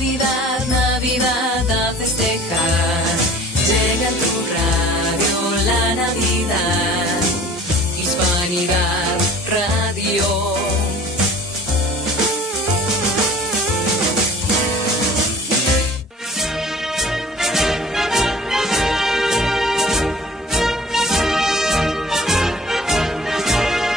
Navidad,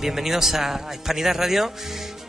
bienvenidos a Hispanidad Radio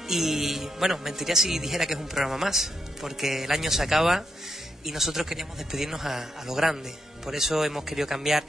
y bueno, mentiría si dijera que es un programa más, porque el año se acaba y nosotros queríamos despedirnos a, a lo grande, por eso hemos querido cambiar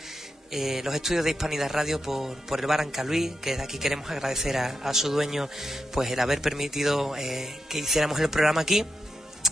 eh, los estudios de Hispanidad Radio por, por el Bar Ancalví, que aquí queremos agradecer a, su dueño pues el haber permitido eh, que hiciéramos el programa aquí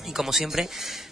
y como siempre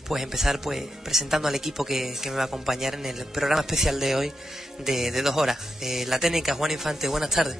pues empezar pues presentando al equipo que, me va a acompañar en el programa especial de hoy de, de dos horas. Eh, la técnica Juan Infante, buenas tardes.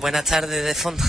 Buenas tardes. De fondo.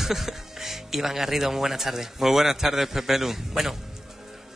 Iván Garrido, muy buenas tardes. Muy buenas tardes, Pepe Lu. Bueno,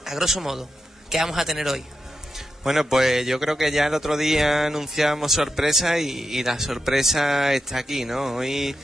a grosso modo, ¿qué vamos a tener hoy? Bueno, pues yo creo que ya el otro día anunciábamos sorpresa y, y la sorpresa está aquí, ¿no? Hoy,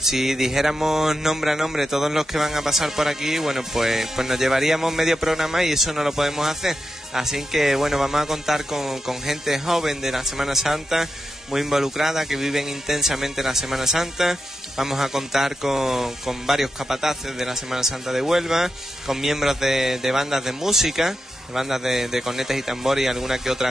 si dijéramos nombre a nombre todos los que van a pasar por aquí, bueno, pues, pues nos llevaríamos medio programa y eso no lo podemos hacer. Así que, bueno, vamos a contar con, con gente joven de la Semana Santa, muy involucrada, que viven intensamente la Semana Santa. Vamos a contar con, con varios capataces de la Semana Santa de Huelva, con miembros de, de bandas de música, de bandas de, de cornetas y tambores y alguna que otra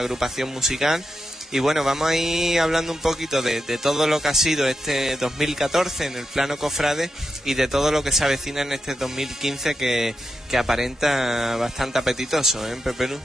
agrupación musical. Y bueno, vamos a ir hablando un poquito de, de, todo lo que ha sido este 2014 en el plano cofrade y de todo lo que se avecina en este 2015 que, que aparenta bastante apetitoso, ¿eh, Pepe Lu?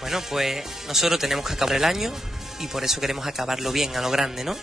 Bueno, pues nosotros tenemos que acabar el año y por eso queremos acabarlo bien, a lo grande, ¿no?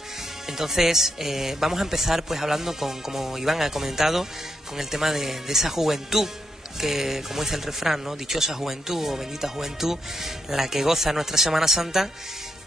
Entonces, eh, vamos a empezar pues hablando con, como Iván ha comentado, con el tema de, de esa juventud que, como dice el refrán, ¿no? Dichosa juventud o bendita juventud, la que goza nuestra Semana Santa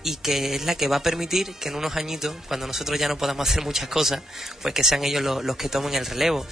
y que es la que va a permitir que en unos añitos, cuando nosotros ya no podamos hacer muchas cosas, pues que sean ellos los, los que tomen el relevo.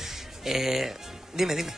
Eh, dime, dime.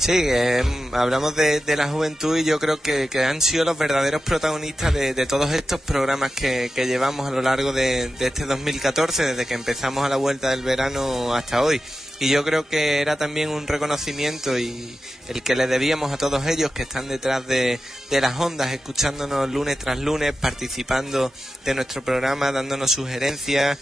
Sí, eh, hablamos de, de, la juventud y yo creo que, han sido los verdaderos protagonistas de, de todos estos programas que, que, llevamos a lo largo de, de este 2014, desde que empezamos a la vuelta del verano hasta hoy. y yo creo que era también un reconocimiento y el que le debíamos a todos ellos que están detrás de, las ondas, escuchándonos lunes tras lunes, participando de nuestro programa, dándonos sugerencias,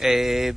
eh,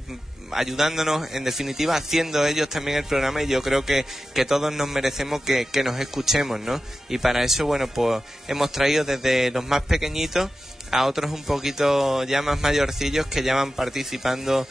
ayudándonos, en definitiva, haciendo ellos también el programa y yo creo que, que todos nos merecemos que, que nos escuchemos, ¿no? Y para eso, bueno, pues hemos traído desde los más pequeñitos a otros un poquito ya más mayorcillos que ya van participando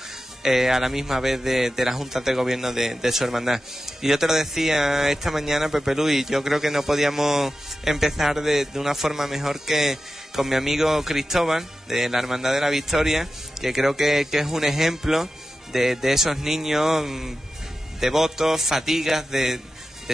eh, a la misma vez de, de la Junta de Gobierno de, su hermandad. Y yo te lo decía esta mañana, Pepe Luis, yo creo que no podíamos empezar de, una forma mejor que con mi amigo Cristóbal, de la Hermandad de la Victoria, que creo que, es un ejemplo de, esos niños mm, devotos, fatigas, de,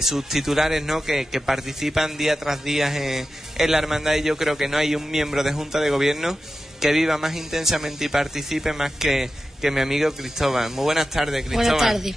sus titulares, ¿no? Que, participan día tras día en, en, la hermandad y yo creo que no hay un miembro de junta de gobierno que viva más intensamente y participe más que, que mi amigo Cristóbal. Muy buenas tardes, Cristóbal. Buenas tardes.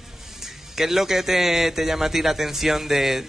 ¿Qué es lo que te, llama a ti la atención de,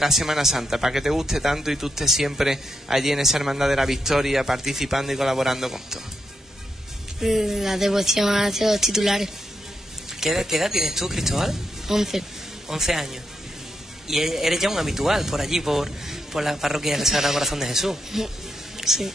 la Semana Santa? Para que te guste tanto y tú estés siempre allí en esa Hermandad de la Victoria participando y colaborando con todo. Mm, la devoción hacia los titulares. ¿Qué edad, tienes tú, Cristóbal? Once. Once años. Y e-, eres ya un habitual por allí, por, por la parroquia del Sagrado Corazón de Jesús. Sí.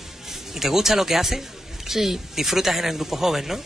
¿Y te gusta lo que haces? Sí. Disfrutas en el grupo joven, ¿no?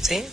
¿Sí?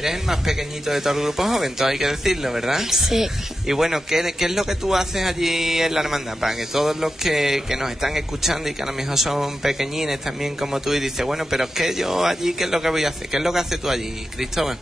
Eres el más pequeñito de todo el grupo joven, todo hay que decirlo, ¿verdad? Sí. Y bueno, ¿qué, ¿qué, es lo que tú haces allí en la hermandad? Para que todos los que, que, nos están escuchando y que a lo mejor son pequeñines también como tú y dices, bueno, pero es que yo allí, ¿qué es lo que voy a hacer? ¿Qué es lo que haces tú allí, Cristóbal?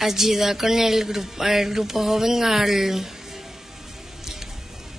Ayudar con el grupo, el grupo joven al,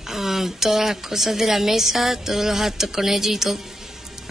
a todas las cosas de la mesa, todos los actos con ellos y todo.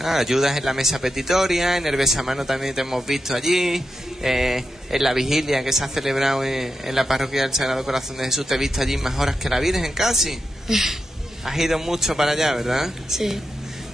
Ah, ayudas en la mesa petitoria, en el besamano también te hemos visto allí, eh, en la vigilia que se ha celebrado en, la parroquia del Sagrado Corazón de Jesús, te he visto allí más horas que la Virgen casi. Has ido mucho para allá, ¿verdad? Sí.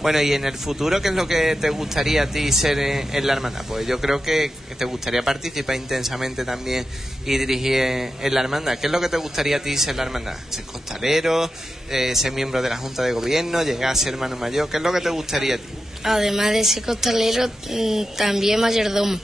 Bueno, y en el futuro, ¿qué es lo que te gustaría a ti ser en, la hermandad? Pues yo creo que te gustaría participar intensamente también y dirigir en, la hermandad. ¿Qué es lo que te gustaría a ti ser en la hermandad? ¿Ser costalero? Eh, ¿Ser miembro de la Junta de Gobierno? ¿Llegar a ser hermano mayor? ¿Qué es lo que te gustaría a ti? Además de ser costalero, mm, también mayordomo.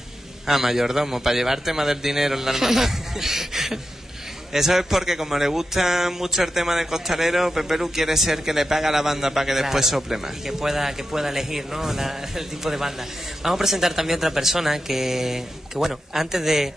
Ah, mayordomo, para llevarte más del dinero en la hermandad. Eso es porque como le gusta mucho el tema de costalero, Pepe Lu quiere ser que le paga a la banda para que después sople más. Y que pueda, que pueda elegir ¿no? el tipo de banda. Vamos a presentar también otra persona que, que bueno, antes de,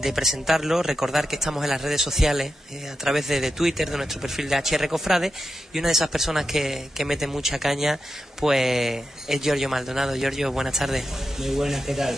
de presentarlo, recordar que estamos en las redes sociales eh, a través de, Twitter, de nuestro perfil de HR Cofrade, y una de esas personas que, que mete mucha caña, pues es Giorgio Maldonado. Giorgio, buenas tardes. Muy buenas, ¿qué tal?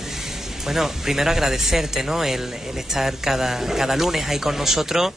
Bueno, primero agradecerte, ¿no? El, estar cada, cada lunes ahí con nosotros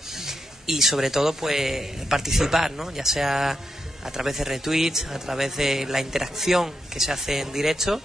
y sobre todo, pues participar, ¿no? Ya sea a través de retweets, a través de la interacción que se hace en directo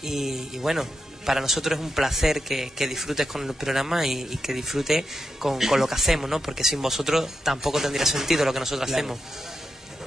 y bueno, para nosotros es un placer que, disfrutes con el programa y, que disfrutes con, lo que hacemos, ¿no? Porque sin vosotros tampoco tendría sentido lo que nosotros hacemos.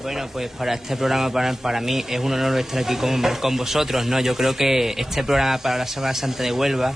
Bueno, pues para este programa, para, para mí, es un honor estar aquí con, con vosotros, ¿no? Yo creo que este programa para la Semana Santa de Huelva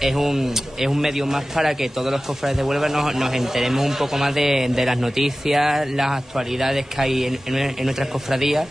es un, es un medio más para que todos los cofrades de Huelva nos, nos enteremos un poco más de, las noticias, las actualidades que hay en, en nuestras cofradías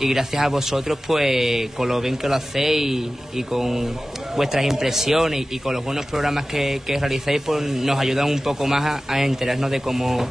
y gracias a vosotros pues con lo bien que lo hacéis y, con vuestras impresiones y, con los buenos programas que, que, realizáis pues nos ayudan un poco más a, enterarnos de cómo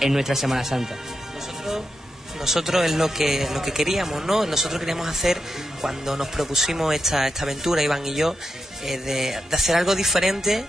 es nuestra Semana Santa. Nosotros, es lo que, lo que queríamos, ¿no? Nosotros queríamos hacer cuando nos propusimos esta, esta aventura, Iván y yo, eh, de, hacer algo diferente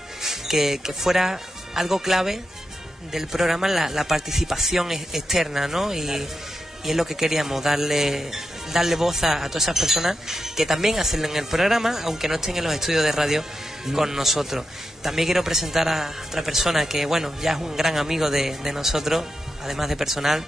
que, fuera algo clave del programa, la, la participación externa, ¿no? Y, y es lo que queríamos, darle, darle voz a, todas esas personas que también hacen en el programa, aunque no estén en los estudios de radio con nosotros. También quiero presentar a otra persona que, bueno, ya es un gran amigo de, nosotros, además de personal,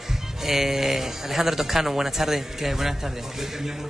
eh, Alejandro Toscano, buenas tardes. Buenas tardes.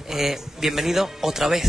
Eh, bienvenido otra vez.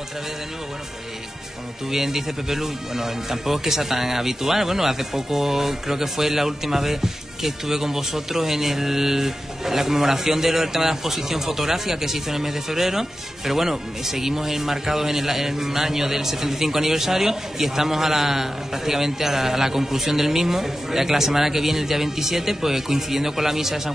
Otra vez de nuevo, bueno, pues como tú bien dices Pepe Lu, bueno, tampoco es que sea tan habitual, bueno, hace poco creo que fue la última vez que estuve con vosotros en el, la conmemoración del tema de la exposición fotográfica que se hizo en el mes de febrero, pero bueno, seguimos enmarcados en el, año del 75 aniversario y estamos a la, prácticamente a la, conclusión del mismo, ya que la semana que viene, el día 27, pues coincidiendo con la misa de San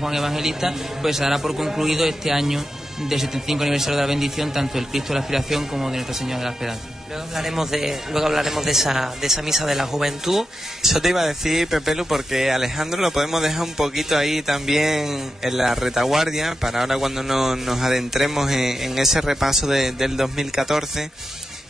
Juan Evangelista, pues se dará por concluido este año del 75 aniversario de la bendición, tanto del Cristo de la Aspiración como de Nuestra Señora de la Esperanza. Luego hablaremos de, luego hablaremos de esa, de esa misa de la juventud. Eso te iba a decir, Pepelu, porque Alejandro lo podemos dejar un poquito ahí también en la retaguardia para ahora cuando nos, nos adentremos en, ese repaso de- del 2014.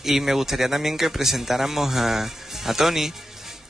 Y me gustaría también que presentáramos a, a Tony,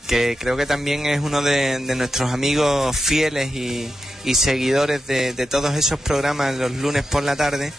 que creo que también es uno de, nuestros amigos fieles y, seguidores de todos esos programas los lunes por la tarde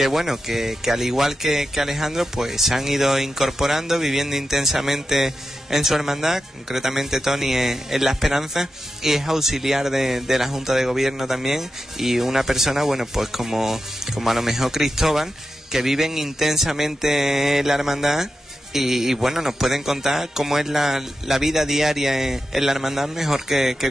que bueno, que, que al igual que, que Alejandro, pues se han ido incorporando, viviendo intensamente en su hermandad, concretamente Tony en La Esperanza, y es auxiliar de, de la Junta de Gobierno también, y una persona, bueno, pues como, como a lo mejor Cristóbal, que viven intensamente en la hermandad, y, bueno, nos pueden contar cómo es la, la vida diaria en, en la hermandad mejor que, que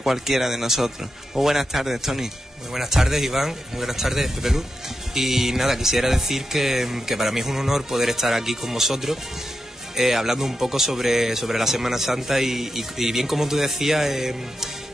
cualquiera de nosotros. Muy buenas tardes, Tony. Muy buenas tardes, Iván. Muy buenas tardes, Pepe Luz. Y nada, quisiera decir que, que para mí es un honor poder estar aquí con vosotros, eh, hablando un poco sobre, sobre la Semana Santa y, bien como tú decías, eh,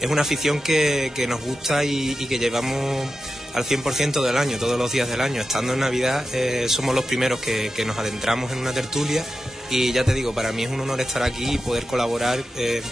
es una afición que, que nos gusta y, que llevamos al 100% del año, todos los días del año. Estando en Navidad, eh, somos los primeros que nos adentramos en una tertulia y ya te digo, para mí es un honor estar aquí y poder colaborar eh,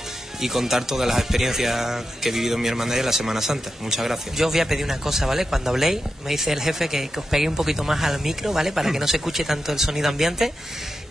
y contar todas las experiencias que he vivido en mi hermandad y en la Semana Santa. Muchas gracias. Yo os voy a pedir una cosa, ¿vale? Cuando habléis, me dice el jefe que, que os peguéis un poquito más al micro, ¿vale? Para que no se escuche tanto el sonido ambiente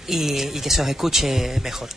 y, y que se os escuche mejor.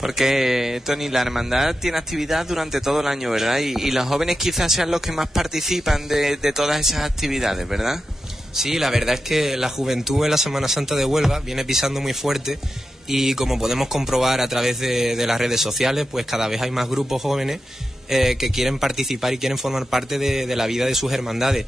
Porque, Tony, la hermandad tiene actividad durante todo el año, ¿verdad? Y, y los jóvenes quizás sean los que más participan de, de todas esas actividades, ¿verdad? Sí, la verdad es que la juventud en la Semana Santa de Huelva viene pisando muy fuerte y como podemos comprobar a través de, las redes sociales, pues cada vez hay más grupos jóvenes eh, que quieren participar y quieren formar parte de, la vida de sus hermandades.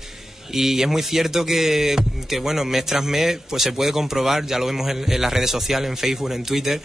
Y es muy cierto que, que, bueno, mes tras mes, pues se puede comprobar, ya lo vemos en las redes sociales, en Facebook, en Twitter,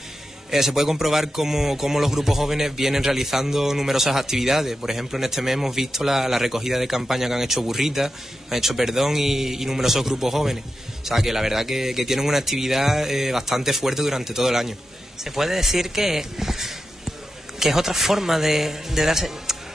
eh, se puede comprobar cómo, cómo los grupos jóvenes vienen realizando numerosas actividades. Por ejemplo, en este mes hemos visto la, la recogida de campaña que han hecho Burrita, han hecho Perdón y, numerosos grupos jóvenes. O sea que la verdad que, que tienen una actividad eh, bastante fuerte durante todo el año. Se puede decir que, que es otra forma de, de darse,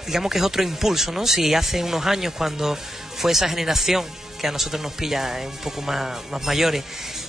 digamos que es otro impulso, ¿no? Si hace unos años cuando fue esa generación que a nosotros nos pilla eh, un poco más, más mayores,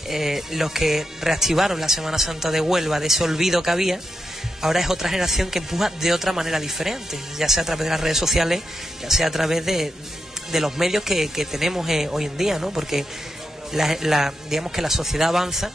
eh, los que reactivaron la Semana Santa de Huelva de ese olvido que había, ahora es otra generación que empuja de otra manera diferente, ya sea a través de las redes sociales, ya sea a través de, de los medios que, que tenemos eh, hoy en día, ¿no? Porque la, la- digamos que la sociedad avanza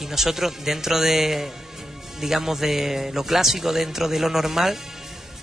y nosotros dentro de digamos de lo clásico dentro de lo normal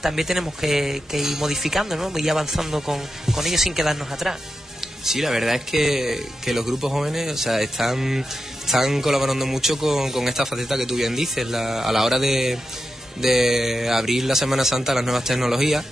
también tenemos que, que ir modificando ¿no? y avanzando con, con ellos sin quedarnos atrás Sí, la verdad es que, que los grupos jóvenes o sea, están, están colaborando mucho con, con esta faceta que tú bien dices, la- a la hora de, de abrir la Semana Santa a las nuevas tecnologías.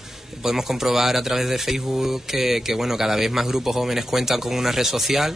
Podemos comprobar a través de Facebook que, que, bueno, cada vez más grupos jóvenes cuentan con una red social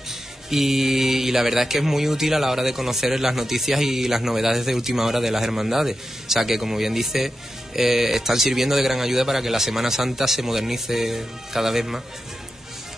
y, y la verdad es que es muy útil a la hora de conocer las noticias y las novedades de última hora de las hermandades. O sea que, como bien dice, eh, están sirviendo de gran ayuda para que la Semana Santa se modernice cada vez más.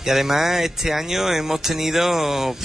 Y además este año hemos tenido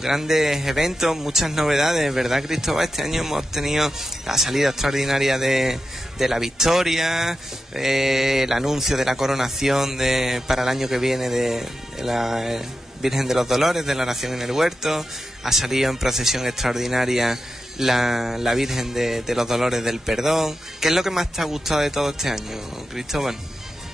grandes eventos, muchas novedades, ¿verdad Cristóbal? Este año hemos tenido la salida extraordinaria de, la Victoria, eh, el anuncio de la coronación de, para el año que viene de, la eh, Virgen de los Dolores, de la oración en el huerto, ha salido en procesión extraordinaria la, la Virgen de los Dolores del Perdón. ¿Qué es lo que más te ha gustado de todo este año, Cristóbal?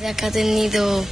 Que ha tenido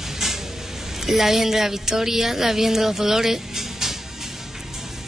la Virgen de la Victoria, la Virgen de los Dolores.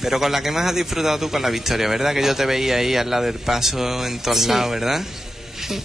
Pero con la que más has disfrutado tú con la victoria, ¿verdad? Que yo te veía ahí al lado del paso en todos Sí. lados, ¿verdad? Sí.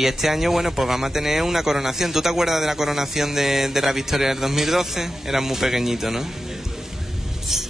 Y este año, bueno, pues vamos a tener una coronación. ¿Tú te acuerdas de la coronación de, de la victoria del 2012? Era muy pequeñito, ¿no?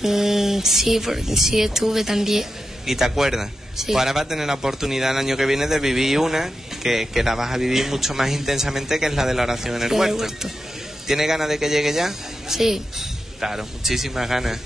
Mm, sí, porque sí estuve también. ¿Y te acuerdas? Sí. Pues ahora vas a tener la oportunidad el año que viene de vivir una que, que la vas a vivir mucho más intensamente que es la de la oración en el huerto. huerto. ¿Tienes ganas de que llegue ya? Sí. Claro, muchísimas ganas.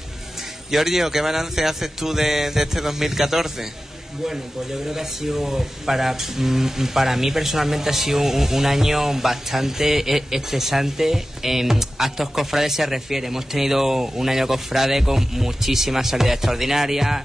Giorgio, ¿qué balance haces tú de, de este 2014? Bueno, pues yo creo que ha sido, para, mm, para mí personalmente ha sido un, un año bastante e- estresante en actos cofrades se refiere. Hemos tenido un año cofrade con muchísimas salidas extraordinarias,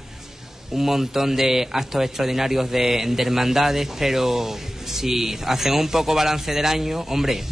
un montón de actos extraordinarios de, de hermandades, pero si hacemos un poco balance del año, hombre,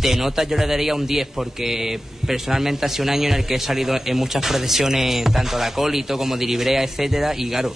de nota yo le daría un 10 porque personalmente ha sido un año en el que he salido en muchas procesiones, tanto de acólito como de librea, etcétera, y claro,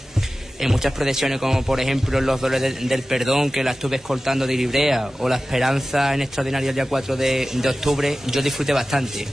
en muchas procesiones como por ejemplo los dolores del perdón que la estuve escoltando de librea o la esperanza en extraordinaria el día 4 de, de octubre, yo disfruté bastante.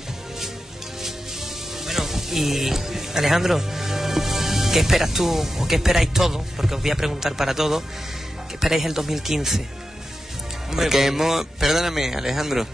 Bueno, y Alejandro, ¿qué esperas tú o qué esperáis todos? Porque os voy a preguntar para todos, ¿qué esperáis el 2015? Porque hemos, perdóname Alejandro,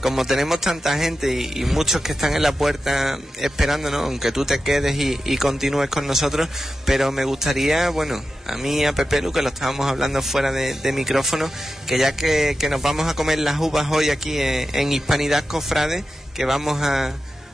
como tenemos tanta gente y, y muchos que están en la puerta esperándonos, aunque tú te quedes y, y continúes con nosotros, pero me gustaría, bueno, a mí y a Pepe Lu, que lo estábamos hablando fuera de, de micrófono, que ya que, que nos vamos a comer las uvas hoy aquí en, en Hispanidad Cofrade, que vamos a,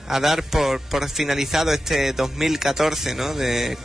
a dar por, por finalizado este 2014, ¿no? De,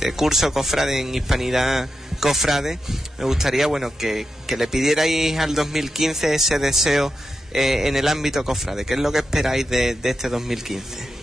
de curso Cofrade en Hispanidad Cofrade, me gustaría, bueno, que, que le pidierais al 2015 ese deseo eh, en el ámbito Cofrade. ¿Qué es lo que esperáis de, de este 2015?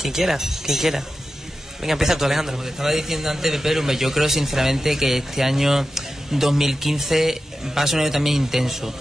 Quien quiera, quien quiera. Venga, empieza tú, Alejandro. Como te estaba diciendo antes, Pepe, yo creo sinceramente que este año 2015 va a ser un año también intenso.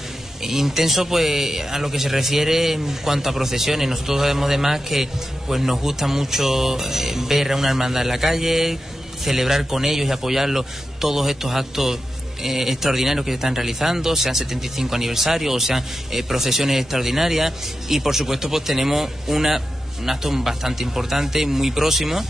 Intenso, pues, a lo que se refiere en cuanto a procesiones. Nosotros sabemos además que pues nos gusta mucho eh, ver a una hermandad en la calle, celebrar con ellos y apoyarlos todos estos actos eh, extraordinarios que se están realizando, sean 75 aniversarios o sean eh, procesiones extraordinarias. Y por supuesto, pues tenemos una, un acto bastante importante muy próximo,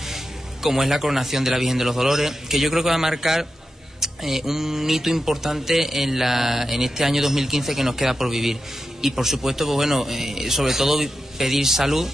como es la coronación de la Virgen de los Dolores, que yo creo que va a marcar eh, un hito importante en, la, en este año 2015 que nos queda por vivir. Y por supuesto, pues bueno, eh, sobre todo pedir salud,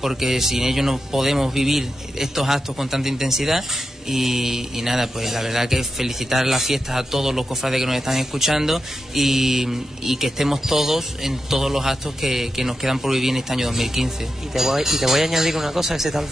porque sin ello no podemos vivir estos actos con tanta intensidad. Y, y nada, pues la verdad que felicitar las fiestas a todos los cofrades que nos están escuchando y, y que estemos todos en todos los actos que, que nos quedan por vivir en este año 2015. Y te voy, y te voy a añadir una cosa que se te han.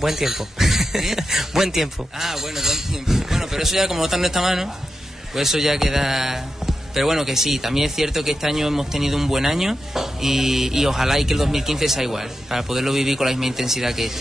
Buen tiempo. Buen tiempo. Ah, bueno, buen tiempo. Bueno, pero eso ya como no está en nuestra mano, pues eso ya queda... Pero bueno, que sí, también es cierto que este año hemos tenido un buen año y, y ojalá y que el 2015 sea igual, para poderlo vivir con la misma intensidad que este.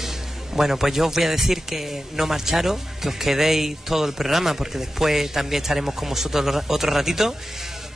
Bueno, pues yo os voy a decir que no marcharos, que os quedéis todo el programa, porque después también estaremos con vosotros otro ratito.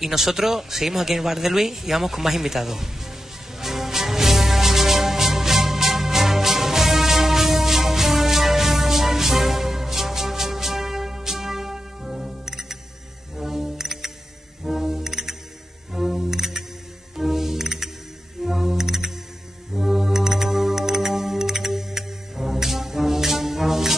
Y nosotros seguimos aquí en el bar de Luis y vamos con más invitados.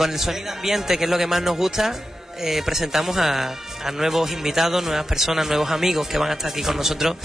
Con el sonido ambiente, que es lo que más nos gusta, eh, presentamos a, a nuevos invitados, nuevas personas, nuevos amigos que van a estar aquí con nosotros,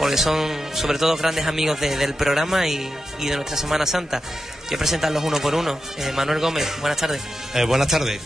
porque son sobre todo grandes amigos de- del programa y, y de nuestra Semana Santa. A presentarlos uno por uno. Eh, Manuel Gómez, buenas tardes. Eh, buenas tardes.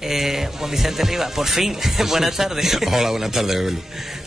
Eh, Juan Vicente Rivas, por fin, buenas tardes. Hola, buenas tardes, Belu.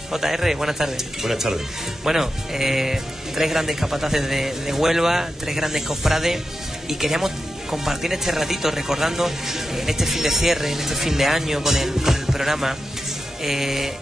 JR, buenas tardes. Buenas tardes. Bueno, eh, tres grandes capataces de, de Huelva, tres grandes cofrades y queríamos compartir este ratito recordando eh, en este fin de cierre, en este fin de año con el, con el programa eh,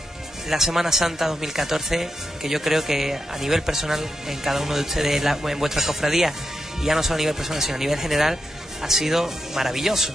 la Semana Santa 2014 que yo creo que a nivel personal en cada uno de ustedes en vuestras cofradías y ya no solo a nivel personal sino a nivel general ha sido maravilloso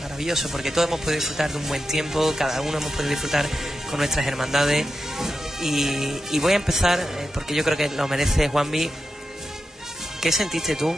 maravilloso porque todos hemos podido disfrutar de un buen tiempo cada uno hemos podido disfrutar con nuestras hermandades y, y voy a empezar, eh, porque yo creo que lo merece Juanvi. ¿Qué sentiste tú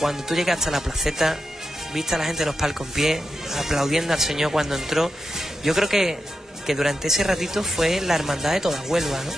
cuando tú llegaste a la placeta, viste a la gente de los palcos en pie, aplaudiendo al Señor cuando entró? Yo creo que, que durante ese ratito fue la hermandad de toda Huelva, ¿no?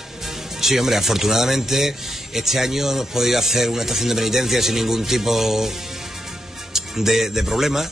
Sí, hombre, afortunadamente este año hemos podido hacer una estación de penitencia sin ningún tipo de, de problema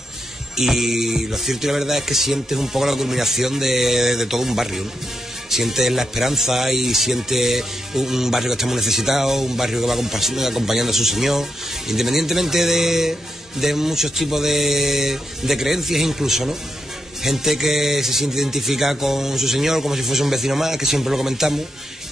y lo cierto y la verdad es que sientes un poco la culminación de, de todo un barrio. ¿no? Sientes la esperanza y sientes un, barrio que está muy necesitado, un barrio que va acompa- acompañando a su Señor, independientemente de, de muchos tipos de, de creencias incluso, ¿no? gente que se siente identificada con su señor como si fuese un vecino más, que siempre lo comentamos.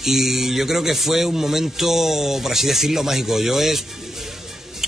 Y yo creo que fue un momento, por así decirlo, mágico. Yo es.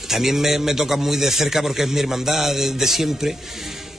También me, me toca muy de cerca porque es mi hermandad de, de siempre.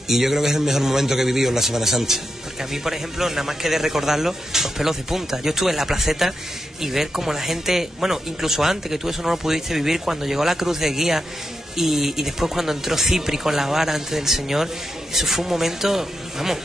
Y yo creo que es el mejor momento que he vivido en la Semana Santa. Porque a mí, por ejemplo, nada más que de recordarlo, los pelos de punta. Yo estuve en la placeta y ver cómo la gente, bueno, incluso antes, que tú eso no lo pudiste vivir, cuando llegó la cruz de guía y, y después cuando entró Cipri con la vara ante del Señor, eso fue un momento, vamos,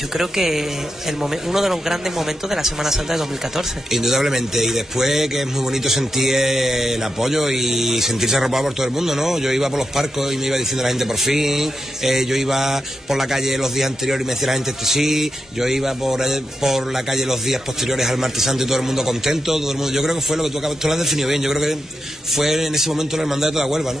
yo creo que el momen- uno de los grandes momentos de la Semana Santa de 2014. Indudablemente, y después que es muy bonito sentir el apoyo y sentirse arropado por todo el mundo, ¿no? Yo iba por los parcos y me iba diciendo la gente por fin, eh, yo iba por la calle los días anteriores y me decía la gente este sí, yo iba por, eh, por la calle los días posteriores al martes santo y todo el mundo contento, todo el mundo, yo creo que fue lo que tú acabas, tú lo has definido bien, yo creo que fue en ese momento la hermandad de toda Huelva, ¿no?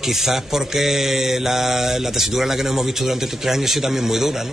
Quizás porque la, la tesitura en la que nos hemos visto durante estos tres años ha sido también muy dura, ¿no?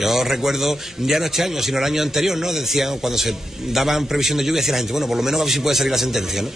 Yo recuerdo, ya no este año, sino el año anterior, ¿no? Decían, cuando se daban previsión de lluvia, decía la gente, bueno, por lo menos a ver si puede salir la sentencia, ¿no?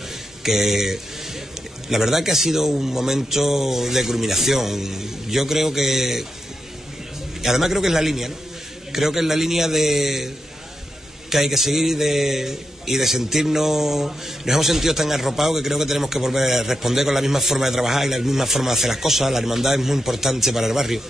Que la verdad que ha sido un momento de culminación. Yo creo que, además creo que es la línea, ¿no? Creo que es la línea de que hay que seguir de, y de sentirnos, nos hemos sentido tan arropados que creo que tenemos que volver a responder con la misma forma de trabajar y la misma forma de hacer las cosas. La hermandad es muy importante para el barrio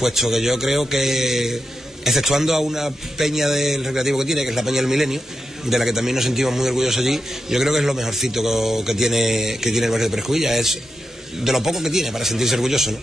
puesto que yo creo que, exceptuando a una peña del recreativo que tiene, que es la Peña del Milenio, de la que también nos sentimos muy orgullosos allí, yo creo que es lo mejorcito que, tiene, que tiene el barrio de Prescuilla, es de lo poco que tiene para sentirse orgulloso, ¿no?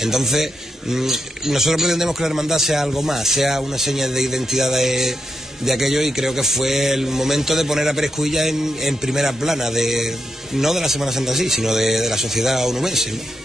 Entonces, mm, nosotros pretendemos que la hermandad sea algo más, sea una señal de identidad de, de aquello y creo que fue el momento de poner a Prescuilla en, en primera plana, de, no de la Semana Santa sí, sino de, de la sociedad onubense, ¿no?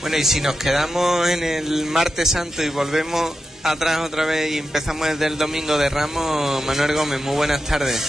Bueno, y si nos quedamos en el martes santo y volvemos atrás otra vez y empezamos desde el domingo de Ramos, Manuel Gómez, muy buenas tardes.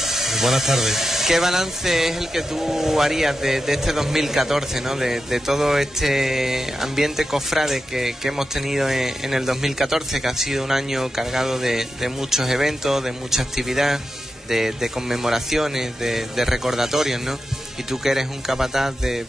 Buenas tardes. ¿Qué balance es el que tú harías de, de este 2014, ¿no? de, de todo este ambiente cofrade que, que hemos tenido en, en el 2014, que ha sido un año cargado de, de muchos eventos, de mucha actividad, de, de conmemoraciones, de recordatorios, ¿no? Y tú que eres un capataz de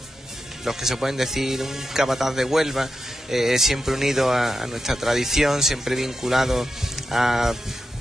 los que se pueden decir un capataz de Huelva, eh, siempre unido a, nuestra tradición, siempre vinculado a-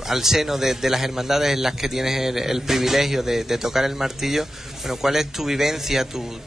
al seno de, las hermandades en las que tienes el, privilegio de, tocar el martillo. Bueno, ¿cuál es tu vivencia, tu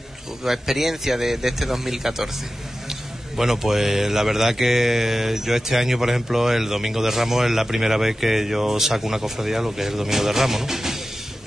experiencia de, de este 2014? Bueno, pues la verdad que yo este año, por ejemplo, el Domingo de Ramos es la primera vez que yo saco una cofradía, lo que es el Domingo de Ramos, ¿no?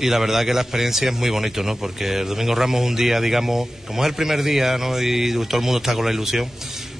Y la verdad que la experiencia es muy bonito, ¿no? Porque el Domingo Ramos un día, digamos, como es el primer día, ¿no? Y todo el mundo está con la ilusión.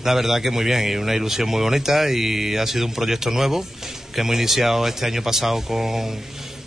La verdad que muy bien, y una ilusión muy bonita y ha sido un proyecto nuevo que hemos iniciado este año pasado con,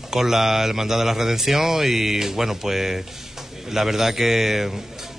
con la Hermandad de la Redención y bueno, pues la verdad que,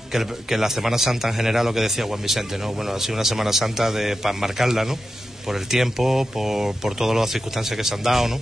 que, que la Semana Santa en general, lo que decía Juan Vicente, ¿no? Bueno, ha sido una Semana Santa de, para marcarla, ¿no? Por el tiempo, por, por todas las circunstancias que se han dado, ¿no?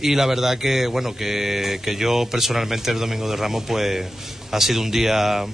Y la verdad que, bueno, que, que yo personalmente el Domingo de Ramos, pues ha sido un día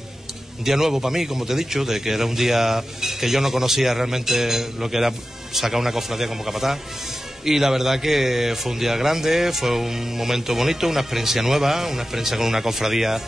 un día nuevo para mí, como te he dicho, de que era un día que yo no conocía realmente lo que era sacar una cofradía como capataz. Y la verdad que fue un día grande, fue un momento bonito, una experiencia nueva, una experiencia con una cofradía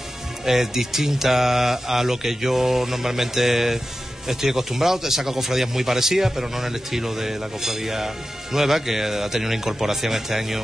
eh, distinta a lo que yo normalmente estoy acostumbrado. He sacado cofradías muy parecidas, pero no en el estilo de la cofradía nueva, que ha tenido una incorporación este año.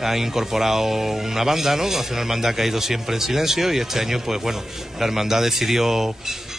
Ha incorporado una banda, ¿no? Hace una hermandad que ha ido siempre en silencio y este año, pues bueno, la hermandad decidió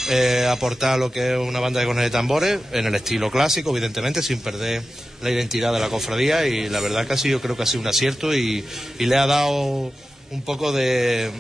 eh, aportar lo que es una banda de cornetas de tambores en el estilo clásico, evidentemente, sin perder la identidad de la cofradía y la verdad que ha sido, creo que ha sido un acierto y, y le ha dado un poco de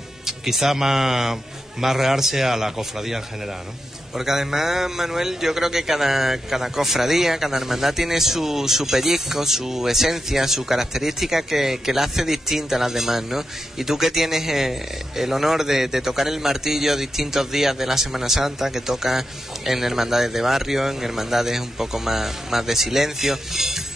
quizá más, más rearse a la cofradía en general, ¿no? Porque además, Manuel, yo creo que cada, cada cofradía, cada hermandad tiene su, su pellizco, su esencia, su característica que, que la hace distinta a las demás, ¿no? Y tú que tienes eh, el honor de, tocar el martillo distintos días de la Semana Santa, que tocas en hermandades de barrio, en hermandades un poco más, más de silencio,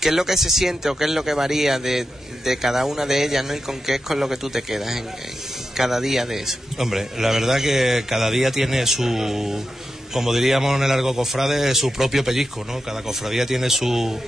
¿qué es lo que se siente o qué es lo que varía de, de cada una de ellas, ¿no? Y con qué es con lo que tú te quedas en cada día de eso. Hombre, la verdad que cada día tiene su, como diríamos en el largo cofrade, su propio pellizco, ¿no? Cada cofradía tiene su,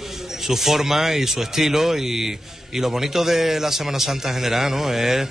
su forma y su estilo y, y lo bonito de la Semana Santa en general, ¿no? Es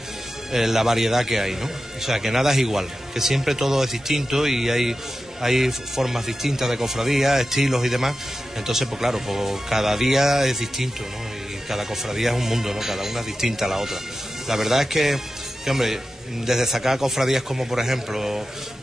la variedad que hay, ¿no? O sea, que nada es igual, que siempre todo es distinto y hay, hay formas distintas de cofradía, estilos y demás. Entonces, pues claro, pues cada día es distinto, ¿no? Y cada cofradía es un mundo, ¿no? Cada una es distinta a la otra. La verdad es que, que hombre, desde sacar cofradías como por ejemplo,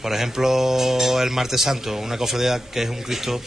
por ejemplo el Martes Santo, una cofradía que es un Cristo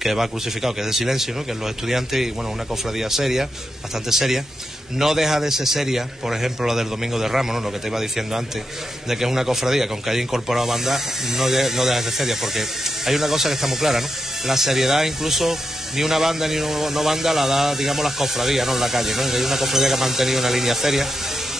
que va crucificado, que es de silencio, ¿no? que es los estudiantes, y bueno, una cofradía seria, bastante seria. No deja de ser seria, por ejemplo, la del Domingo de Ramos, ¿no? lo que te iba diciendo antes, de que es una cofradía que aunque haya incorporado banda, no, no deja de ser seria, porque hay una cosa que está muy clara, ¿no? La seriedad incluso ni una banda ni una no banda la da, digamos, las cofradías, ¿no? En la calle, ¿no? Hay una cofradía que ha mantenido una línea seria.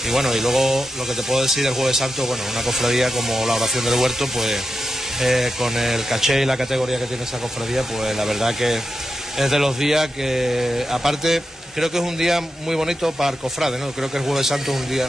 Y bueno, y luego lo que te puedo decir el Jueves Santo, bueno, una cofradía como la oración del huerto, pues eh, con el caché y la categoría que tiene esa cofradía, pues la verdad que es de los días que, aparte, creo que es un día muy bonito para el cofrade, ¿no? Creo que el Jueves Santo es un día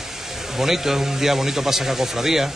bonito, es un día bonito para sacar cofradía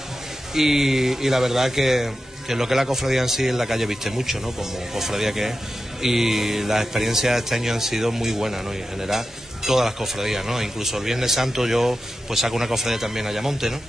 y, y la verdad que, que lo que la cofradía en sí en la calle viste mucho, ¿no? Como cofradía que es y las experiencias este año han sido muy buenas, ¿no? Y en general todas las cofradías, ¿no? Incluso el Viernes Santo yo pues saco una cofradía también a Ayamonte, ¿no?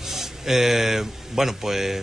Eh, bueno, pues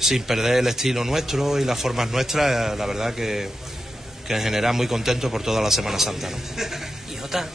sin perder el estilo nuestro y las formas nuestras, eh, la verdad que, que en general muy contento por toda la Semana Santa, ¿no? Y Jota,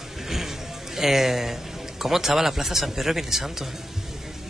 eh, ¿cómo estaba la Plaza San Pedro el Viernes Santo?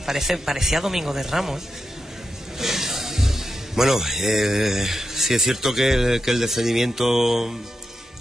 Parece, parecía Domingo de Ramos. ¿eh? Bueno, eh, sí es cierto que el, que el descendimiento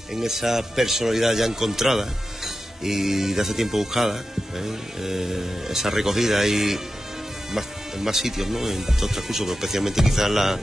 en esa personalidad ya encontrada y de hace tiempo buscada, ¿eh? Eh, esa recogida y más, en más sitios, ¿no? En todo el transcurso, pero especialmente quizás la,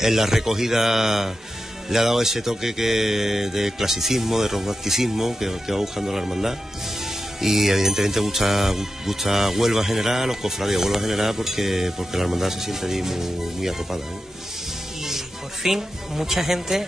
en la recogida le ha dado ese toque que, de clasicismo, de romanticismo que, que va buscando la hermandad. Y evidentemente gusta, gusta Huelva en general, los cofradías de Huelva en general, porque, porque la hermandad se siente allí muy, muy arropada. ¿no? Y por fin mucha gente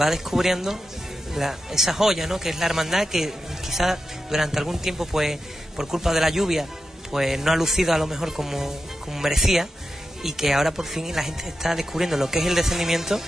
va descubriendo la- esa joya, ¿no? Que es la hermandad que quizás durante algún tiempo, pues, por culpa de la lluvia, pues no ha lucido a lo mejor como, como merecía y que ahora por fin la gente está descubriendo lo que es el descendimiento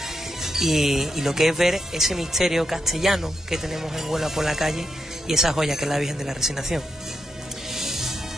y, lo que es ver ese misterio castellano que tenemos en Huelva por la calle y esa joya que es la Virgen de la Resignación.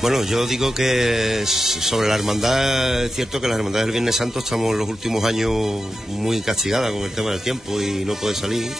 Bueno, yo digo que sobre la hermandad, es cierto que las hermandades del Viernes Santo estamos en los últimos años muy castigadas con el tema del tiempo y no puede salir.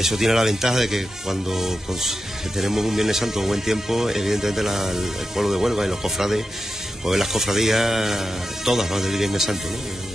Eso tiene la ventaja de que cuando tenemos un Viernes Santo buen tiempo, evidentemente el, pueblo de Huelva y los cofrades, o las cofradías, todas van del Viernes Santo,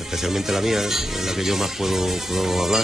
especialmente la mía, en la que yo más puedo, hablar,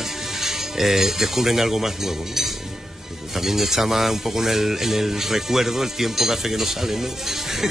eh, descubren algo más nuevo. también está más un poco en el, recuerdo, el tiempo que hace que no salen, ¿no?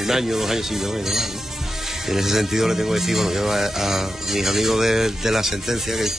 Un año, dos años sin ver, ¿no? En ese sentido le tengo que decir, bueno, yo a, a mis amigos de, de la sentencia que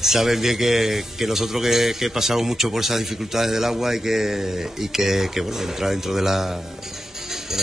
saben bien que, nosotros que, que pasamos mucho por esas dificultades del agua y que, y que, bueno, entra dentro de la,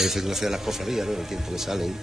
dificultad de las cofradías, ¿no? El tiempo que salen.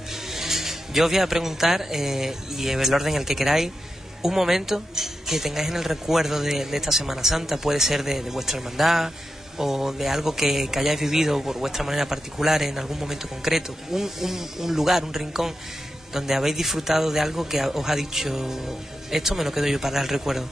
Yo os voy a preguntar, eh, y en el orden en el que queráis, un momento que tengáis en el recuerdo de, esta Semana Santa, puede ser de, de vuestra hermandad o de algo que, que hayáis vivido por vuestra manera particular en algún momento concreto, un, un- un lugar, un rincón donde habéis disfrutado de algo que os ha dicho, esto me lo quedo yo para el recuerdo.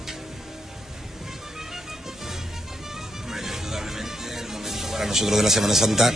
para nosotros de la Semana Santa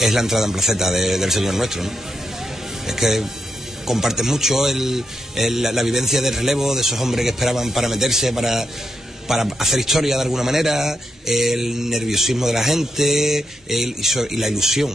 es la entrada en placeta de- del Señor nuestro. Es que comparten mucho el- el- la, vivencia del relevo, de esos hombres que esperaban para meterse, para, para hacer historia de alguna manera, el nerviosismo de la gente el- y, y la ilusión.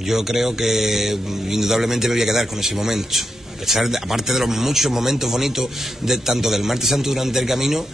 Yo creo que mm, indudablemente me voy a quedar con ese momento. A pesar de- aparte de los muchos momentos bonitos, de, tanto del martes santo durante el camino,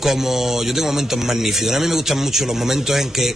como yo tengo momentos magníficos. A mí me gustan mucho los momentos en que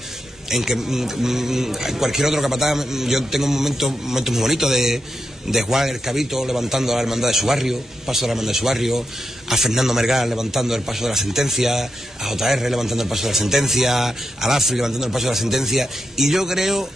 en que mm, mm, cualquier otro capataz, yo tengo momentos, momentos muy bonitos de, de Juan el Cabito levantando la hermandad de su barrio, paso de la hermandad de su barrio, a Fernando Mergal levantando el paso de la sentencia, a JR levantando el paso de la sentencia, a Lafri levantando el paso de la sentencia, y yo creo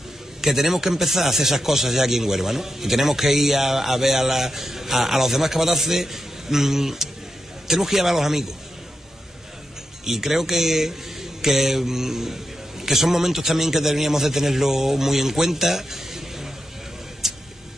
que tenemos que empezar a hacer esas cosas ya aquí en Huelva, ¿no? Y tenemos que ir a, ver a, la- a, a los demás capataces, mm, tenemos que ir a los amigos. Y creo que, que, mm, que son momentos también que deberíamos de tenerlo muy en cuenta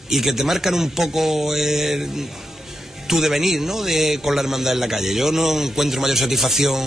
y que te marcan un poco el- tu devenir, ¿no? De, con la hermandad en la calle. Yo no encuentro mayor satisfacción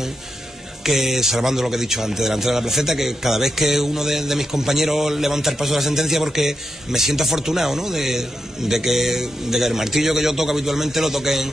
que, salvando lo que he dicho antes, delante de la placeta, que cada vez que uno de, de mis compañeros levanta el paso de la sentencia, porque me siento afortunado, ¿no? De, de que, de que el martillo que yo toco habitualmente lo toquen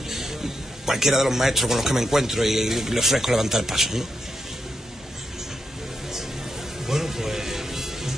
cualquiera de los maestros con los que me encuentro y le ofrezco levantar el paso, ¿no? Bueno, pues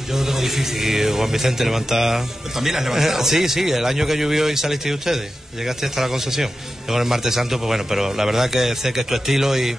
yo lo tengo difícil, Juan Vicente, levantar... También has levantado. sí, sí, el año que llovió y salisteis ustedes, llegaste hasta la concesión. Yo con el martes santo, pues bueno, pero la verdad que sé que es tu estilo y,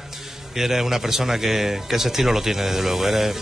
y eres una persona que, que ese estilo lo tiene, desde luego. Eres,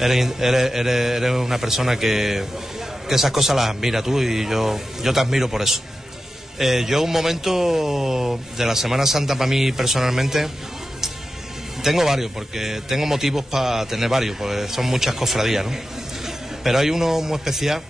eres, eres, una persona que, esas cosas las admira tú y yo, yo te admiro por eso. Eh, yo un momento de la Semana Santa para mí personalmente tengo varios, porque tengo motivos para tener varios, porque son muchas cofradías, ¿no? Pero hay uno muy especial,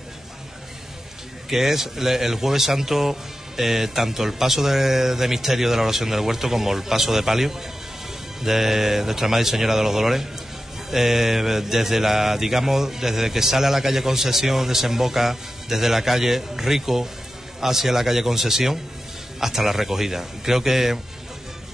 que es el Jueves Santo, eh, tanto el paso de misterio de la oración del huerto como el paso de palio de Nuestra Madre Señora de los Dolores. Eh, desde la, digamos, desde que sale a la calle Concesión, desemboca desde la calle Rico hacia la calle Concesión hasta la recogida. Creo que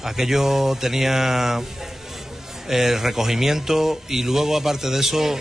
aquello tenía el recogimiento y luego aparte de eso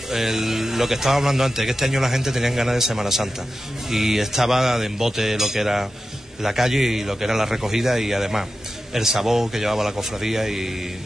lo que estaba hablando antes que este año la gente tenía ganas de Semana Santa y estaba de embote lo que era la calle y lo que era la recogida y además el sabor que llevaba la cofradía y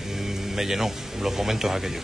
me llenó los momentos aquellos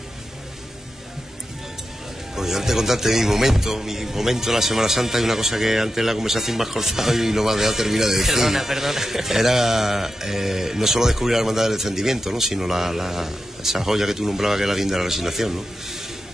Bueno, yo antes de contarte mi momento, mi momento en la Semana Santa, hay una cosa que antes en la conversación me has cortado y no me has dejado terminar de decir. Perdona, perdona. Era eh, no solo descubrir la hermandad del descendimiento, ¿no? sino la, la- esa joya que tú nombrabas que es la bien de la resignación. ¿no?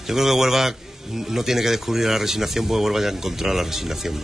Yo creo que Huelva no tiene que descubrir la resignación porque Huelva ya ha encontrado la resignación. ¿no?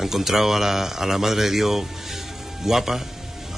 Ha encontrado a la, a la Madre de Dios guapa,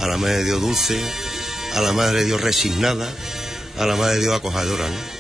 a la Madre de Dios dulce, a la Madre de Dios resignada, a la Madre de Dios acogedora. ¿no?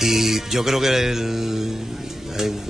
Y yo creo que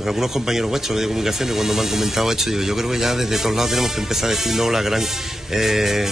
algunos compañeros vuestros de comunicaciones cuando me han comentado esto, digo, yo creo que ya desde todos lados tenemos que empezar a decir no la gran eh,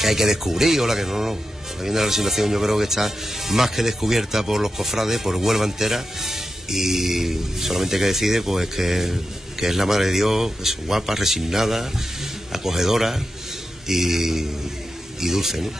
que hay que descubrir o la que no, no. La bien de la resignación yo creo que está más que descubierta por los cofrades, por Huelva entera y solamente que decide pues que, que es la madre de Dios, es guapa, resignada, acogedora y, y dulce, ¿no?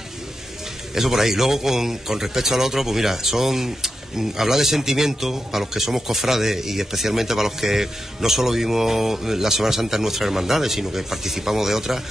Eso por ahí. Luego, con, con respecto al otro, pues mira, son. mm, Hablar de sentimientos para los que somos cofrades y especialmente para los que no solo vivimos la Semana Santa en nuestras hermandades, sino que participamos de otras,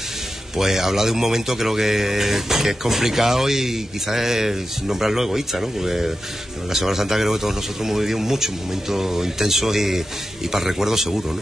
pues hablar de un momento creo que, es complicado y quizás es nombrarlo egoísta, ¿no? Porque la Semana Santa creo que todos nosotros hemos vivido muchos momentos intensos y, y para recuerdo seguro, ¿no?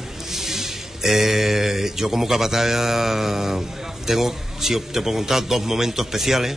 Eh, yo como capataz tengo, si te puedo contar, dos momentos especiales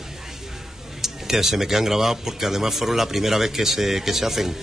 que se me quedan grabados porque además fueron la primera vez que se, que se hacen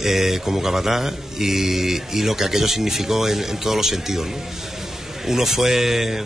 eh, como capataz y, y lo que aquello significó en, en todos los sentidos. ¿no? Uno fue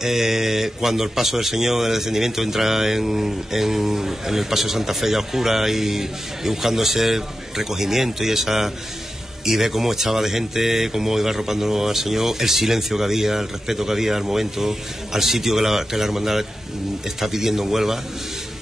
eh, cuando el paso del Señor del descendimiento entra en, en- el paso de Santa Fe ya oscura y buscando ese recogimiento y esa y ve cómo estaba de gente, cómo iba arropando al Señor, el silencio que había, el respeto que había al momento, al sitio que la, hermandad mm, está pidiendo en Huelva,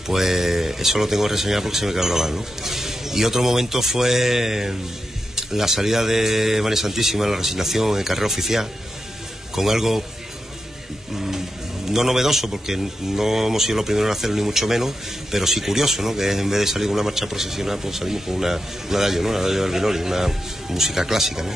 pues eso lo tengo que reseñar porque se me quedó grabado. Y otro momento fue la salida de María Santísima la resignación en carrera oficial, con algo mm, no novedoso porque no hemos sido los primeros en hacerlo ni mucho menos, pero sí curioso, ¿no? Que es en vez de salir con una marcha procesional, pues salimos con una, una ¿no? Una dallo del Vinoli, una música clásica, ¿no?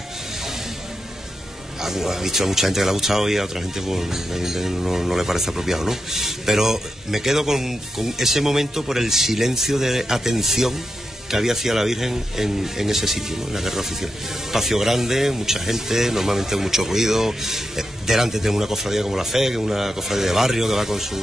Ha, ha visto a mucha gente que le ha gustado y a otra gente pues, no, no le parece apropiado, ¿no? Pero me quedo con, con ese momento por el silencio de atención que había hacia la Virgen en, ese sitio, en la guerra oficial. Espacio grande, mucha gente, normalmente mucho ruido. Eh, delante tengo una cofradía como la Fe, que es una cofradía de barrio que va con su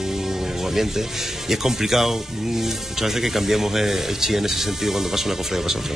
ambiente. Y es complicado mm, muchas veces que cambiemos el, chi en ese sentido cuando pasa una cofradía pasa otra.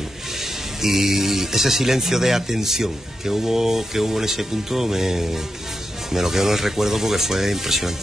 Y ese silencio de atención que hubo, que hubo en ese punto me, me lo quedo en el recuerdo porque fue impresionante.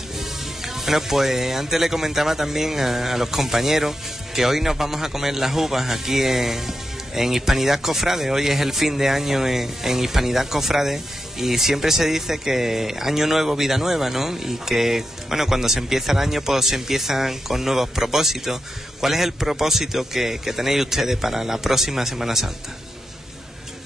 Bueno, pues antes le comentaba también a, los compañeros que hoy nos vamos a comer las uvas aquí en, Hispanidad Cofrade. Hoy es el fin de año en, Hispanidad Cofrade y siempre se dice que año nuevo, vida nueva, ¿no? Y que, bueno, cuando se empieza el año, pues se empiezan con nuevos propósitos. ¿Cuál es el propósito que tenéis ustedes para la próxima Semana Santa?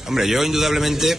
Hombre, yo indudablemente,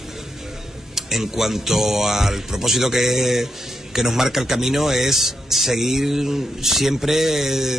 en cuanto al propósito que, que nos marca el camino, es seguir siempre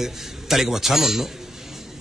eh, tal y como estamos, ¿no?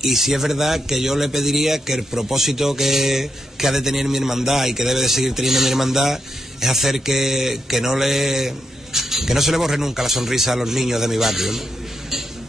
Y si es verdad que yo le pediría que el propósito que, que ha de tener mi hermandad y que debe de seguir teniendo mi hermandad es hacer que, que no le que no se le borre nunca la sonrisa a los niños de mi barrio, ¿no?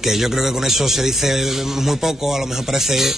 Que yo creo que con eso se dice muy poco, a lo mejor parece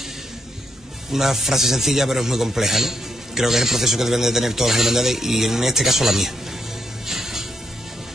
una frase sencilla, pero es muy compleja, ¿no? Creo que es el proceso que deben de tener todas las hermandades y en este caso la mía.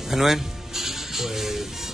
Manuel.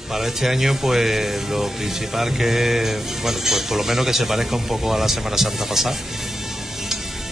Para este año, pues lo principal que, bueno, pues por lo menos que se parezca un poco a la Semana Santa pasada.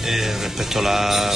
Eh, respecto a la-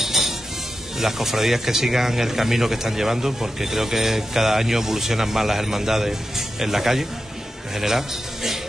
las cofradías que sigan el camino que están llevando, porque creo que cada año evolucionan más las hermandades en la calle, en general.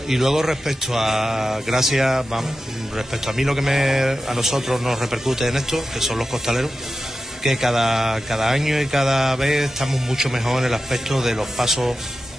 Y luego respecto a, gracias, vamos, respecto a mí lo que me, a nosotros nos repercute en esto, que son los costaleros, que cada, cada año y cada vez estamos mucho mejor en el aspecto de los pasos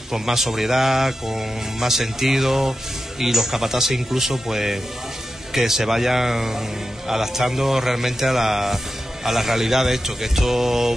con más sobriedad, con más sentido y los capataces incluso pues que se vayan adaptando realmente a la, a la realidad de esto, que esto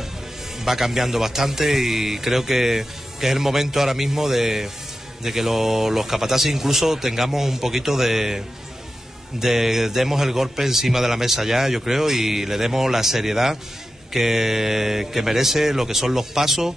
va cambiando bastante y creo que, que es el momento ahora mismo de, de que lo- los capataces incluso tengamos un poquito de, de demos el golpe encima de la mesa ya, yo creo, y le demos la seriedad que, merece lo que son los pasos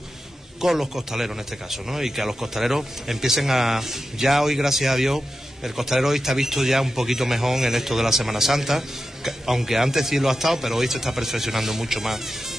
con los costaleros en este caso, ¿no? Y que a los costaleros empiecen a, ya hoy gracias a Dios, el costalero hoy está visto ya un poquito mejor en esto de la Semana Santa, que- aunque antes sí lo ha estado, pero hoy se está perfeccionando mucho más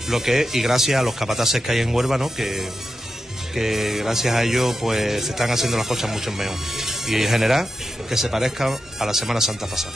lo que es, y gracias a los capataces que hay en Huelva, ¿no? Que, que gracias a ellos pues se están haciendo las cosas mucho mejor. Y en general, que se parezca a la Semana Santa pasada.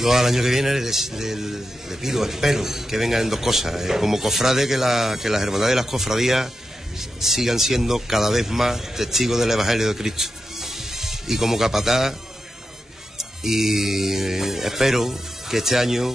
Yo al año que viene le, le- le pido, espero que vengan dos cosas. eh, como cofrade, que, la- que las hermandades y las cofradías sigan siendo cada vez más testigos del Evangelio de Cristo. Y como capataz, y eh, espero que este año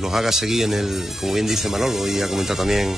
nos haga seguir en el, como bien dice Manolo y ha comentado también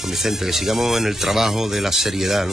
con Vicente, que sigamos en el trabajo de la seriedad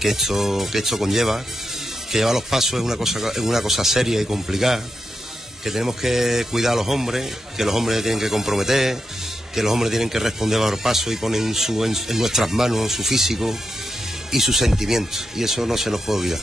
que, esto, que esto conlleva, que llevar los pasos es una cosa, es una cosa seria y complicada que tenemos que cuidar a los hombres, que los hombres tienen que comprometer, que los hombres tienen que responder a los pasos y ponen su, en, nuestras manos su físico y sus sentimientos. Y eso no se nos puede olvidar.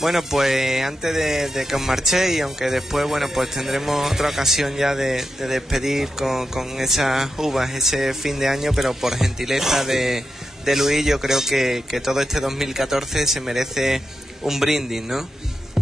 Bueno, pues antes de, de que os marchéis, aunque después, bueno, pues tendremos otra ocasión ya de, de despedir con, con esas uvas ese fin de año, pero por gentileza de, de Luis, yo creo que, que todo este 2014 se merece un brindis, ¿no?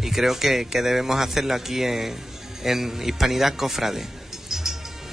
Y creo que, que debemos hacerlo aquí en, en Hispanidad Cofrade.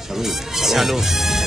Salud. Salud.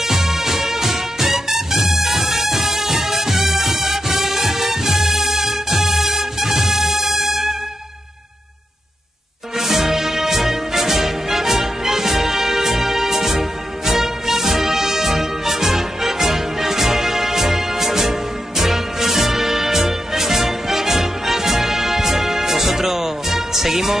Seguimos,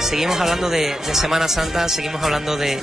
seguimos hablando de, Semana Santa, seguimos hablando de,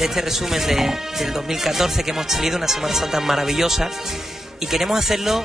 de este resumen de- del 2014 que hemos tenido, una Semana Santa maravillosa, y queremos hacerlo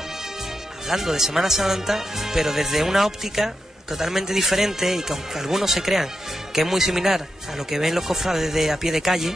hablando de Semana Santa, pero desde una óptica totalmente diferente y que aunque algunos se crean que es muy similar a lo que ven los cofrades de a pie de calle,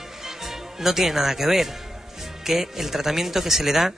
no tiene nada que ver, que el tratamiento que se le da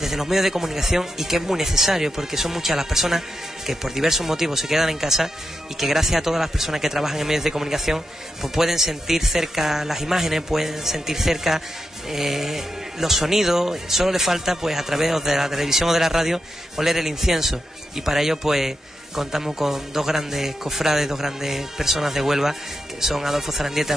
desde los medios de comunicación y que es muy necesario porque son muchas las personas que por diversos motivos se quedan en casa y que gracias a todas las personas que trabajan en medios de comunicación pues pueden sentir cerca las imágenes, pueden sentir cerca eh, los sonidos, solo le falta pues a través de la televisión o de la radio oler el incienso. Y para ello pues contamos con dos grandes cofrades, dos grandes personas de Huelva que son Adolfo Zarandieta,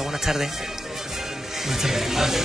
buenas tardes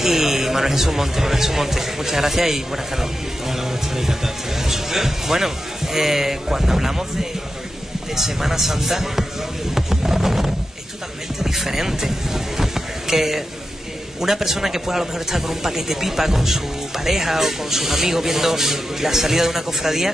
y Manuel Jesús Monte, Manuel Jesús Monte, muchas gracias y buenas tardes. Bueno, eh, cuando hablamos de, de Semana Santa es totalmente diferente que una persona que pueda a lo mejor estar con un paquete pipa con su pareja o con sus amigos viendo la salida de una cofradía,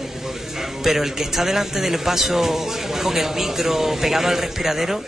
pero el que está delante del paso con el micro pegado al respiradero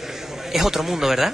es otro mundo, ¿verdad?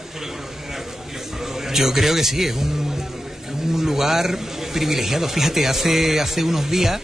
Yo creo que sí, es un, un lugar privilegiado. Fíjate, hace, hace unos días,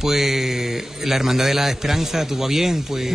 pues la Hermandad de la Esperanza tuvo a bien, pues,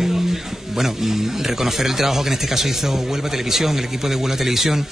bueno, mm, reconocer el trabajo que en este caso hizo Huelva Televisión, el equipo de Huelva Televisión,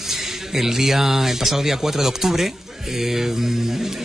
el día, el pasado día 4 de octubre, eh,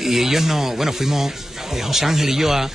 y ellos no, bueno, fuimos eh, José Ángel y yo a,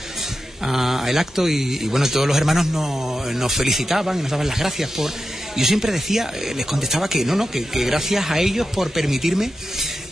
al acto y, y, bueno, todos los hermanos nos, nos felicitaban y nos daban las gracias por... Yo siempre decía, eh, les contestaba que no, no, que, gracias a ellos por permitirme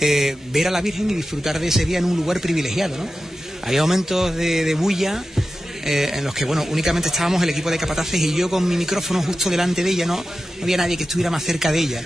eh, ver a la Virgen y disfrutar de ese día en un lugar privilegiado, ¿no? Había momentos de, bulla eh, en los que, bueno, únicamente estábamos el equipo de capataces y yo con mi micrófono justo delante de ella, no, había nadie que estuviera más cerca de ella.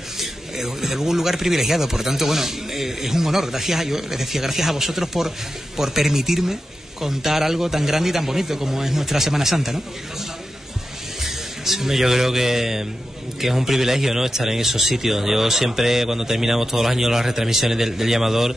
Desde luego un lugar privilegiado, por tanto, bueno, es un honor. Gracias, a, yo les decía, gracias a vosotros por, por permitirme contar algo tan grande y tan bonito como es nuestra Semana Santa, ¿no? Sí, yo creo que, que es un privilegio ¿no? estar en esos sitios. Yo siempre, cuando terminamos todos los años las retransmisiones del, del llamador,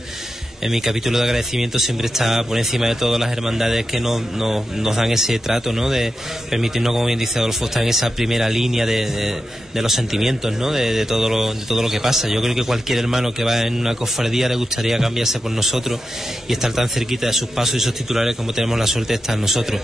en mi capítulo de agradecimiento siempre está por encima de todas las hermandades que nos, nos, nos dan ese trato, ¿no? De permitirnos, como bien dice Adolfo, estar en esa primera línea de, los sentimientos, ¿no? De, todo lo, de todo lo que pasa. Yo creo que cualquier hermano que va en una cofradía le gustaría cambiarse por nosotros y estar tan cerquita de sus pasos y sus titulares como tenemos la suerte de estar nosotros.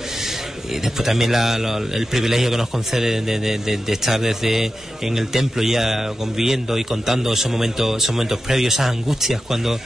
Y después también el privilegio que nos concede de, estar desde en el templo ya conviviendo y contando esos momentos, esos momentos previos, esas angustias cuando,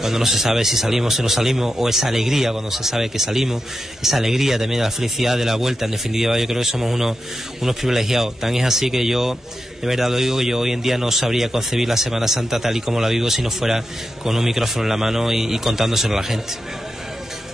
cuando no se sabe si salimos, si no salimos, o esa alegría cuando se sabe que salimos, esa alegría también, la felicidad de la vuelta. En definitiva, yo creo que somos unos, unos privilegiados. Tan es así que yo, de verdad lo digo, yo hoy en día no sabría concebir la Semana Santa tal y como la vivo si no fuera con un micrófono en la mano y, y contándoselo a la gente.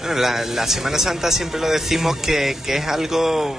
Bueno, la, la Semana Santa siempre lo decimos que, que es algo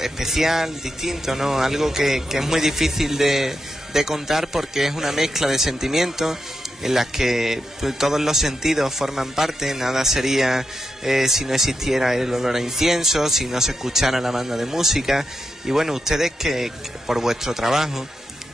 especial, distinto, ¿no? Algo que, que es muy difícil de, de contar porque es una mezcla de sentimientos en las que pues, todos los sentidos forman parte, nada sería eh, si no existiera el olor a incienso, si no se escuchara la banda de música. Y bueno, ustedes que, por vuestro trabajo,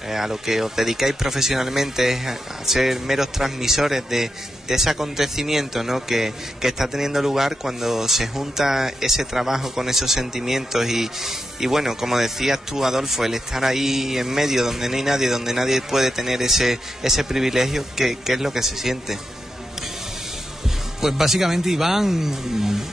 eh, a lo que os dedicáis profesionalmente es a, a ser meros transmisores de ese acontecimiento ¿no? que, que está teniendo lugar cuando se junta ese trabajo con esos sentimientos y, y bueno, como decías tú Adolfo, el estar ahí en medio donde no hay nadie, donde nadie puede tener ese, ese privilegio, ¿qué, qué es lo que se siente? Pues básicamente, Iván,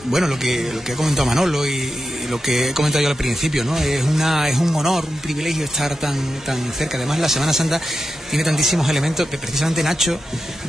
bueno, lo que, lo que ha comentado Manolo y, lo que he comentado yo al principio, ¿no? Es, una, es un honor, un privilegio estar tan, tan cerca. Además, la Semana Santa tiene tantísimos elementos, que precisamente Nacho,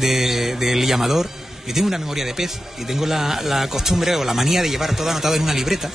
de- del llamador, yo tengo una memoria de pez y tengo la, la costumbre o la manía de llevar todo anotado en una libreta.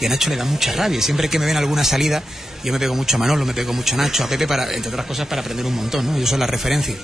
Y a Nacho le da mucha rabia. Siempre que me ven alguna salida, yo me pego mucho a Manolo, me pego mucho a Nacho, a Pepe, para, entre otras cosas, para aprender un montón, ¿no? Yo soy la referencia.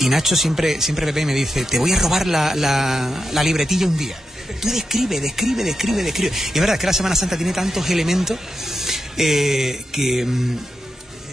Y Nacho siempre, siempre Pepe me dice, te voy a robar la, la, la libretilla un día. Tú describe, describe, describe, describe. Y es verdad que la Semana Santa tiene tantos elementos eh, que mm,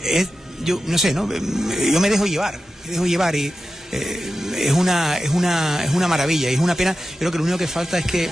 es, yo no sé, ¿no? Yo me dejo llevar, me dejo llevar y eh, es una, es una, es una maravilla y es una pena. Yo creo que lo único que falta es que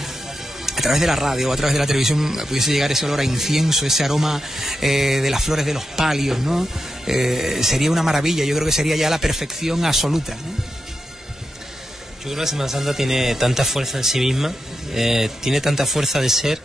a través de la radio o a través de la televisión pudiese llegar ese olor a incienso, ese aroma eh, de las flores de los palios, ¿no? Eh, sería una maravilla, yo creo que sería ya la perfección absoluta, ¿no? Yo creo que la Semana Santa tiene tanta fuerza en sí misma, eh, tiene tanta fuerza de ser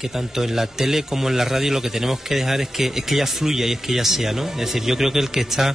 que tanto en la tele como en la radio lo que tenemos que dejar es que, es que ella fluya y es que ella sea, ¿no? Es decir, yo creo que el que está,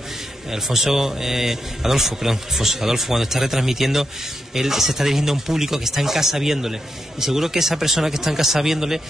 Alfonso, eh, Adolfo, perdón, Alfonso, Adolfo, cuando está retransmitiendo, él se está dirigiendo a un público que está en casa viéndole. Y seguro que esa persona que está en casa viéndole, eh,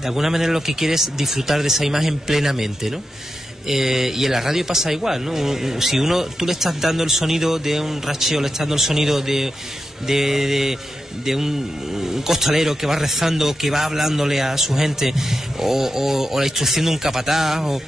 de alguna manera lo que quiere es disfrutar de esa imagen plenamente, ¿no? Eh, y en la radio pasa igual, ¿no? Si uno, tú le estás dando el sonido de un racheo, le estás dando el sonido de, de, un, costalero que va rezando, que va hablándole a su gente, o, o, la instrucción de un capataz, o,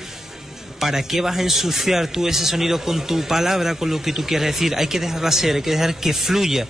¿para qué vas a ensuciar tú ese sonido con tu palabra, con lo que tú quieres decir? Hay que dejarla ser, hay que dejar que fluya.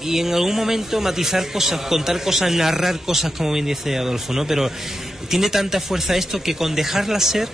Y en algún momento matizar cosas, contar cosas, narrar cosas, como bien dice Adolfo, ¿no? Pero tiene tanta fuerza esto que con dejarla ser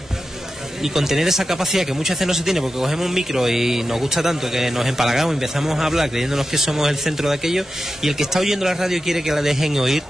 y con tener esa capacidad que muchas veces no se tiene porque cogemos un micro y nos gusta tanto que nos empalagamos y empezamos a hablar creyéndonos que somos el centro de aquello y el que está oyendo la radio quiere que la dejen oír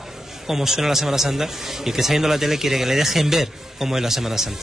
como suena la Semana Santa y el que está viendo la tele quiere que le dejen ver cómo es la Semana Santa.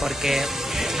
Porque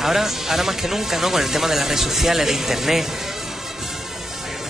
ahora, ahora más que nunca, ¿no? Con el tema de las redes sociales, de internet,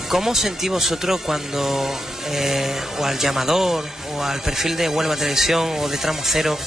¿cómo sentí vosotros cuando eh, o al llamador o al perfil de Huelva Televisión o de Tramo Cero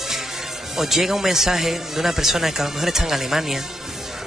os llega un mensaje de una persona que a lo mejor está en Alemania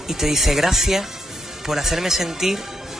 y te dice gracias por hacerme sentir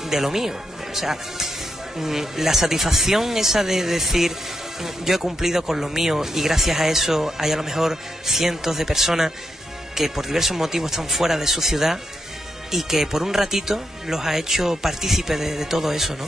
de lo mío. O sea, mm, la satisfacción esa de decir mm, yo he cumplido con lo mío y gracias a eso hay a lo mejor cientos de personas que por diversos motivos están fuera de su ciudad y que por un ratito los ha hecho partícipes de, de todo eso, ¿no?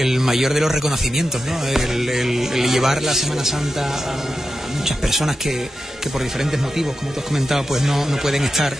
El mayor de los reconocimientos, ¿no? El, llevar la Semana Santa a, muchas personas que, por diferentes motivos, como tú has comentado, pues no, no pueden estar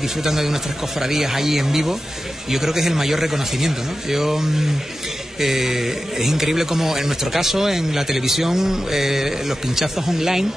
disfrutando de nuestras cofradías allí en vivo, yo creo que es el mayor reconocimiento, ¿no? Yo, mm, eh, es increíble como en nuestro caso, en la televisión, eh, los pinchazos online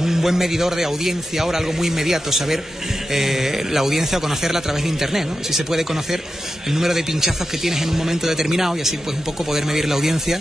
un buen medidor de audiencia ahora, algo muy inmediato, saber eh, la audiencia o conocerla a través de Internet, ¿no? Así se puede conocer el número de pinchazos que tienes en un momento determinado y así pues un poco poder medir la audiencia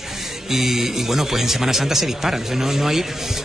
y, bueno, pues en Semana Santa se dispara, no, no hay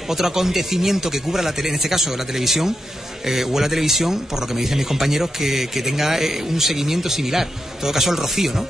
otro acontecimiento que cubra la tele, en este caso la televisión eh, o la televisión, por lo que me dicen mis compañeros, que, tenga eh, un seguimiento similar, en todo caso el Rocío, ¿no?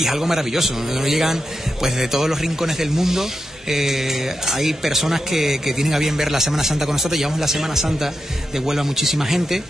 y es algo maravilloso. Nos llegan pues de todos los rincones del mundo eh, hay personas que, tienen a bien ver la Semana Santa con nosotros, llevamos la Semana Santa de Huelva a muchísima gente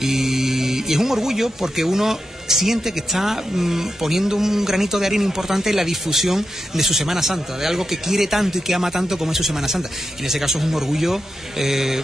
y, es un orgullo porque uno siente que está mm, poniendo un granito de arena importante en la difusión de su Semana Santa, de algo que quiere tanto y que ama tanto como es su Semana Santa. Y en ese caso es un orgullo eh,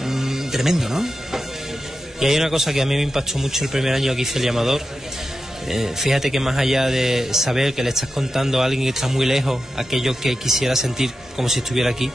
tremendo, ¿no? Y hay una cosa que a mí me impactó mucho el primer año que hice el llamador, eh, fíjate que más allá de saber que le estás contando a alguien que está muy lejos aquello que quisiera sentir como si estuviera aquí,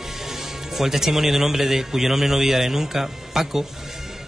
fue el testimonio de un hombre de, cuyo nombre no olvidaré nunca, Paco,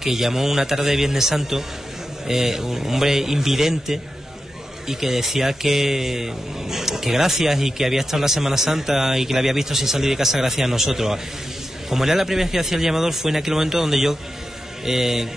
que llamó una tarde de Viernes Santo, eh, un hombre invidente, y que decía que, que gracias y que había estado en la Semana Santa y que le había visto sin salir de casa gracias a nosotros. Como era la primera vez que hacía el llamador, fue en aquel momento donde yo eh,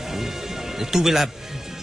tuve la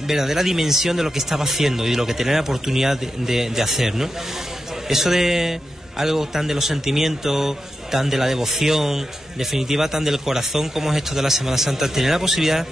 verdadera dimensión de lo que estaba haciendo y de lo que tenía la oportunidad de, hacer, ¿no? Eso de algo tan de los sentimientos, tan de la devoción, definitiva tan del corazón como es esto de la Semana Santa, tener la posibilidad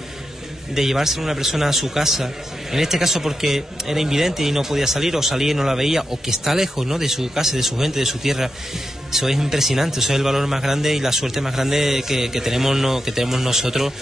de llevarse a una persona a su casa, en este caso porque era invidente y no podía salir, o salía y no la veía, o que está lejos ¿no? de su casa, de su gente, de su tierra, eso es impresionante, eso es el valor más grande y la suerte más grande que, tenemos, que tenemos nosotros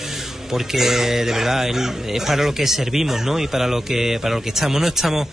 porque de verdad es para lo que servimos, ¿no? Y para lo que para lo que estamos, no estamos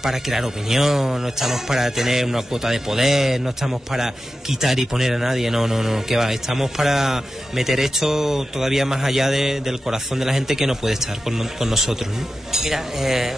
para crear opinión, no estamos para tener una cuota de poder, no estamos para quitar y poner a nadie, no, no, no, que va, estamos para meter esto todavía más allá del corazón de la gente que no puede estar con, nosotros. ¿no? Mira, eh,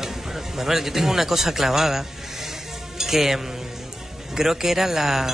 Manuel, yo tengo una cosa clavada que mm, creo que era la,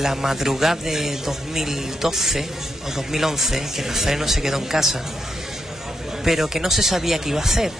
la madrugada de 2012 o 2011, que Nazareno se quedó en casa, pero que no se sabía qué iba a hacer.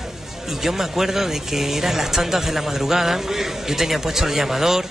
Y yo me acuerdo de que eran las tantas de la madrugada, yo tenía puesto el llamador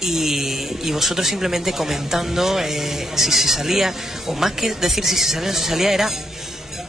y, vosotros simplemente comentando eh, si se salía, o más que decir si se salía o no se salía, era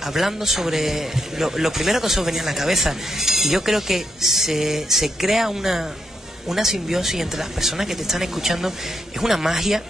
hablando sobre lo, lo, primero que os venía a la cabeza. Y yo creo que se, se crea una, una simbiosis entre las personas que te están escuchando, es una magia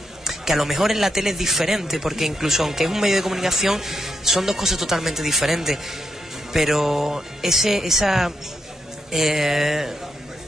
que a lo mejor en la tele es diferente, porque incluso aunque es un medio de comunicación, son dos cosas totalmente diferentes. Pero ese, esa, eh,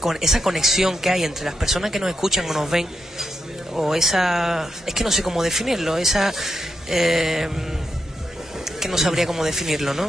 con esa conexión que hay entre las personas que nos escuchan o nos ven, o esa, es que no sé cómo definirlo, esa, eh, que no sabría cómo definirlo, ¿no?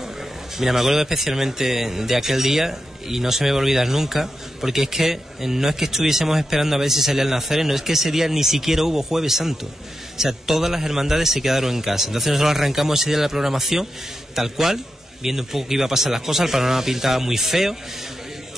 Mira, me acuerdo especialmente de aquel día y no se me va a olvidar nunca, porque es que eh, no es que estuviésemos esperando a ver si salía el Nazareno, es que ese día ni siquiera hubo Jueves Santo. O sea, todas las hermandades se quedaron en casa. Entonces nosotros arrancamos ese día la programación tal cual, viendo un poco que iba a pasar las cosas, el panorama pintaba muy feo.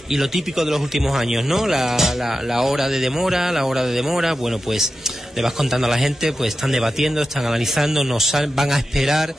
Y lo típico de los últimos años, ¿no? La, la, hora de demora, la hora de demora, bueno, pues le vas contando a la gente, pues están debatiendo, están analizando, nos sal- van a esperar,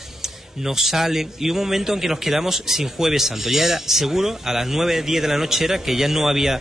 nos salen y un momento en que nos quedamos sin jueves santo. Ya era seguro, a las 9, 10 de la noche era que ya no había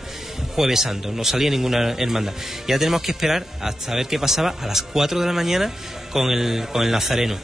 jueves santo, no salía ninguna hermandad. Ya tenemos que esperar hasta ver qué pasaba a las 4 de la mañana con el, con el Nazareno.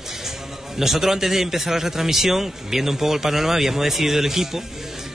Nosotros antes de empezar la retransmisión, viendo un poco el panorama, habíamos decidido el equipo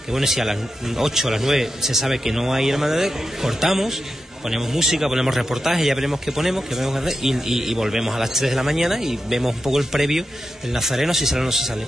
que bueno, si a las 8 o a las 9 se sabe que no hay hermandades, cortamos, ponemos música, ponemos reportajes, ya veremos qué ponemos, qué vamos a hacer, y volvemos a las 3 de la mañana y vemos un poco el previo del Nazareno, si sale o no se sale.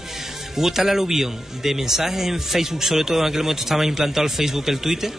Hubo tal aluvión de mensajes en Facebook, sobre todo en aquel momento estaba implantado el Facebook, el Twitter,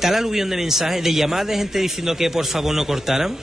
tal aluvión de mensajes, de llamadas de gente diciendo que por favor no cortaran,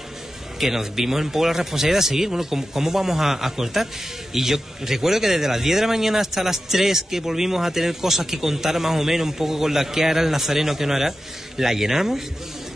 que nos vimos un poco la responsabilidad de seguir, bueno, ¿cómo, cómo vamos a, a cortar? Y yo recuerdo que desde las 10 de la mañana hasta las 3 que volvimos a tener cosas que contar más o menos un poco con la que era el nazareno, que no era, la llenamos.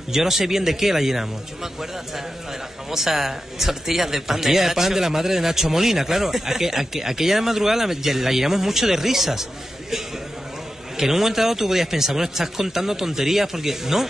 Yo no sé bien de qué la llenamos. Yo me acuerdo hasta la de las famosas tortillas de pan Tortilla de de pan de la madre de Nacho Molina, claro. Aque- aque- aquella madrugada la, la llenamos mucho de risas. Que en un momento dado tú podías pensar, bueno, estás contando tonterías, porque no,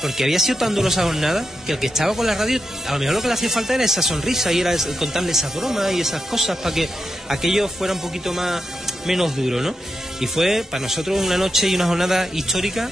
porque había sido tan duro esa jornada que el que estaba con la radio, a lo mejor lo que le hacía falta era esa sonrisa y era contarle esas bromas y esas cosas para que aquello fuera un poquito más menos duro, ¿no? Y fue para nosotros una noche y una jornada histórica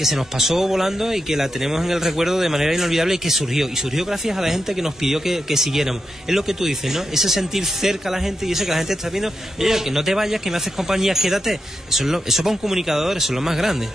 que se nos pasó volando y que la tenemos en el recuerdo de manera inolvidable y que surgió. Y surgió gracias a la gente que nos pidió que, que siguiéramos. Es lo que tú dices, ¿no? Ese sentir cerca a la gente y ese que la gente está viendo, oye, que no te vayas, que me haces compañía, quédate. Eso, es lo, eso para un comunicador, eso es lo más grande.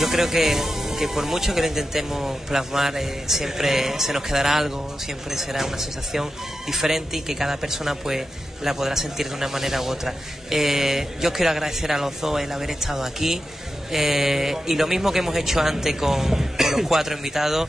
Yo creo que, que por mucho que lo intentemos plasmar, eh, siempre se nos quedará algo, siempre será una sensación diferente y que cada persona pues la podrá sentir de una manera u otra. Eh, yo quiero agradecer a los dos el haber estado aquí eh, y lo mismo que hemos hecho antes con, los cuatro invitados,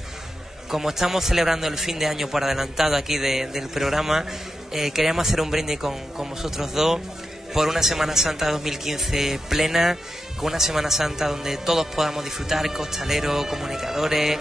como estamos celebrando el fin de año por adelantado aquí de- del programa, eh, queríamos hacer un brindis con, con vosotros dos por una Semana Santa 2015 plena, con una Semana Santa donde todos podamos disfrutar, costaleros, comunicadores,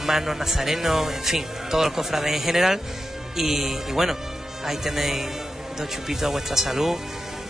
hermanos, nazarenos, en fin, todos los cofrades en general. Y, y bueno, ahí tenéis dos chupitos a vuestra salud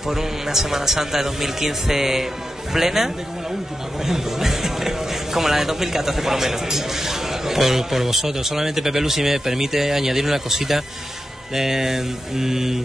por una Semana Santa de 2015 plena, como la de 2014 por lo menos. Por, por vosotros. Solamente Pepe Lu, si me permite añadir una cosita. Eh, mm,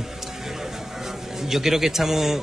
yo creo que estamos,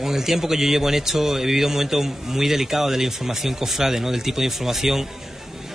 con el tiempo que yo llevo en esto, he vivido un momento muy delicado de la información cofrade, ¿no? del tipo de información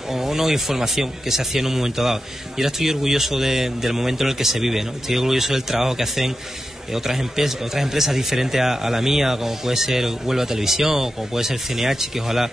o no información que se hacía en un momento dado. Y ahora estoy orgulloso de- del momento en el que se vive, ¿no? estoy orgulloso del trabajo que hacen eh, otras empresas, otras empresas diferentes a, la mía, como puede ser Huelva Televisión, como puede ser CNH, que ojalá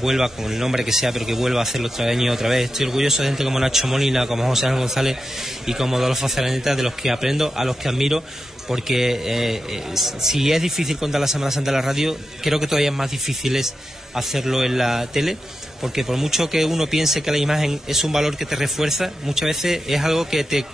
vuelva con el nombre que sea, pero que vuelva a hacerlo otra y otra vez. Estoy orgulloso de gente como Nacho Molina, como José Ángel González y como Adolfo Zaraneta, de los que aprendo, a los que admiro, porque eh, eh, si es difícil contar la Semana Santa en la radio, creo que todavía es más difícil es hacerlo en la tele, porque por mucho que uno piense que la imagen es un valor que te refuerza, muchas veces es algo que te,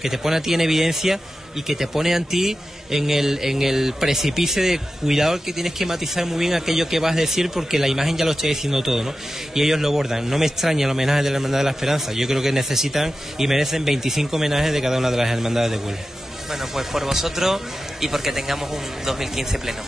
que te pone a ti en evidencia y que te pone a ti en el, en el precipicio de cuidado que tienes que matizar muy bien aquello que vas a decir porque la imagen ya lo está diciendo todo, ¿no? Y ellos lo bordan. No me extraña el homenaje de la Hermandad de la Esperanza. Yo creo que necesitan y merecen 25 homenajes de cada una de las hermandades de Huelva. Bueno, pues por vosotros y porque tengamos un 2015 pleno.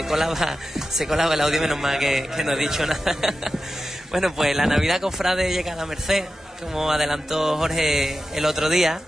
Se, colaba se colaba el audio, menos mal que, no he dicho nada. bueno, pues la Navidad Cofrade llega a la Merced, como adelantó Jorge el otro día.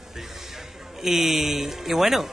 Y, bueno,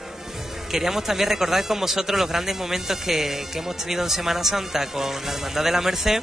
queríamos también recordar con vosotros los grandes momentos que, hemos tenido en Semana Santa con la Hermandad de la Merced,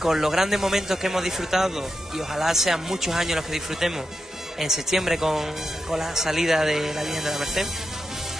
con los grandes momentos que hemos disfrutado y ojalá sean muchos años los que disfrutemos en septiembre con, con la salida de la Virgen de la Merced,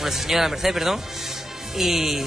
Nuestra Señora de la Merced, perdón, y,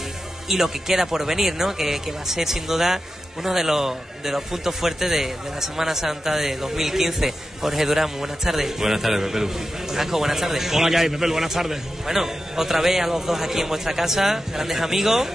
y lo que queda por venir, ¿no? Que, que va a ser sin duda uno de los, de los puntos fuertes de, de la Semana Santa de 2015. Jorge Durán, buenas tardes. Buenas tardes, Pepe Lu. Casco, buenas tardes. Hola, ¿qué hay, Pepe? Buenas tardes. Bueno, otra vez a los dos aquí en vuestra casa, grandes amigos.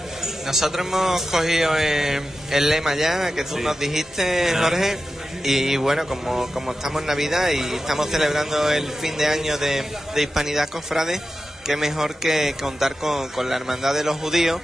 Nosotros hemos cogido eh, el lema ya que tú nos dijiste, Jorge, y bueno, como, como estamos en Navidad y estamos celebrando el fin de año de, de Hispanidad Cofrade, qué mejor que contar con, con la Hermandad de los Judíos,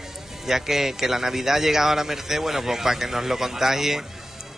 ya que, que la Navidad ha llegado a la Merced, bueno, pues para que nos lo contagie,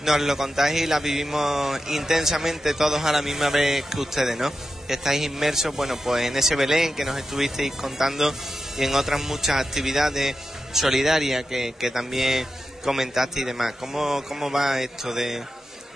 nos lo contagie y la vivimos intensamente todos a la misma vez que ustedes, ¿no? Que estáis inmersos, bueno, pues en ese Belén que nos estuvisteis contando y en otras muchas actividades solidarias que, que también comentaste y demás. ¿Cómo, cómo va esto de,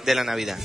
de la Navidad?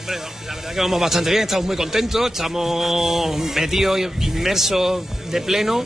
Hombre, la verdad que vamos bastante bien, estamos muy contentos, estamos metidos, inmersos de pleno.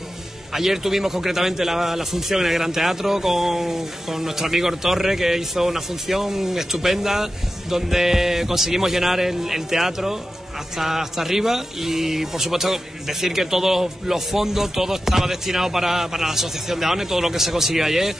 Ayer tuvimos concretamente la, función en el Gran Teatro con, con nuestro amigo Torre, que hizo una función estupenda, donde conseguimos llenar el, el teatro hasta, hasta arriba y, por supuesto, decir que todos los fondos, todo estaba destinado para, para la Asociación de AONE, todo lo que se consiguió ayer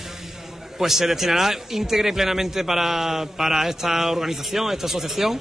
pues se destinará íntegra y plenamente para, para esta organización, esta asociación.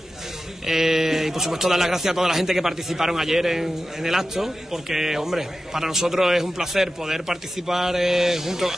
Eh, y por supuesto dar las gracias a toda la gente que participaron ayer en, el acto, porque, hombre, para nosotros es un placer poder participar eh, junto,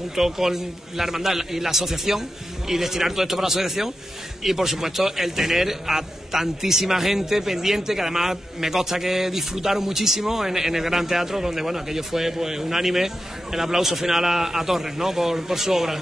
junto con la hermandad y la asociación y destinar todo esto para la asociación y por supuesto el tener a tantísima gente pendiente que además me consta que disfrutaron muchísimo en, el Gran Teatro donde bueno aquello fue pues unánime el aplauso final a, Torres no por, por su obra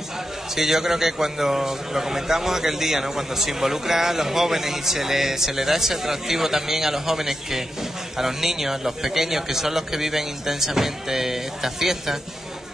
Sí, yo creo que cuando lo comentamos aquel día, ¿no? Cuando se involucra a los jóvenes y se le, se le da ese atractivo también a los jóvenes que a los niños, los pequeños que son los que viven intensamente estas fiestas.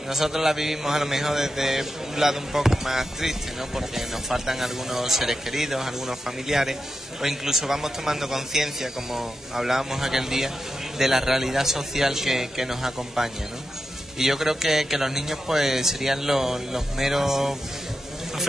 Nosotros las vivimos a lo mejor desde un lado un poco más triste, ¿no? Porque nos faltan algunos seres queridos, algunos familiares, o incluso vamos tomando conciencia, como hablábamos aquel día, de la realidad social que, que nos acompaña, ¿no? Y yo creo que, que los niños pues serían los, los meros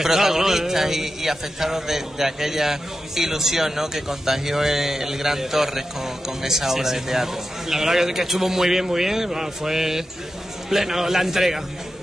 Protagonistas y, y afectados de, de aquella ilusión ¿no? que contagió el, el gran Torres con, con esa obra Sí, de teatro. La verdad que, que estuvo muy bien, muy bien. Bueno, fue pleno la entrega.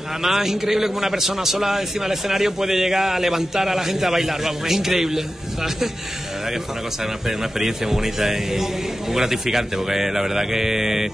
Además es increíble como una persona sola encima del escenario puede llegar a levantar a la gente a bailar. Vamos, es increíble. ¿sabes? La verdad que fue una cosa, una, una experiencia muy bonita y muy gratificante, porque la verdad que,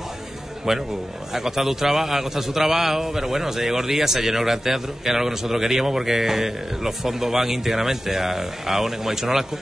bueno, pues, ha costado, ha costado su trabajo, pero bueno, se llegó el día, se llenó el Gran Teatro, que era lo que nosotros queríamos, porque los fondos van íntegramente a, a ONE, como ha dicho Nolasco,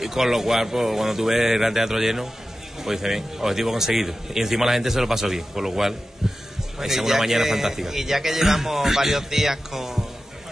y con lo cual, pues, cuando tú ves el Gran Teatro lleno, pues dice bien, objetivo conseguido. Y encima la gente se lo pasó bien, con lo cual, Bueno, esa una mañana que- fantástica. Y ya que llevamos varios días con,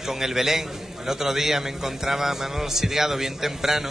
con el Belén, el otro día me encontraba Manolo Siriado bien temprano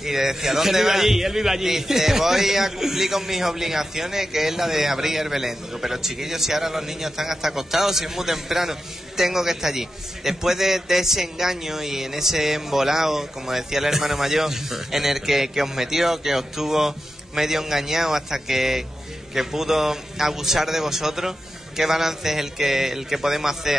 y le decía, ¿dónde vas? allí, él vive allí. Dice, voy a cumplir con mis obligaciones, que es la de abrir el Belén. Digo, pero chiquillos, si ahora los niños están hasta acostados, si es muy temprano, tengo que estar allí. Después de, de ese engaño y en ese embolado, como decía el hermano mayor, en el que, que os metió, que os tuvo medio engañado hasta que, que pudo abusar de vosotros, ¿qué balance es el que, el que podemos hacer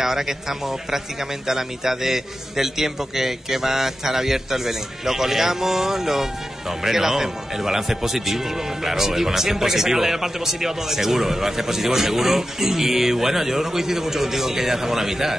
ahora que estamos prácticamente a la mitad de, del tiempo que, que va a estar abierto el Belén? ¿Lo colgamos? Lo, No, hombre, ¿Qué le no, hacemos? el balance es positivo, claro, el balance es Siempre que positivo. sacarle la parte positiva a todo. Seguro, el balance es positivo, seguro. Y bueno, yo no coincido mucho contigo en que ya estamos a la mitad.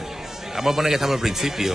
Vamos a poner que estamos al principio,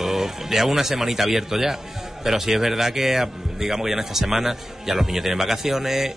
ya una semanita abierto ya. Pero sí es verdad que, digamos que ya en esta semana, ya los niños tienen vacaciones,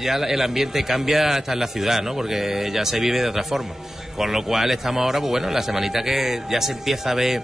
ya el ambiente cambia hasta en la ciudad, ¿no? Porque ya se vive de otra forma. Con lo cual estamos ahora, pues bueno, en la semanita que ya se empieza a ver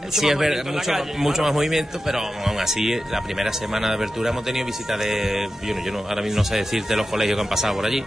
Mucho sí es la mucho, calle, mucho claro. más movimiento, pero aún así, la primera semana de apertura hemos tenido visita de. Yo, no, yo no, ahora mismo no sé decirte los colegios que han pasado por allí,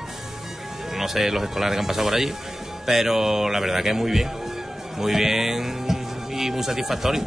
no sé los escolares que han pasado por allí, pero la verdad que muy bien, muy bien y muy satisfactorio.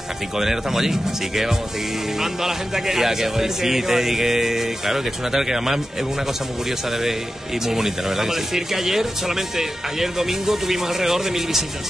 Hasta el 5 de enero estamos allí, así que vamos a seguir. Mando a la gente que, Y a que visite y que, claro, que es una tarde que además es una cosa muy curiosa de ver y muy bonita, la verdad Vamos a sí. decir que ayer, solamente ayer domingo, tuvimos alrededor de mil visitas.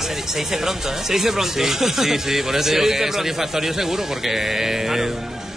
Se, se dice pronto, ¿eh? Se dice pronto. Sí, sí, sí, por eso Se digo que es satisfactorio seguro, porque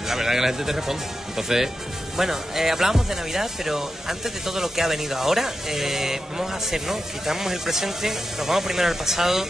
la verdad que la gente te responde. Entonces, Bueno, eh, hablábamos de Navidad, pero antes de todo lo que ha venido ahora, eh, vamos a hacer, ¿no? Quitamos el presente, nos vamos primero al pasado.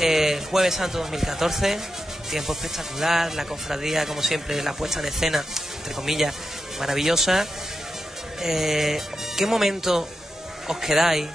Eh, Jueves Santo 2014, tiempo espectacular, la cofradía, como siempre, la puesta en escena, entre comillas, maravillosa. Eh, ¿Qué momento os quedáis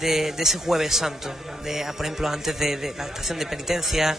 de, ese Jueves Santo? De, ah, por ejemplo, antes de, la estación de penitencia,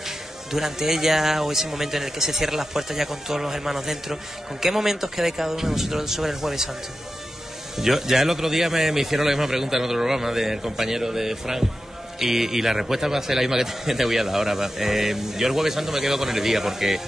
durante ella o ese momento en el que se cierran las puertas ya con todos los hermanos dentro. ¿Con qué momentos quedáis cada uno de vosotros sobre el Jueves Santo? yo ya el otro día me, me hicieron la misma pregunta en otro programa del compañero de Frank. Y, y la respuesta va a ser la misma que te, voy a dar ahora. Eh, yo el Jueves Santo me quedo con el día porque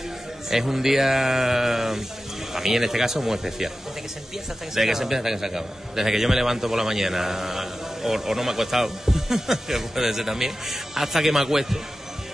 es un día, a mí en este caso, muy especial. Desde que se empieza hasta que se Desde que acaba. se empieza hasta que se acaba. Desde que yo me levanto por la mañana, o, o no me he acostado, que puede ser también, hasta que me acuesto,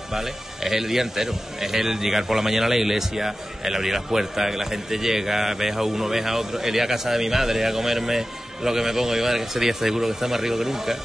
¿vale? Es el día entero. Es el llegar por la mañana a la iglesia, el abrir las puertas, que la gente llega, ves a uno, ves a otro, el ir a casa de mi madre a comerme lo que me pongo mi madre, que ese día seguro que está más rico que nunca.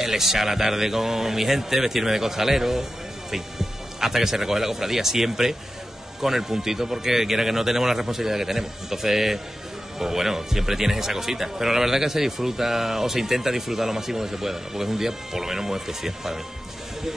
El echar la tarde con mi gente, vestirme de costalero, en fin, hasta que se recoge la cofradía, siempre con el puntito porque quiera que no tenemos la responsabilidad que tenemos. Entonces, pues bueno, siempre tienes esa cosita. Pero la verdad que se disfruta o se intenta disfrutar lo máximo que se pueda, ¿no? porque es un día por lo menos muy especial para mí.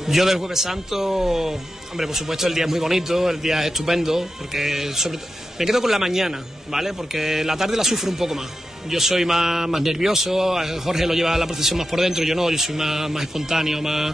Yo del Jueves Santo, hombre, por supuesto el día es muy bonito, el día es estupendo, porque sobre me quedo con la mañana, ¿vale? Porque la tarde la sufro un poco más. Yo soy más, más nervioso, eh, Jorge lo lleva la procesión más por dentro, yo no, yo soy más, más espontáneo, más,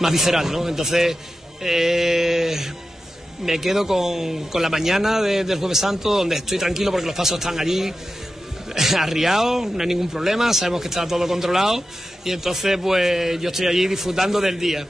más visceral, ¿no? Entonces, eh, me quedo con, con la mañana de- del Jueves Santo, donde estoy tranquilo porque los pasos están allí arriados, no hay ningún problema, sabemos que está todo controlado y entonces pues yo estoy allí disfrutando del día.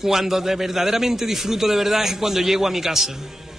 Cuando de verdaderamente disfruto de verdad es cuando llego a mi casa.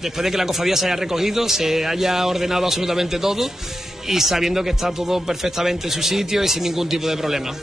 Después de que la cofradía se haya recogido, se haya ordenado absolutamente todo y sabiendo que está todo perfectamente en su sitio y sin ningún tipo de problema.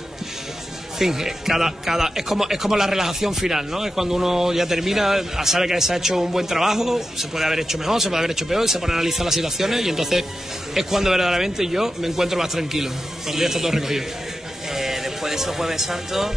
Fin, eh, cada, cada, es, como, es como la relajación final, ¿no? Es cuando uno ya termina, sabe que se ha hecho un buen trabajo, se puede haber hecho mejor, se puede haber hecho peor, se pone a analizar las situaciones y entonces es cuando verdaderamente yo me encuentro más tranquilo, cuando ya está todo recogido. Eh, después de ese Jueves Santo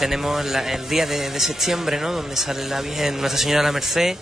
tenemos la- el día de, de septiembre, ¿no? Donde sale la Virgen Nuestra Señora la Merced.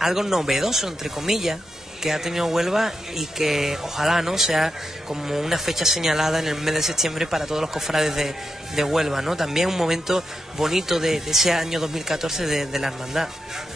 Algo novedoso, entre comillas, que ha tenido Huelva y que ojalá no sea como una fecha señalada en el mes de septiembre para todos los cofrades de, Huelva, ¿no? También un momento bonito de, ese año 2014 de, de la hermandad.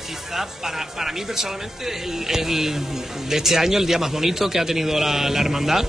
Quizá para, para mí personalmente el, de este año el día más bonito que ha tenido la, la hermandad,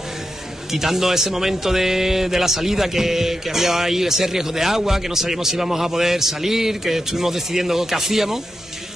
quitando ese momento de, de la salida que, que había ahí ese riesgo de agua, que no sabíamos si íbamos a poder salir, que estuvimos decidiendo qué hacíamos.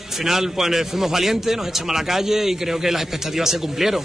Al final pues fuimos valientes, nos echamos a la calle y creo que las expectativas se cumplieron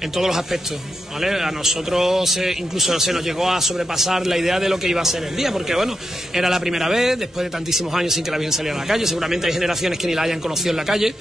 en todos los aspectos. ¿vale? A nosotros se- incluso se nos llegó a sobrepasar la idea de lo que iba a ser el día, porque bueno, era la primera vez, después de tantísimos años sin que la Virgen saliera a la calle, seguramente hay generaciones que ni la hayan conocido en la calle.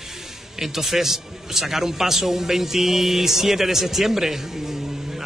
Entonces, sacar un paso un 27 de septiembre,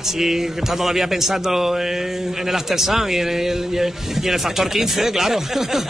así que está todavía pensando en, en el After Sun y en el, y en- y en el factor 15, claro.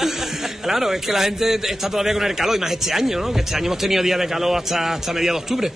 claro, es que la gente está todavía con el calor, y más este año, ¿no? Que este año hemos tenido días de calor hasta, hasta mediados de octubre.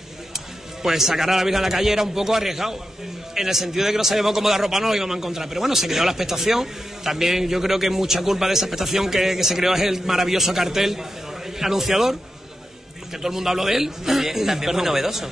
Pues sacar a la Virgen a la calle era un poco arriesgado, en el sentido de que no sabíamos cómo de ropa nos íbamos a encontrar. Pero bueno, se creó la expectación. También yo creo que mucha culpa de esa expectación que, que se creó es el maravilloso cartel anunciador, que todo el mundo habló de él. También, también muy novedoso.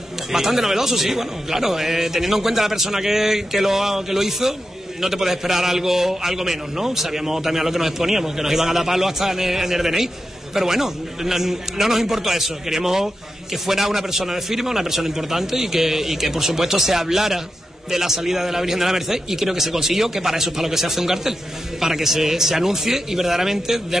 Bastante novedoso, sí, bueno, claro. eh, teniendo en cuenta la persona que, que lo, que lo hizo, no te puedes esperar algo, algo menos, ¿no? Sabíamos también a lo que nos exponíamos, que nos iban a taparlo hasta en el, en el DNI. Pero bueno, no, no nos importó eso. Queríamos que fuera una persona de firma, una persona importante y que, y que por supuesto se hablara de la salida de la Virgen de la Merced y creo que se consiguió que para eso es para lo que se hace un cartel, para que se, se anuncie y verdaderamente de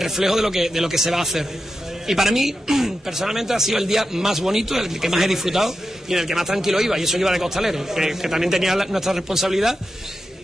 reflejo de lo que de lo que se va a hacer. Y para mí, personalmente, ha sido el día más bonito, el que más he disfrutado y en el que más tranquilo iba. Y eso iba de costalero, que, también tenía nuestra responsabilidad.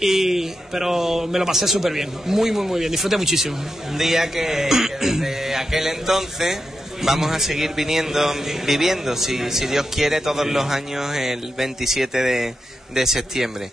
Y, pero me lo pasé súper bien, muy, muy, muy bien. Disfruté muchísimo. Un día que, que desde aquel entonces vamos a seguir viniendo, viviendo, si, si Dios quiere, todos los años el 27 de, de septiembre.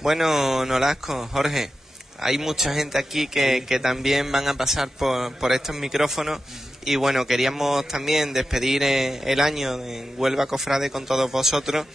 Bueno, Nolasco, Jorge, hay mucha gente aquí que, que también van a pasar por, por estos micrófonos y bueno, queríamos también despedir eh, el año en Huelva Cofrade con todos vosotros.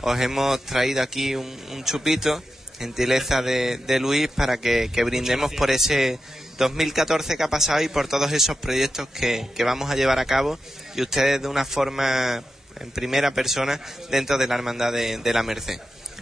Os hemos traído aquí un, un chupito gentileza de, de Luis para que, que brindemos por ese 2014 que ha pasado y por todos esos proyectos que, que vamos a llevar a cabo y ustedes de una forma en primera persona dentro de la Hermandad de, de la Merced.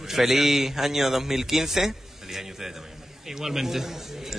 Feliz año 2015 Feliz año ustedes también. Igualmente.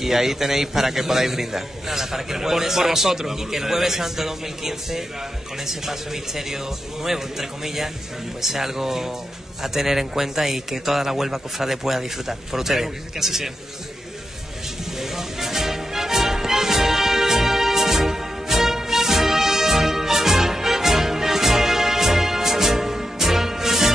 y ahí tenéis para que podáis brindar. Nada, para que el Por- jueves por Santo- vosotros. y que el jueves santo 2015 con ese paso misterio nuevo entre comillas pues sea algo a tener en cuenta y que toda la Huelva cofrade pueda disfrutar por ustedes Que así sea.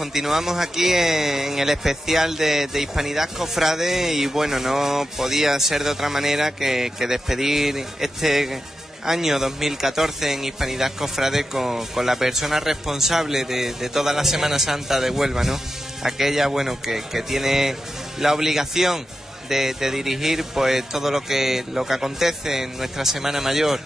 Continuamos aquí en el especial de, Hispanidad Cofrade y bueno, no podía ser de otra manera que, despedir este año 2014 en Hispanidad Cofrade con, la persona responsable de, toda la Semana Santa de Huelva, ¿no? Aquella, bueno, que, que tiene la obligación de, de dirigir pues todo lo que, lo que acontece en nuestra Semana Mayor,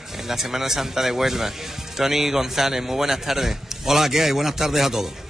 en la Semana Santa de Huelva. Tony González, muy buenas tardes. Hola, ¿qué hay? Buenas tardes a todos.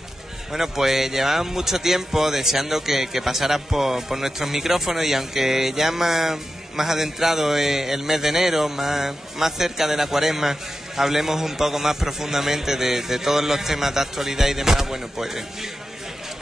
Bueno, pues llevaban mucho tiempo deseando que, que pasaras por, por nuestros micrófonos y aunque ya más, adentrado eh, el mes de enero, más, más cerca de la cuaresma, hablemos un poco más profundamente de, de todos los temas de actualidad y demás, bueno, pues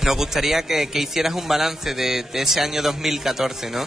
nos gustaría que, que hicieras un balance de, de ese año 2014, ¿no?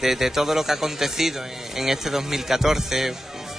De, de todo lo que ha acontecido en, en este 2014,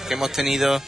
que hemos tenido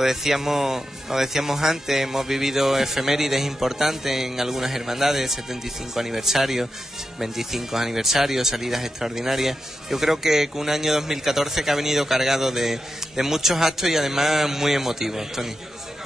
lo decíamos, lo decíamos antes, hemos vivido efemérides importantes en algunas hermandades, 75 aniversarios, 25 aniversarios, salidas extraordinarias. Yo creo que un año 2014 que ha venido cargado de, de muchos actos y además muy emotivos, Tony.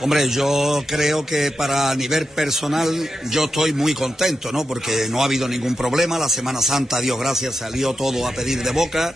Hombre, yo creo que para nivel personal yo estoy muy contento, ¿no? Porque no ha habido ningún problema. La Semana Santa, Dios gracias, salió todo a pedir de boca.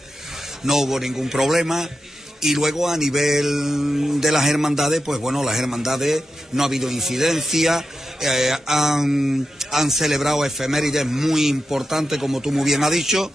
No hubo ningún problema. Y luego a nivel de las hermandades, pues bueno, las hermandades no ha habido incidencia, eh, han, celebrado efemérides muy importantes, como tú muy bien has dicho,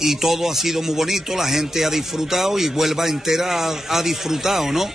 y todo ha sido muy bonito, la gente ha disfrutado y Huelva entera ha, ha disfrutado, ¿no?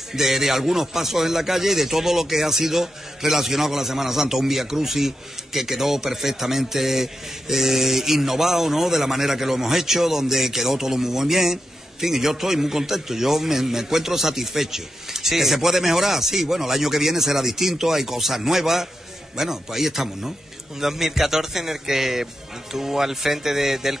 De, de algunos pasos en la calle y de todo lo que ha sido relacionado con la Semana Santa. Un Via Crucis que quedó perfectamente eh, innovado, ¿no? De la manera que lo hemos hecho, donde quedó todo muy bien. En fin, yo estoy muy contento, yo me, me encuentro satisfecho. Sí. ¿Que se puede mejorar? Sí, bueno, el año que viene será distinto, hay cosas nuevas. Bueno, pues ahí estamos, ¿no? Un 2014 en el que tú al frente de- del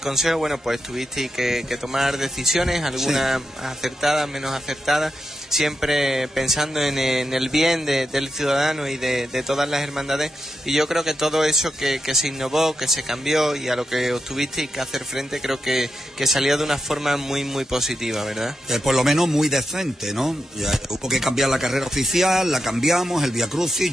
Consejo, bueno, pues tuviste que, que tomar decisiones, algunas acertadas, menos acertadas, siempre pensando en, en el bien de- del ciudadano y de, de todas las hermandades. Y yo creo que todo eso que, que se innovó, que se cambió y a lo que os tuvisteis que hacer frente, creo que, que salió de una forma muy, muy positiva, ¿verdad? Eh, por lo menos muy decente, ¿no? Ya hubo que cambiar la carrera oficial, la cambiamos, el Via Crucis,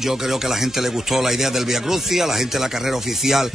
yo creo que a la gente le gustó la idea del Via Crucis, a la gente la carrera oficial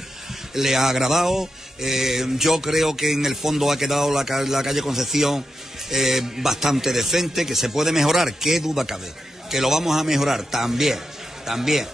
le ha agradado, Eh, yo creo que en el fondo ha quedado la, la calle Concepción eh, bastante decente, que se puede mejorar, qué duda cabe, que lo vamos a mejorar también, también.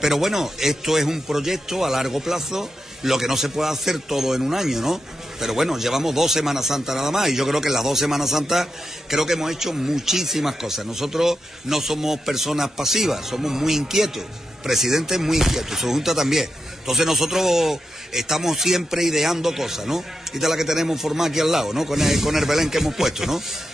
Pero bueno, esto es un proyecto a largo plazo, lo que no se puede hacer todo en un año, ¿no? Pero bueno, llevamos dos Semanas Santas nada más y yo creo que en las dos Semanas Santas creo que hemos hecho muchísimas cosas. Nosotros no somos personas pasivas, somos muy inquietos. Presidente es muy inquieto, su junta también. Entonces nosotros estamos siempre ideando cosas, ¿no? Esta es la que tenemos formada aquí al lado, ¿no? Con el, con el Belén que hemos puesto, ¿no?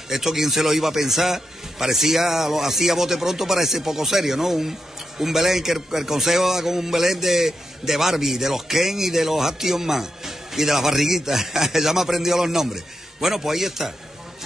Esto quién se lo iba a pensar, parecía, lo hacía bote pronto para ese poco serio, ¿no? Un, un Belén, que el, el consejo haga con un Belén de, de Barbie, de los Ken y de los Action Man y de las barriguitas. ya me aprendió los nombres. Bueno, pues ahí está.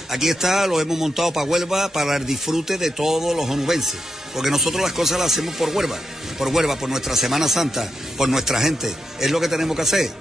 Aquí está, lo hemos montado para Huelva, para el disfrute de todos los onubenses. Porque nosotros las cosas las hacemos por Huelva, por Huelva, por nuestra Semana Santa, por nuestra gente. Es lo que tenemos que hacer.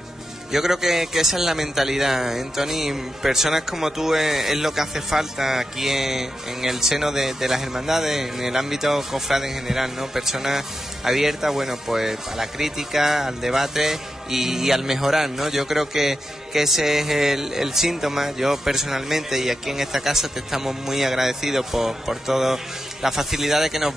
Yo creo que, esa es la mentalidad, Anthony. Personas como tú es, lo que hace falta aquí en, en el seno de, de las hermandades, en el ámbito cofrade en general, ¿no? Personas abiertas, bueno, pues a la crítica, al debate y, al mejorar, ¿no? Yo creo que, que ese es el, el síntoma. Yo personalmente y aquí en esta casa te estamos muy agradecidos por, por todo las facilidades que nos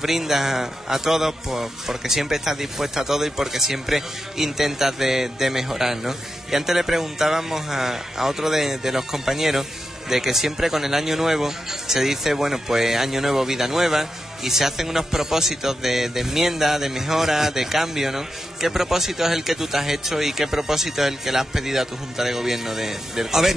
brindas a, todos, por- porque siempre estás dispuesto a todo y porque siempre intentas de, mejorar, ¿no? Y antes le preguntábamos a, a otro de los compañeros de que siempre con el año nuevo se dice, bueno, pues año nuevo, vida nueva, y se hacen unos propósitos de, de enmienda, de mejora, de cambio, ¿no? ¿Qué propósito es el que tú te has hecho y qué propósito es el que le has pedido a tu Junta de Gobierno de, del A ver,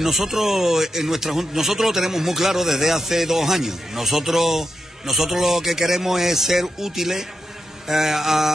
nosotros en nuestra nosotros lo tenemos muy claro desde hace dos años. Nosotros nosotros lo que queremos es ser útiles eh,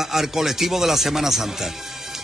al colectivo de la Semana Santa.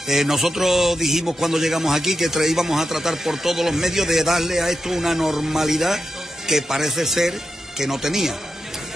Eh, nosotros dijimos cuando llegamos aquí que íbamos a tratar por todos los medios de darle a esto una normalidad que parece ser que no tenía.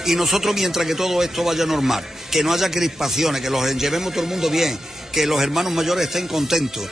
Y nosotros mientras que todo esto vaya normal, que no haya crispaciones, que los llevemos todo el mundo bien, que los hermanos mayores estén contentos,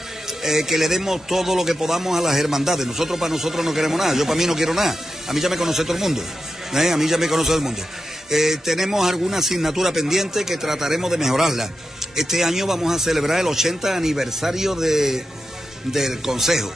eh, que le demos todo lo que podamos a las hermandades. Nosotros para nosotros no queremos nada, yo para mí no quiero nada. A mí ya me conoce todo el mundo, ¿eh? a mí ya me conoce todo el mundo. Tenemos alguna asignatura pendiente que trataremos de mejorarla. Este año vamos a celebrar el 80 aniversario de, del Consejo,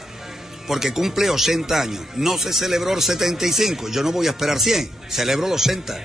porque cumple 80 años. No se celebró el 75, yo no voy a esperar 100, celebro el 80.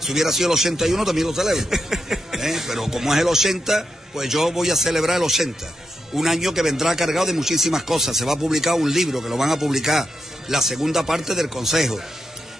Si hubiera sido el 81 también lo celebro. ¿eh? Pero como es el 80, pues yo voy a celebrar el 80. Un año que vendrá cargado de muchísimas cosas. Se va a publicar un libro que lo van a publicar, la segunda parte del Consejo.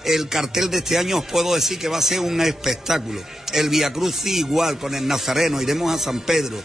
El cartel de este año os puedo decir que va a ser un espectáculo. El Via Crucis igual, con el Nazareno, iremos a San Pedro.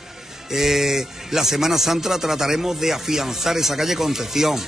Eh, la Semana Santa trataremos de afianzar esa calle Concepción.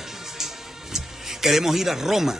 Queremos ir a Roma,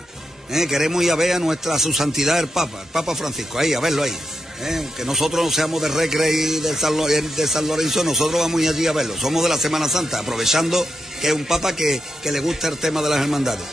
¿eh? queremos ir a ver a nuestra su santidad el Papa, el Papa Francisco, ahí, a verlo ahí. ¿eh? Que nosotros no seamos de Recre y de San, Lo- de San Lorenzo, nosotros vamos a ir allí a verlo. Somos de la Semana Santa, aprovechando que es un Papa que, que le gusta el tema de las hermandades.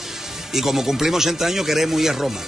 Y como cumplimos 80 años, queremos ir a Roma.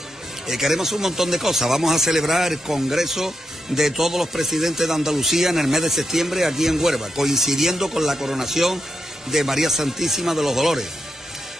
Eh, queremos un montón de cosas. Vamos a celebrar el Congreso de todos los presidentes de Andalucía en el mes de septiembre aquí en Huelva, coincidiendo con la coronación de María Santísima de los Dolores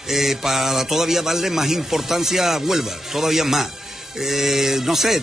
eh, para todavía darle más importancia a Huelva, todavía más. Eh, no sé,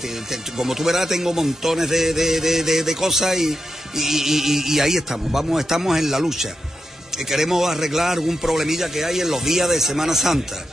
como tú verás, tengo montones de, de- de- cosas y, y- y- ahí estamos, vamos, estamos en la lucha. Queremos arreglar algún problemilla que hay en los días de Semana Santa.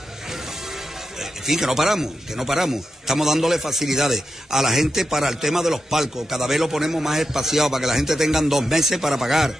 En fin, que no paramos, que no paramos. Estamos dándole facilidades a la gente para el tema de los palcos. Cada vez lo ponemos más espaciado para que la gente tenga dos meses para pagar.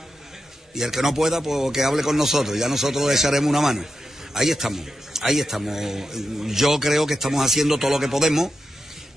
Y el que no pueda, pues que hable con nosotros. Ya nosotros le echaremos una mano. Ahí estamos, ahí estamos. Yo creo que estamos haciendo todo lo que podemos,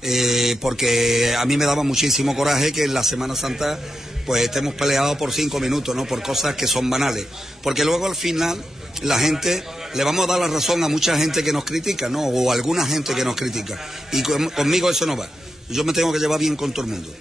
eh, porque a mí me daba muchísimo coraje que en la Semana Santa pues estemos peleados por cinco minutos, ¿no? Por cosas que son banales. Porque luego al final la gente, le vamos a dar la razón a mucha gente que nos critica, ¿no? O a alguna gente que nos critica. Y con- conmigo eso no va. Yo me tengo que llevar bien con todo el mundo.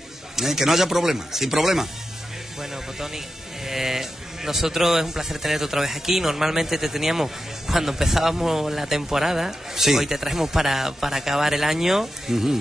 ¿eh? Que no haya problema, sin problema. Bueno, pues Tony, eh, nosotros es un placer tenerte otra vez aquí. Normalmente te teníamos cuando empezábamos la temporada. Sí. Hoy te traemos para, para acabar el año.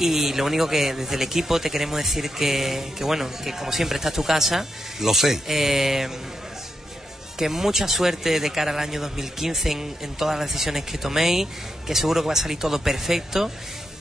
Y lo único que desde el equipo te queremos decir que, que bueno, que como siempre esta es tu casa. Lo sé. Eh, que mucha suerte de cara al año 2015 en, en todas las decisiones que toméis, que seguro que va a salir todo perfecto.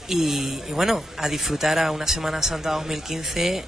Y, bueno, a disfrutar a una Semana Santa 2015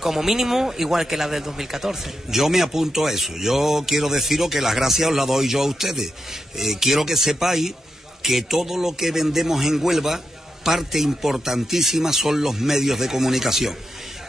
como mínimo igual que la del 2014. Yo me apunto a eso. Yo quiero deciros que las gracias os las doy yo a ustedes. Eh, quiero que sepáis que todo lo que vendemos en Huelva, parte importantísima son los medios de comunicación.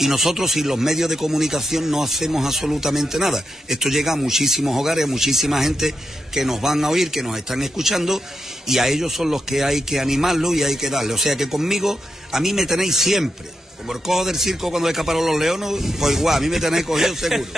Y nosotros sin los medios de comunicación no hacemos absolutamente nada. Esto llega a muchísimos hogares, a muchísima gente que nos van a oír, que nos están escuchando, y a ellos son los que hay que animarlo y hay que darle. O sea que conmigo, a mí me tenéis siempre Como el cojo del circo cuando escaparon los leones, pues igual, a mí me tenéis cogido seguro.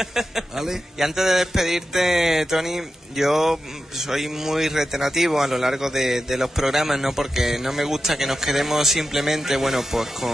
¿Vale? Y antes de despedirte, Tony, yo soy muy reiterativo a lo largo de, los programas, ¿no? Porque no me gusta que nos quedemos simplemente, bueno, pues con,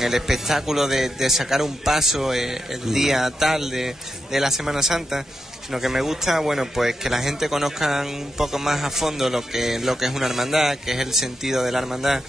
el espectáculo de, de sacar un paso eh, el día tal de, de la Semana Santa, sino que me gusta, bueno, pues que la gente conozca un poco más a fondo lo que, lo que es una hermandad, que es el sentido de la hermandad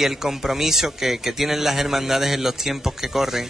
y el compromiso que, tienen las hermandades en los tiempos que corren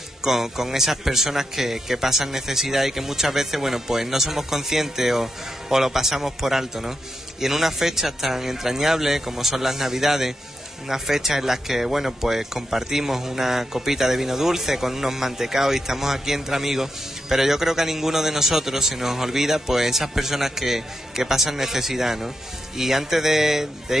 con, con esas personas que, pasan necesidad y que muchas veces, bueno, pues no somos conscientes o, o lo pasamos por alto, ¿no? Y en unas fechas tan entrañables como son las Navidades, unas fechas en las que, bueno, pues compartimos una copita de vino dulce con unos mantecados y estamos aquí entre amigos, pero yo creo que a ninguno de nosotros se nos olvida, pues, esas personas que, que pasan necesidad, ¿no? Y antes de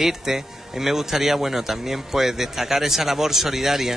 irte, a mí me gustaría, bueno, también, pues, destacar esa labor solidaria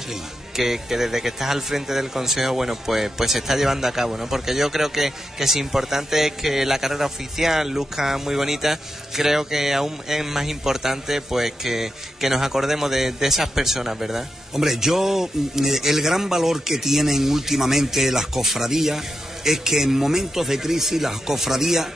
que, que desde que estás al frente del Consejo, bueno, pues, pues se está llevando a cabo, ¿no? Porque yo creo que, que es importante que la carrera oficial luzca muy bonita, creo que aún es más importante, pues, que, que nos acordemos de, de esas personas, ¿verdad? Hombre, yo, mm, el gran valor que tienen últimamente las cofradías es que en momentos de crisis las cofradías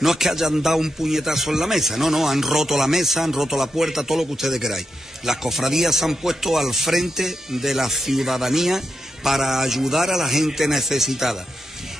no es que hayan dado un puñetazo en la mesa, no, no, han roto la mesa, han roto la puerta, todo lo que ustedes queráis. Las cofradías se han puesto al frente de la ciudadanía para ayudar a la gente necesitada.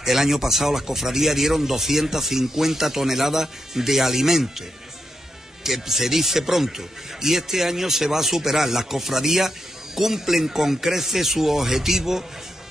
El año pasado las cofradías dieron 250 toneladas de alimentos, que se dice pronto, y este año se va a superar. Las cofradías cumplen con creces su objetivo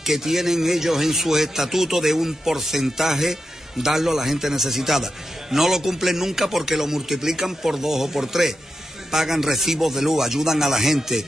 que tienen ellos en su estatuto de un porcentaje darlo a la gente necesitada. No lo cumplen nunca porque lo multiplican por dos o por tres. Pagan recibos de luz, ayudan a la gente.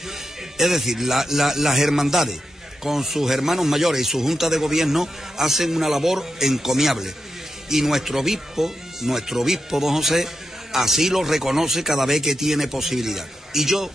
Es decir, la- la- las hermandades con sus hermanos mayores y su junta de gobierno hacen una labor encomiable. Y nuestro obispo, nuestro obispo, don José, así lo reconoce cada vez que tiene posibilidad. Y yo,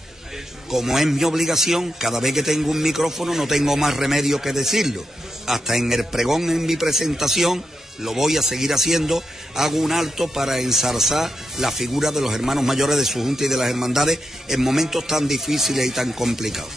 como es mi obligación, cada vez que tengo un micrófono no tengo más remedio que decirlo. Hasta en el pregón en mi presentación lo voy a seguir haciendo, hago un alto para ensalzar la figura de los hermanos mayores de su junta y de las hermandades en momentos tan difíciles y tan complicados.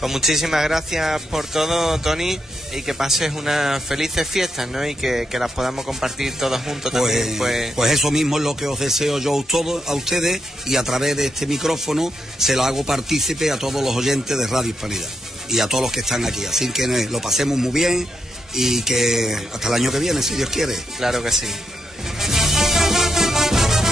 Pues muchísimas gracias por todo, Tony, y que pases unas felices fiestas, ¿no? Y que, que las podamos compartir todos juntos también, pues... Pues eso mismo es lo que os deseo yo a todos- a ustedes y a través de este micrófono se lo hago partícipe a todos los oyentes de Radio Hispanidad y a todos los que están aquí. Así que eh, lo pasemos muy bien y que hasta el año que viene, si Dios quiere. Claro que sí.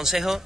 Presidente del Consejo,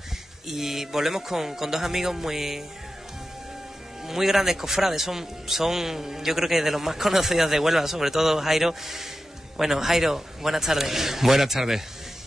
y volvemos con, con dos amigos muy muy grandes cofrades. Son, son, yo creo que de los más conocidos de Huelva, sobre todo Jairo. Bueno, Jairo, buenas tardes. Buenas tardes.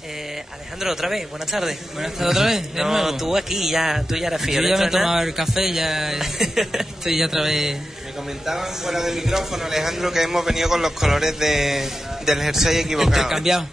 Eh, Alejandro, otra vez, buenas tardes. Buenas tardes otra vez, de No, nuevo. tú aquí ya, tú ya eres Yo fiel. ya me he tomado el café, ya estoy ya otra vez. Me comentaban fuera de micrófono, Alejandro, que hemos venido con los colores de, del jersey equivocado. Intercambiado.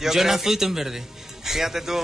Yo Yo, en azul y tú en verde. Fíjate tú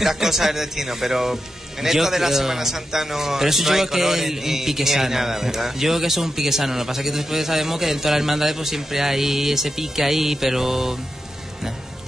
las cosas del destino, pero En Yo esto de la creo- Semana Santa no, Pero eso no yo hay creo que es un pique sano. nada, ¿verdad? Yo creo que eso es un pique sano. Lo que pasa es que después sabemos que dentro de la hermandad pues siempre hay ese pique ahí, pero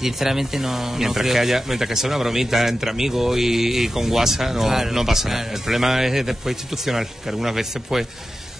sinceramente no, no Mientras creo. que haya, mientras que sea una bromita entre amigos y, y con WhatsApp no, Claro, no pasa nada. El problema es después institucional, que algunas veces pues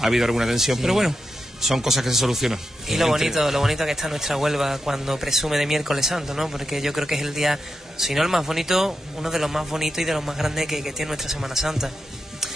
ha habido alguna tensión, pero bueno, son cosas que se solucionan. Y lo bonito, lo bonito que está nuestra Huelva cuando presume de miércoles santo, ¿no? Porque yo creo que es el día, si no el más bonito, uno de los más bonitos y de los más grandes que, que tiene nuestra Semana Santa.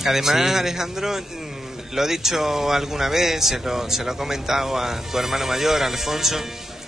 Además, Sí. Alejandro, mm, lo he dicho alguna vez, se lo, se lo he comentado a tu hermano mayor, Alfonso,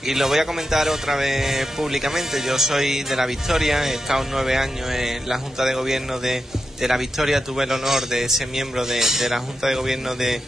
y lo voy a comentar otra vez públicamente. Yo soy de La Victoria, he estado nueve años en la Junta de Gobierno de, de La Victoria, tuve el honor de ser miembro de, de la Junta de Gobierno de,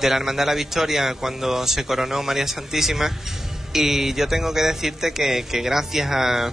de la Hermandad de la Victoria cuando se coronó María Santísima, y yo tengo que decirte que, que gracias a,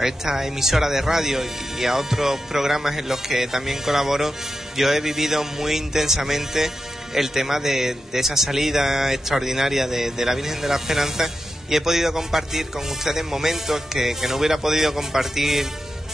a esta emisora de radio y a otros programas en los que también colaboro, yo he vivido muy intensamente el tema de, de esa salida extraordinaria de, de la Virgen de la Esperanza y he podido compartir con ustedes momentos que, que no hubiera podido compartir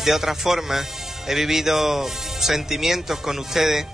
de otra forma. He vivido sentimientos con ustedes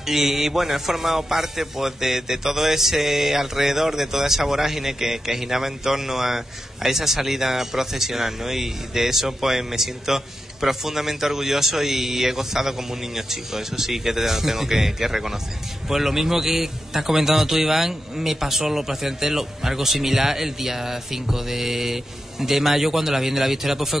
y, bueno, he formado parte pues de, todo ese alrededor, de toda esa vorágine que, que giraba en torno a, a esa salida procesional, ¿no? Y de eso pues me siento profundamente orgulloso y he gozado como un niño chico, eso sí que te lo tengo que, que reconocer. Pues lo mismo que estás comentando tú, Iván, me pasó lo lo- algo similar el día 5 de, de mayo cuando la Virgen de la Victoria pues fue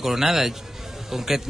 coronada.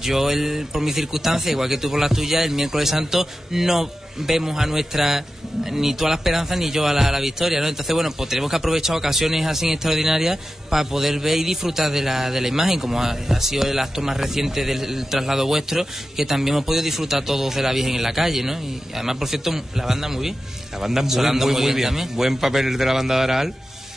Yo, el, por mis circunstancias, igual que tú por las tuyas, el miércoles santo no vemos a nuestra, ni tú a la esperanza ni yo a la, a la victoria, ¿no? Entonces, bueno, pues tenemos que aprovechar ocasiones así extraordinarias para poder ver y disfrutar de la, de la imagen, como ha, ha sido el acto más reciente del el traslado vuestro, que también hemos podido disfrutar todos de la Virgen en la calle, ¿no? Y además, por cierto, la banda muy bien. La banda muy, muy, muy muy bien bien. también. Buen papel de la banda de Aral,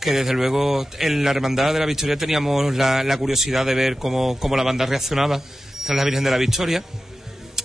que desde luego en la Hermandad de la Victoria teníamos la, la curiosidad de ver cómo, cómo la banda reaccionaba tras la Virgen de la Victoria.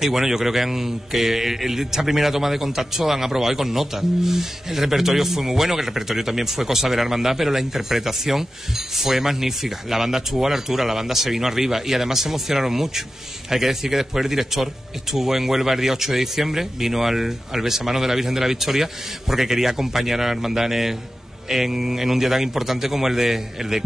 Y bueno, yo creo que, han, que esta primera toma de contacto han aprobado y con notas. El repertorio fue muy bueno, que el repertorio también fue cosa de la hermandad, pero la interpretación fue magnífica. La banda estuvo a la altura, la banda se vino arriba y además se emocionaron mucho. Hay que decir que después el director estuvo en Huelva el día 8 de diciembre, vino al, al besamano de la Virgen de la Victoria porque quería acompañar a la hermandad en, en un día tan importante como el de, el de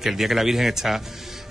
que el día que la Virgen está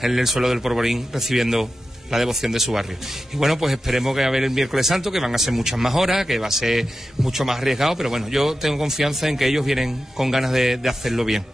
en el suelo del Porborín recibiendo la devoción de su barrio. Y bueno, pues esperemos que a haber el miércoles santo, que van a ser muchas más horas, que va a ser mucho más arriesgado, pero bueno, yo tengo confianza en que ellos vienen con ganas de, de hacerlo bien.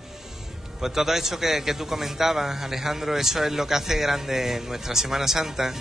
Pues todo eso que, que tú comentabas, Alejandro, eso es lo que hace grande nuestra Semana Santa.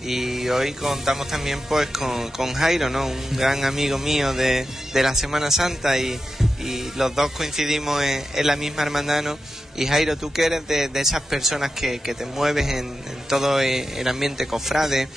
Y hoy contamos también pues con, con Jairo, ¿no? Un gran amigo mío de, de la Semana Santa y, y los dos coincidimos en, la misma hermandad, ¿no? Y Jairo, tú que eres de, de esas personas que, que te mueves en, en todo el ambiente cofrade,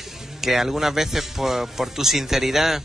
que algunas veces por, por tu sinceridad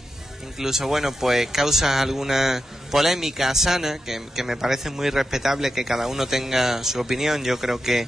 incluso bueno pues causa alguna polémica sana que, me parece muy respetable que cada uno tenga su opinión yo creo que,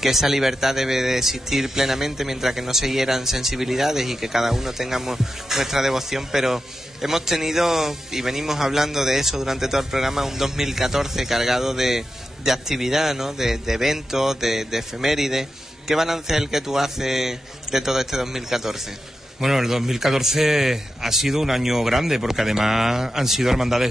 que esa libertad debe de existir plenamente mientras que no se hieran sensibilidades y que cada uno tengamos nuestra devoción pero hemos tenido y venimos hablando de eso durante todo el programa un 2014 cargado de, de actividad ¿no? de, de eventos de, de efemérides ¿qué balance es el que tú haces de todo este 2014? Bueno, el 2014 ha sido un año grande porque además han sido hermandades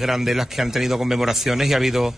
grandes las que han tenido conmemoraciones y ha habido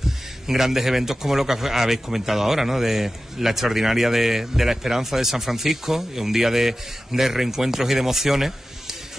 grandes eventos como lo que habéis comentado ahora, ¿no? De la extraordinaria de, la Esperanza de San Francisco, un día de, reencuentros y de emociones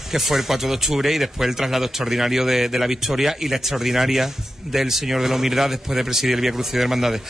que fue el 4 de octubre y después el traslado extraordinario de, la Victoria y la extraordinaria del Señor de la Humildad después de presidir el Vía Crucis de Hermandades.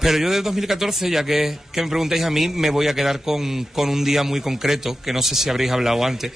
Pero yo de 2014, ya que, me preguntáis a mí, me voy a quedar con, con un día muy concreto, que no sé si habréis hablado antes.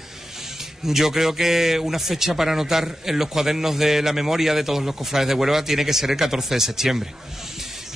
Yo creo que una fecha para anotar en los cuadernos de la memoria de todos los cofrades de Huelva tiene que ser el 14 de septiembre.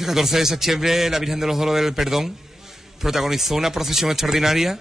El 14 de septiembre la Virgen de los Dolores del Perdón protagonizó una procesión extraordinaria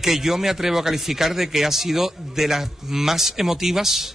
que yo me atrevo a calificar de que ha sido de las más emotivas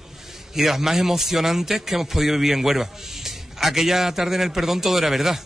y de las más emocionantes que hemos podido vivir en Huelva. Aquella tarde en el Perdón todo era verdad.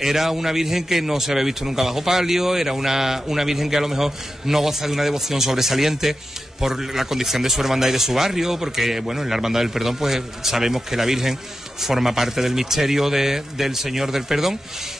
Era una virgen que no se había visto nunca bajo palio, era una, una virgen que a lo mejor no goza de una devoción sobresaliente por la condición de su hermandad y de su barrio, porque bueno, en la hermandad del perdón pues sabemos que la virgen forma parte del misterio de- del Señor del Perdón.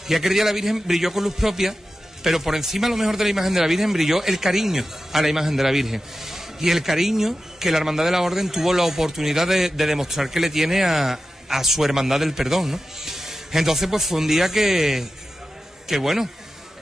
Y aquel día la virgen brilló con luz propia, pero por encima a lo mejor de la imagen de la virgen brilló el cariño a la imagen de la virgen. y el cariño que la Hermandad de la Orden tuvo la oportunidad de, de demostrar que le tiene a, a su Hermandad del Perdón, ¿no? Entonces, pues fue un día que, que bueno,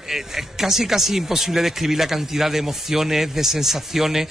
eh, es casi casi imposible describir la cantidad de emociones, de sensaciones.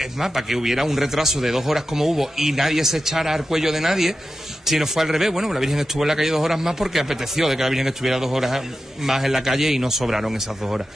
Es más, para que hubiera un retraso de dos horas como hubo y nadie se echara al cuello de nadie, si no fue al revés, bueno, la Virgen estuvo en la calle dos horas más porque apeteció de que la Virgen estuviera dos horas más en la calle y no sobraron esas dos horas.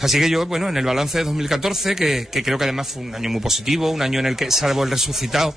Así que yo, bueno, en el balance de 2014, que, que creo que además fue un año muy positivo, un año en el que, salvo el resucitado,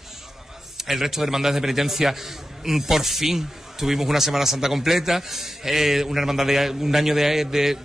el resto de hermandades de penitencia, mm, por fin tuvimos una Semana Santa completa, eh, una hermandad de, un año de,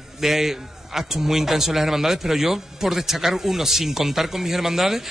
actos muy intensos en las hermandades, pero yo, por destacar uno, sin contar con mis hermandades,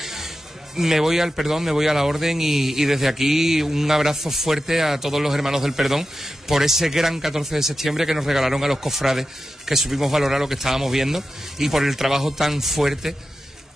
me voy al perdón, me voy a la orden y, y desde aquí un abrazo fuerte a todos los hermanos del perdón por ese gran 14 de septiembre que nos regalaron a los cofrades, que supimos valorar lo que estábamos viendo y por el trabajo tan fuerte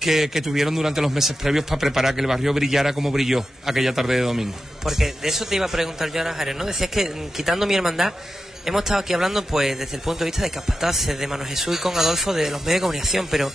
que, tuvieron durante los meses previos para preparar que el barrio brillara como brilló aquella tarde de domingo. Porque de eso te iba a preguntar yo ahora, Jared, ¿no? Decías que mm, quitando mi hermandad, hemos estado aquí hablando pues desde el punto de vista de capataces, de Mano Jesús y con Adolfo de los medios de comunicación, pero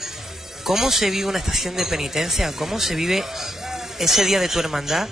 ¿cómo se vive una estación de penitencia? ¿Cómo se vive ese día de tu hermandad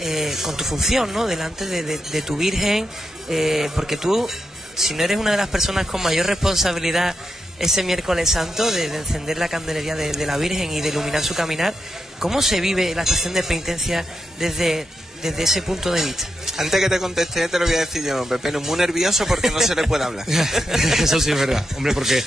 eh, con tu función, ¿no? Delante de, de- de tu Virgen, eh, porque tú, si no eres una de las personas con mayor responsabilidad ese miércoles santo de, de encender la candelería de, de la Virgen y de iluminar su caminar, ¿cómo se vive la estación de penitencia desde, desde ese punto de vista? Antes que te conteste, te lo voy a decir yo, Pepe, no, muy nervioso porque no se le puede hablar. Eso sí es verdad, hombre, porque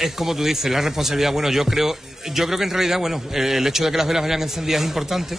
es como tú dices, la responsabilidad, bueno, yo creo, yo creo que en realidad, bueno, el hecho de que las velas vayan encendidas es importante,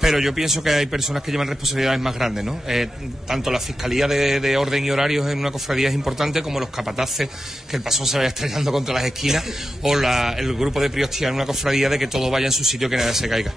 pero yo pienso que hay personas que llevan responsabilidades más grandes, ¿no? Eh, tanto la Fiscalía de, de Orden y Horarios en una cofradía es importante, como los capataces, que el paso se vaya estrellando contra las esquinas, o la- el grupo de priostía en una cofradía de que todo vaya en su sitio, que nada se caiga.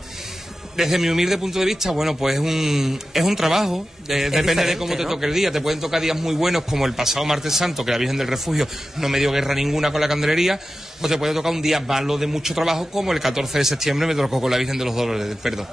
Desde mi humilde punto de vista, bueno, pues es un, es un trabajo, de- depende de cómo te toque el día. Te pueden tocar días muy buenos, como el pasado martes santo, que la Virgen del Refugio no me dio guerra ninguna con la candelería, o te puede tocar un día malo de mucho trabajo, como el 14 de septiembre me tocó con la Virgen de los Dolores Perdón.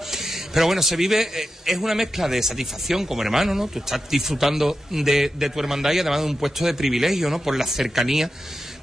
Pero bueno, se vive, eh, es una mezcla de satisfacción como hermano, ¿no? Tú estás disfrutando de, de tu hermandad y además de un puesto de privilegio, ¿no? Por la cercanía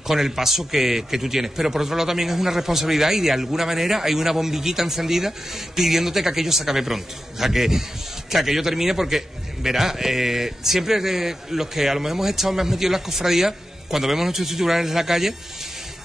con el paso que, que tú tienes. Pero por otro lado también es una responsabilidad y de alguna manera hay una bombillita encendida pidiéndote que aquello se acabe pronto. O sea, que, que aquello termine porque, verás, eh, siempre eh, los que a lo mejor hemos estado más metidos en las cofradías, cuando vemos nuestros titulares en la calle,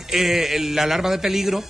eh, la alarma de peligro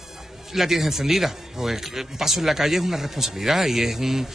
la tienes encendida. Pues un paso en la calle es una responsabilidad y es un,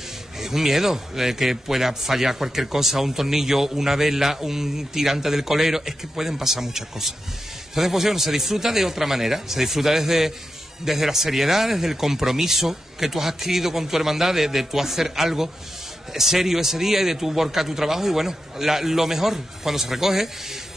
es un miedo de que pueda fallar cualquier cosa, un tornillo, una vela, un tirante del colero. Es que pueden pasar muchas cosas. Entonces, pues bueno, se disfruta de otra manera. Se disfruta desde, desde la seriedad, desde el compromiso que tú has adquirido con tu hermandad, de, de tú hacer algo serio ese día y de tu volcar tu trabajo. Y bueno, la- lo mejor cuando se recoge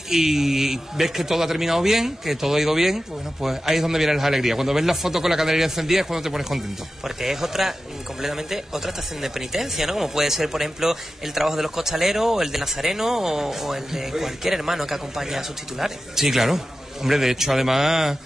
y ves que todo ha terminado bien, que todo ha ido bien, bueno, pues ahí es donde viene la alegría. Cuando ves la foto con la candelería encendida es cuando te pones contento. Porque es otra, mm, completamente otra estación de penitencia, ¿no? Como puede ser, por ejemplo, el trabajo de los costaleros, o el de Nazareno, o, o el de cualquier hermano que acompaña a sus titulares. Sí, claro. Hombre, de hecho, además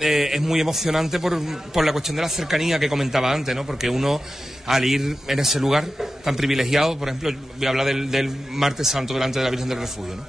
eh, es muy emocionante por, por la cuestión de la cercanía que comentaba antes, ¿no? Porque uno, al ir en ese lugar tan privilegiado, por ejemplo, voy a hablar del, del martes santo delante de la Virgen del Refugio, ¿no?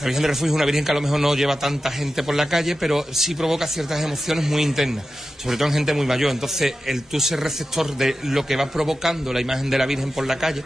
La Virgen del Refugio es una Virgen que a lo mejor no lleva tanta gente por la calle, pero sí provoca ciertas emociones muy internas, sobre todo en gente muy mayor. Entonces, el tú ser receptor de lo que va provocando la imagen de la Virgen por la calle,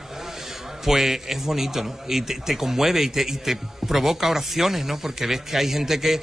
pues es bonito, ¿no? Y te, te conmueve y te, y te provoca oraciones, ¿no? Porque ves que hay gente que,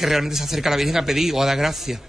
que realmente se acerca a la Virgen a pedir o a dar gracias.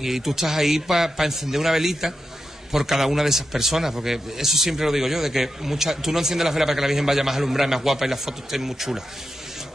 Y tú estás ahí para encender una velita por cada una de esas personas, porque eso siempre lo digo yo, de que mucha, tú no enciendes la vela para que la Virgen vaya más alumbrada más guapa y las fotos estén muy chulas.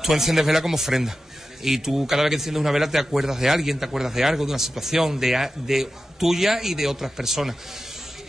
Tú enciendes vela como ofrenda. Y tú cada vez que enciendes una vela te acuerdas de alguien, te acuerdas de algo, de una situación, de, de tuya y de otras personas.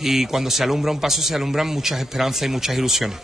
Y cuando se alumbra un paso se alumbran muchas esperanzas y muchas ilusiones.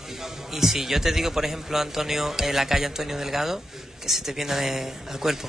Y si yo te digo, por ejemplo, Antonio, en la calle Antonio Delgado, que se te viene al cuerpo.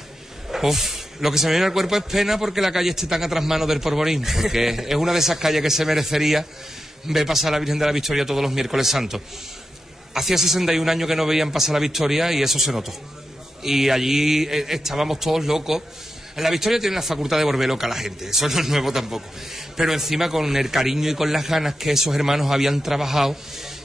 Uf, lo que se me viene al cuerpo es pena porque la calle esté tan atrás manos del Porborín, porque es una de esas calles que se merecería ver pasar a la Virgen de la Victoria todos los miércoles santos. Hacía 61 años que no veían pasar la Victoria y eso se notó. Y allí eh, estábamos todos locos. La Victoria tiene la facultad de volver loca a la gente, eso no es nuevo tampoco. Pero encima con el cariño y con las ganas que esos hermanos habían trabajado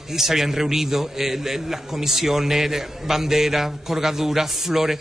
y se habían reunido, eh, en las comisiones, eh, banderas, colgaduras, flores.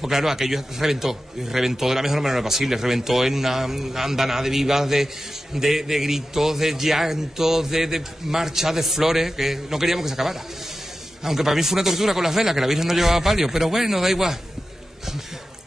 Pues claro, aquello reventó, reventó de la mejor manera posible, reventó en una, andanada de vivas, de, de, gritos, de llantos, de, de marchas, de flores, que no queríamos que se acabara. Aunque para mí fue una tortura con las velas, que la Virgen no llevaba palio, pero bueno, da igual.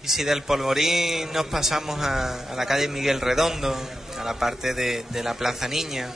Y si del Polvorín nos pasamos a, a la calle Miguel Redondo, a la parte de, de la Plaza Niña,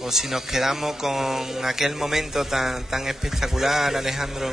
o si nos quedamos con aquel momento tan, tan espectacular, Alejandro,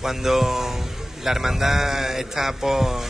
cuando la hermandad está por,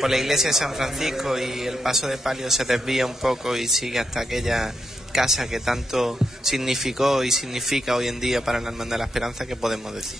por la iglesia de San Francisco y el paso de palio se desvía un poco y sigue hasta aquella casa que tanto significó y significa hoy en día para la hermandad de la esperanza, que podemos decir?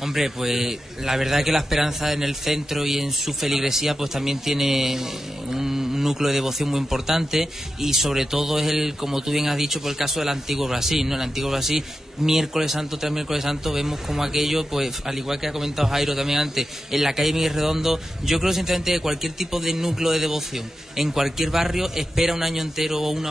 Hombre, pues la verdad que la esperanza en el centro y en su feligresía pues también tiene un núcleo de devoción muy importante y sobre todo es el, como tú bien has dicho, por el caso del antiguo Brasil, ¿no? El antiguo Brasil, miércoles santo tras miércoles santo, vemos como aquello, pues al igual que ha comentado Jairo también antes, en la calle Miguel Redondo, yo creo sinceramente que cualquier tipo de núcleo de devoción en cualquier barrio espera un año entero o una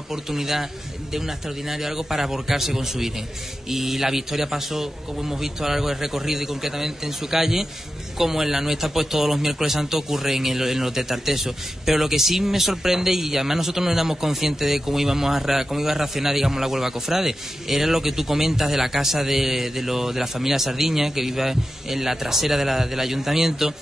oportunidad de una extraordinaria algo para volcarse con su Virgen. Y la victoria pasó, como hemos visto a lo largo del recorrido y concretamente en su calle, como en la nuestra, pues todos los miércoles santos ocurre en, el- en los de Tarteso. Pero lo que sí me sorprende, y además nosotros no éramos conscientes de cómo íbamos a cómo iba a reaccionar, digamos, la Huelva Cofrade, era lo que tú comentas de la casa de, de, lo- de la familia Sardiña, que vive en la trasera de la- del ayuntamiento.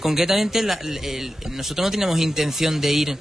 Concretamente, la- nosotros no teníamos intención de ir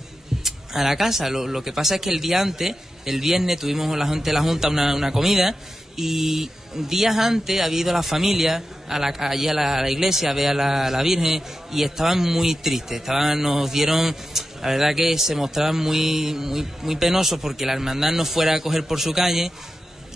a la casa. Lo, que pasa es que el día antes, el viernes, tuvimos la gente la Junta una, una comida y días antes había ido la familia a la, allí a la, iglesia a ver a la, a la Virgen y estaban muy tristes. Estaban, nos dieron, la verdad que se mostraban muy, muy, muy penosos porque la hermandad no fuera a coger por su calle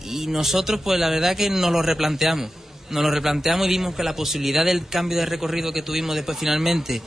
y nosotros pues la verdad que nos lo replanteamos. Nos lo replanteamos y vimos que la posibilidad del cambio de recorrido que tuvimos después finalmente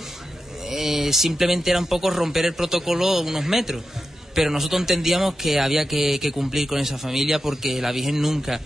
eh, simplemente era un poco romper el protocolo unos metros. Pero nosotros entendíamos que había que, cumplir con esa familia porque la Virgen nunca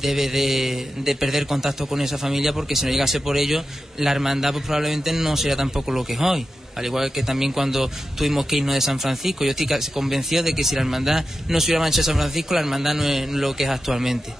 debe de, de perder contacto con esa familia porque si no llegase por ello, la hermandad pues, probablemente no sería tampoco lo que es hoy. Al igual que también cuando tuvimos que irnos de San Francisco. Yo estoy convencido de que si la hermandad no se hubiera manchado San Francisco, la hermandad no es lo que es actualmente.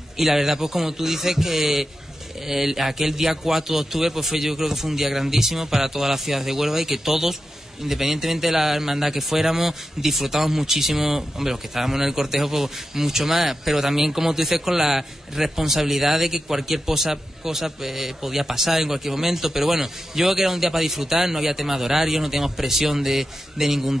Y la verdad, pues como tú dices, que el- aquel día 4 de octubre pues fue yo creo que fue un día grandísimo para toda la ciudad de Huelva y que todos independientemente de la hermandad que fuéramos disfrutamos muchísimo hombre los que estábamos en el cortejo pues mucho más. Pero también como tú dices con la responsabilidad de que cualquier cosa cosa pues, podía pasar en cualquier momento. Pero bueno yo creo que era un día para disfrutar no había tema de horario no teníamos presión de, ningún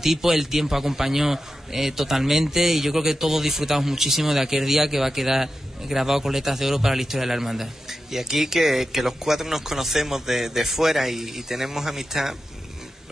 tipo el tiempo acompañó eh, totalmente. Y yo creo que todos disfrutamos muchísimo de aquel día que va a quedar grabado con letras de oro para la historia de la hermandad. Y aquí que, que los cuatro nos conocemos de, de fuera y, y tenemos amistad,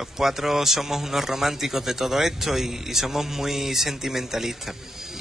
los cuatro somos unos románticos de todo esto y, somos muy sentimentalistas.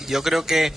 Yo creo que,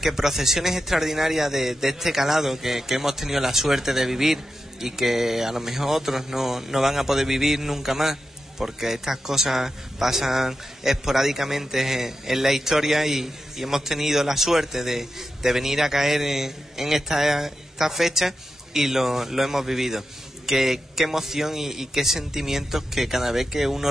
que procesiones extraordinarias de, de este calado que, hemos tenido la suerte de vivir y que a lo mejor otros no, no van a poder vivir nunca más porque estas cosas pasan esporádicamente en, la historia y, y hemos tenido la suerte de, de venir a caer en, en esta, esta fecha y lo, lo hemos vivido. Qué, qué emoción y, qué sentimientos que cada vez que uno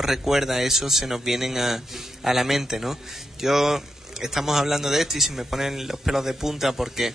recuerda eso se nos vienen a, la mente, ¿no? Yo estamos hablando de esto y se me ponen los pelos de punta porque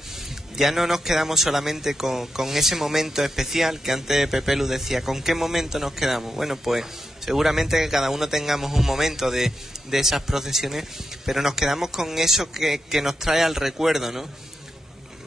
ya no nos quedamos solamente con, ese momento especial que antes Pepe Lu decía, ¿con qué momento nos quedamos? Bueno, pues seguramente que cada uno tengamos un momento de, de esas procesiones, pero nos quedamos con eso que, que nos trae al recuerdo, ¿no?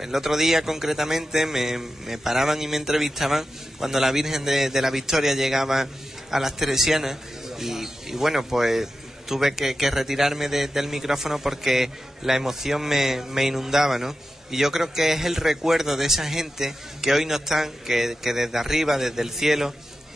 El otro día concretamente me, me paraban y me entrevistaban cuando la Virgen de, la Victoria llegaba a las Teresianas y, bueno, pues tuve que, que retirarme de- del micrófono porque la emoción me, inundaba, ¿no? Y yo creo que es el recuerdo de esa gente que hoy no están, que, que desde arriba, desde el cielo,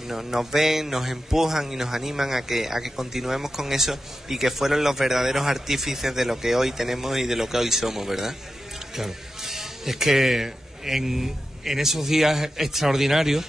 no- nos ven, nos empujan y nos animan a que, a que continuemos con eso y que fueron los verdaderos artífices de lo que hoy tenemos y de lo que hoy somos, ¿verdad? Claro. Es que en, esos días extraordinarios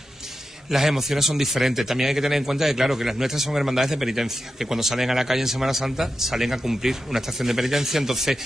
las emociones son diferentes. También hay que tener en cuenta que, claro, que las nuestras son hermandades de penitencia, que cuando salen a la calle en Semana Santa salen a cumplir una estación de penitencia, entonces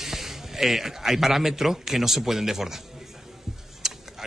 eh, hay parámetros que no se pueden desbordar.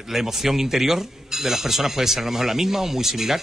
La emoción interior de las personas puede ser a lo mejor la misma o muy similar,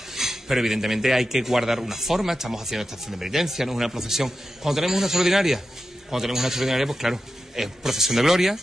pero evidentemente hay que guardar una forma. Estamos haciendo estación de penitencia, no es una procesión. Cuando tenemos una extraordinaria, cuando tenemos una extraordinaria, pues claro, es procesión de gloria,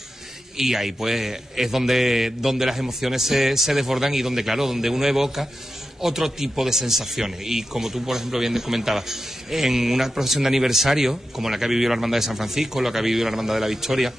y ahí pues es donde, donde las emociones se, desbordan y donde, claro, donde uno evoca otro tipo de sensaciones. Y como tú, por ejemplo, bien comentabas, en una procesión de aniversario, como la que ha vivido la Hermandad de San Francisco, la que ha vivido la Hermandad de la Victoria,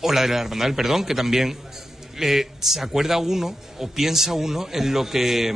o la de la Hermandad del Perdón, que también eh, se acuerda uno o piensa uno en lo que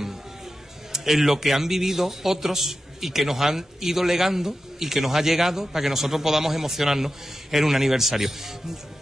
en lo que han vivido otros y que nos han ido legando y que nos ha llegado para que nosotros podamos emocionarnos en un aniversario.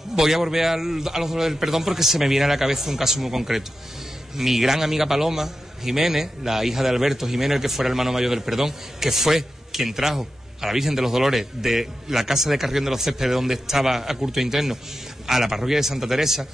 Voy a volver al- a los dolores del perdón porque se me viene a la cabeza un caso muy concreto. Mi gran amiga Paloma Jiménez, la hija de Alberto Jiménez, el que fuera hermano mayor del perdón, que fue quien trajo a la Virgen de los Dolores de la casa de Carrión de los Céspedes donde estaba a culto interno a la parroquia de Santa Teresa,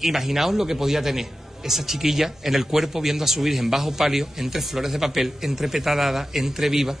imaginaos lo que podía tener esa chiquilla en el cuerpo viendo a su Virgen bajo palio, entre flores de papel, entre petaladas, entre vivas,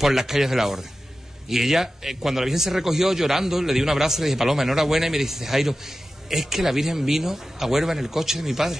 por las calles de la Orden. Y ella, eh, cuando la Virgen se recogió llorando, le di un abrazo, le dije, Paloma, enhorabuena, y me dice, Jairo, es que la Virgen vino a Huelva en el coche de mi padre.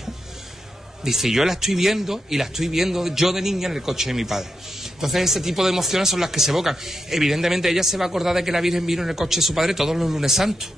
Dice, yo la estoy viendo y la estoy viendo yo de niña en el coche de mi padre. Entonces ese tipo de emociones son las que se evocan. Evidentemente ella se va a acordar de que la Virgen vino en el coche de su padre todos los lunes santos.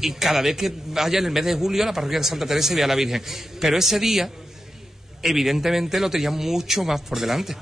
Y cada vez que vaya en el mes de julio a la parroquia de Santa Teresa y vea a la Virgen. Pero ese día, evidentemente lo tenía mucho más por delante.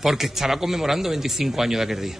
Porque estaba conmemorando 25 años de aquel día.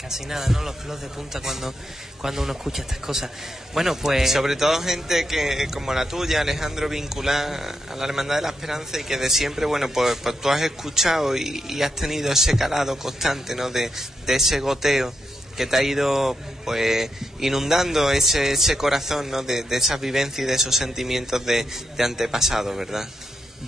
Casi nada, ¿no? Los pelos de punta cuando, cuando uno escucha estas cosas. Bueno, pues... Sobre todo gente que, como la tuya, Alejandro, vinculada a la Hermandad de la Esperanza y que de siempre, bueno, pues, pues tú has escuchado y, y has tenido ese calado constante, ¿no? De, de ese goteo que te ha ido, pues, inundando ese, ese corazón, ¿no? De, de esas vivencias y de esos sentimientos de, de antepasado, ¿verdad?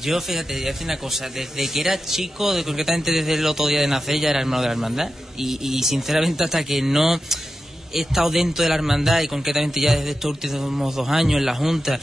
Yo, fíjate, te voy a decir una cosa. Desde que era chico, de, concretamente desde el otro día de nacer, ya era hermano de la hermandad. Y, y sinceramente, hasta que no he estado dentro de la hermandad y concretamente ya desde estos últimos dos años en la Junta,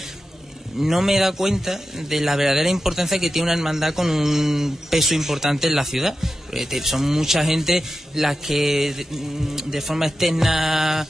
no me he dado cuenta de la verdadera importancia que tiene una hermandad con un peso importante en la ciudad. Te- son mucha gente las que de, mm, de forma externa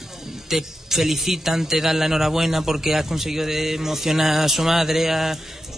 te felicitan, te dan la enhorabuena porque has conseguido de emocionar a su madre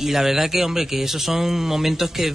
y la verdad que, hombre, que esos son momentos que,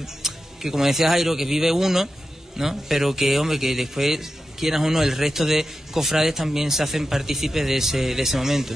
que como decía Jairo, que vive uno, ¿no? Pero que, hombre, que después, quieras o no, el resto de cofrades también se hacen partícipes de ese, de ese momento.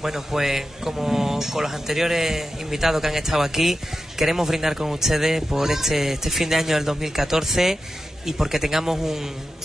Bueno, pues como con los anteriores invitados que han estado aquí, queremos brindar con ustedes por este, este fin de año del 2014 y porque tengamos un,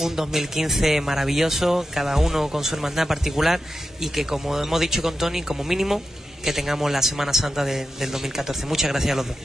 un 2015 maravilloso, cada uno con su hermandad particular y que como hemos dicho con Tony, como mínimo, que tengamos la Semana Santa de- del 2014. Muchas gracias a los dos.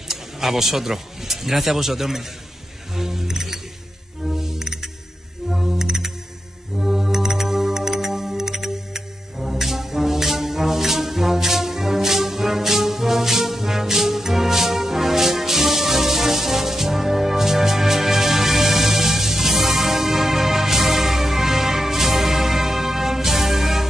A vosotros. Gracias a vosotros,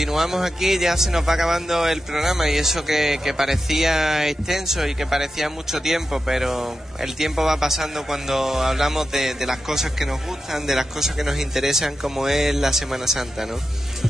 continuamos aquí, ya se nos va acabando el programa y eso que, parecía extenso y que parecía mucho tiempo, pero el tiempo va pasando cuando hablamos de, las cosas que nos gustan, de las cosas que nos interesan, como es la Semana Santa, ¿no?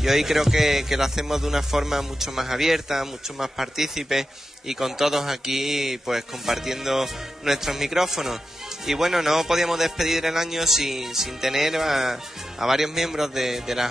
Y hoy creo que, lo hacemos de una forma mucho más abierta, mucho más partícipe y con todos aquí pues compartiendo nuestros micrófonos. Y bueno, no podíamos despedir el año sin, sin tener a, varios miembros de, de la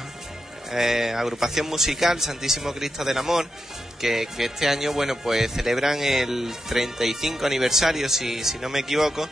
eh, agrupación musical Santísimo Cristo del Amor, que, este año, bueno, pues celebran el 35 aniversario, si, no me equivoco,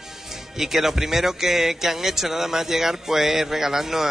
y que lo primero que, han hecho nada más llegar, pues es regalarnos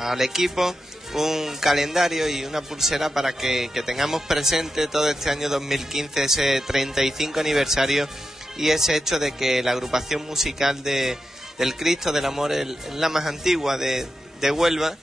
al equipo un calendario y una pulsera para que, tengamos presente todo este año 2015, ese 35 aniversario y ese hecho de que la agrupación musical de, del Cristo del Amor es la más antigua de Huelva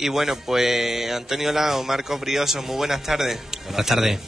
y bueno, pues Antonio Lao, Marcos Brioso, muy buenas tardes. Buenas tardes.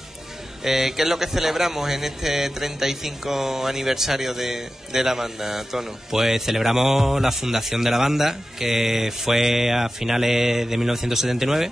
Eh, ¿Qué es lo que celebramos en este 35 aniversario de, de, la banda, Tono? Pues celebramos la fundación de la banda, que fue a finales de 1979.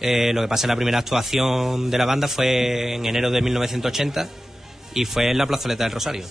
Eh, lo que pasa es la primera actuación de la banda fue en enero de 1980 y fue en la plazoleta del Rosario.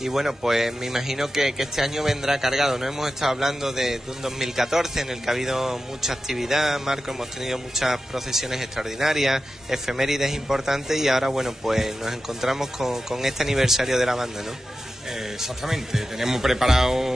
Y bueno, pues me imagino que, que, este año vendrá cargado. No hemos estado hablando de, de, un 2014 en el que ha habido mucha actividad, Marco, hemos tenido muchas procesiones extraordinarias, efemérides importantes y ahora, bueno, pues nos encontramos con, con este aniversario de la banda, ¿no? Eh, exactamente, tenemos preparado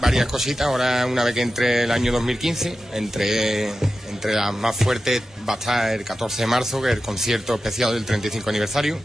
varias cositas. Ahora, una vez que entre el año 2015, entre, entre las más fuertes va a estar el 14 de marzo, que es el concierto especial del 35 aniversario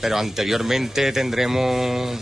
pero anteriormente tendremos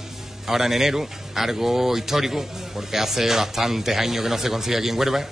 ahora en enero algo histórico, porque hace bastantes años que no se consigue aquí en Huelva,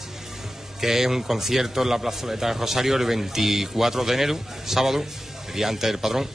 que es un concierto en la plazoleta de Rosario el 24 de enero, sábado, el día antes del padrón,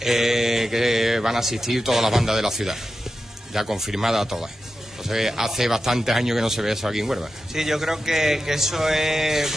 eh, que van a asistir todas las bandas de la ciudad, ya confirmadas todas. Entonces, hace bastantes años que no se ve eso aquí en Huelva. Sí, yo creo que, que eso es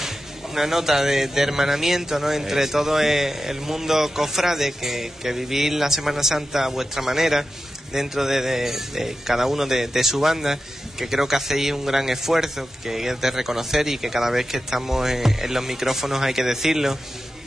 una nota de, de hermanamiento ¿no? entre todo el mundo cofrade que, que vivís la Semana Santa a vuestra manera dentro de, de, de cada uno de, su banda que creo que hacéis un gran esfuerzo que es de reconocer y que cada vez que estamos en, en los micrófonos hay que decirlo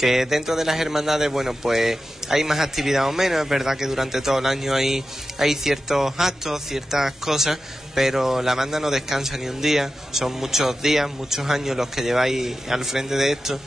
que dentro de las hermandades, bueno, pues hay más actividad o menos, es verdad que durante todo el año hay, hay ciertos actos, ciertas cosas, pero la banda no descansa ni un día, son muchos días, muchos años los que lleváis al frente de esto.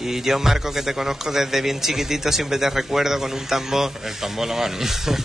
Y yo, Marco, que te conozco desde bien chiquitito, siempre te recuerdo con un tambor. El tambor en la mano.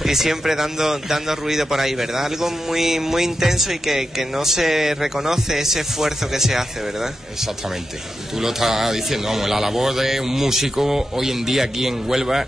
y siempre dando, dando ruido por ahí, ¿verdad? Algo muy, muy intenso y que, que no se reconoce ese esfuerzo que se hace, ¿verdad? Exactamente. Tú lo estás diciendo, vamos, la labor de un músico hoy en día aquí en Huelva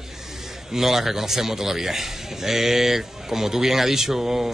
no la reconocemos todavía. Eh, como tú bien has dicho,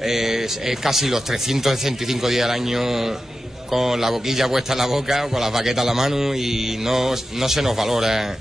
es, es casi los 365 días al año con la boquilla puesta en la boca o con las baquetas en la mano y no, no se nos valora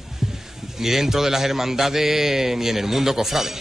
ni dentro de las hermandades ni en el mundo cofrade.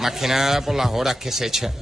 Más que nada por las horas que se echan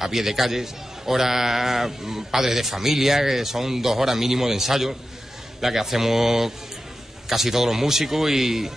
a pie de calles, horas padres de familia, que son dos horas mínimo de ensayo, la que hacemos casi todos los músicos y,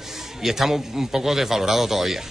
y estamos un poco desvalorados todavía.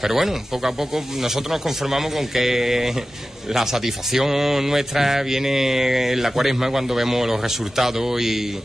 Pero bueno, poco a poco nosotros nos conformamos con que la satisfacción nuestra viene en la cuaresma cuando vemos los resultados y,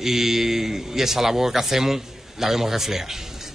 y, esa labor que hacemos la vemos reflejada.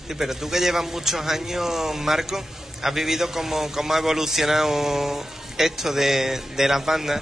Sí, pero tú que llevas muchos años, Marco, has vivido cómo, cómo ha evolucionado esto de, de las bandas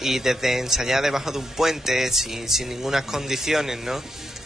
y desde ensayar debajo de un puente sin, sin ninguna condiciones, ¿no?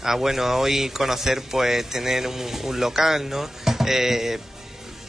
A bueno, hoy conocer, pues tener un, un local, ¿no? Eh,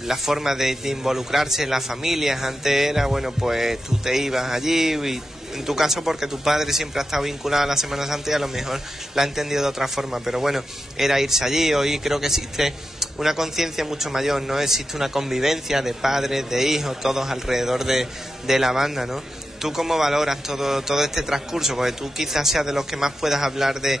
la forma de, involucrarse en las familias. Antes era, bueno, pues tú te ibas allí y en tu caso porque tu padre siempre ha estado vinculado a la Semana Santa y a lo mejor la ha entendido de otra forma. Pero bueno, era irse allí. Hoy creo que existe una conciencia mucho mayor, ¿no? Existe una convivencia de padres, de hijos, todos alrededor de, de la banda, ¿no? ¿Tú cómo valoras todo, todo este transcurso? Porque tú quizás seas de los que más puedas hablar de,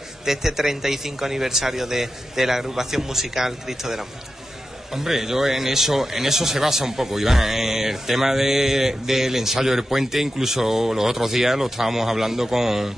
de este 35 aniversario de, de la agrupación musical Cristo del Amor. Hombre, yo en eso, en eso se basa un poco, Iván. El tema de, del ensayo del puente, incluso los otros días lo estábamos hablando con,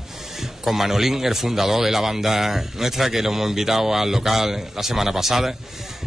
con Manolín, el fundador de la banda nuestra, que lo hemos invitado al local la semana pasada.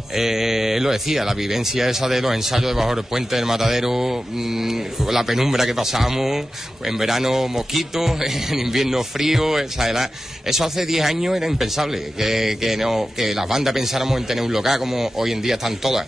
eh, él lo decía, la vivencia esa de los ensayos debajo del puente del matadero, mm, la penumbra que pasamos, en verano mosquitos, en invierno frío, o sea, era- eso hace 10 años era impensable, que, que, no, que las bandas pensáramos en tener un local como hoy en día están todas,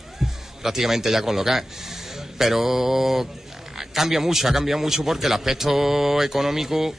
prácticamente ya con local. Pero cambia mucho, ha cambiado mucho porque el aspecto económico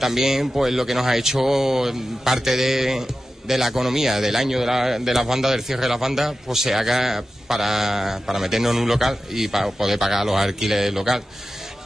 también pues lo que nos ha hecho parte de, de la economía del año de, la- de las bandas, del cierre de las bandas, pues se haga para, para meternos en un local y para poder pagar los alquileres local.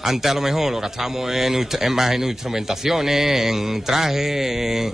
Antes a lo mejor lo gastábamos en, en más en instrumentaciones, en trajes,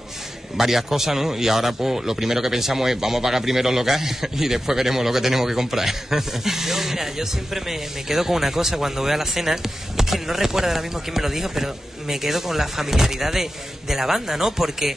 varias cosas, ¿no? Y ahora pues lo primero que pensamos es vamos a pagar primero el local y después veremos lo que tenemos que comprar. Yo, mira, yo siempre me, me quedo con una cosa cuando voy a la cena, es que no recuerdo ahora mismo quién me lo dijo, pero me quedo con la familiaridad de, de la banda, ¿no? Porque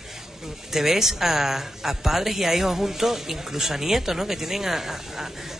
te ves a, a padres y a hijos juntos, incluso a nietos, ¿no? Que tienen a,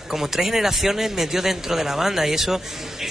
como tres generaciones metidos dentro de la banda, y eso,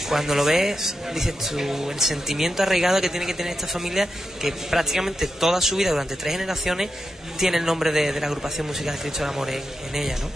cuando lo ves, dices tú, el sentimiento arraigado que tiene que tener esta familia, que prácticamente toda su vida, durante tres generaciones, tiene el nombre de, de la agrupación musical Cristo del Amor en, en ella, ¿no?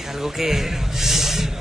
Es algo que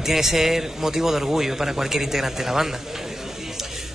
tiene que ser motivo de orgullo para cualquier integrante de la banda.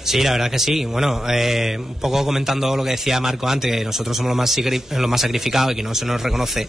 Sí, la verdad que sí. Bueno, eh, un poco comentando lo que decía Marco antes, que nosotros somos los más, los más sacrificados y que no se nos reconoce.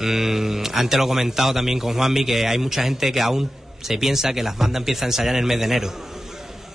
Mm, antes lo he comentado también con Juanvi, que hay mucha gente que aún se piensa que las bandas empiezan a ensayar en el mes de enero.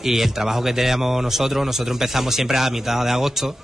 Y el trabajo que tenemos nosotros, nosotros empezamos siempre a mitad de agosto,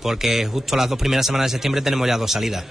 porque justo las dos primeras semanas de septiembre tenemos ya dos salidas.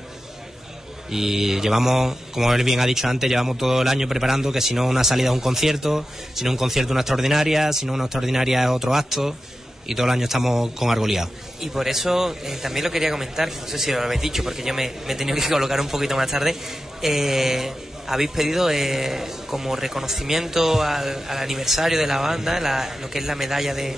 Y llevamos, como él bien ha dicho antes, llevamos todo el año preparando que si no una salida es un concierto, si no un concierto una extraordinaria, si no una extraordinaria es otro acto, y todo el año estamos con algo liado. Y por eso eh, también lo quería comentar, no sé si lo habéis dicho, porque yo me, me he tenido que colocar un poquito más tarde. Eh, habéis pedido eh, como reconocimiento al, al aniversario de la banda, la- lo que es la medalla de,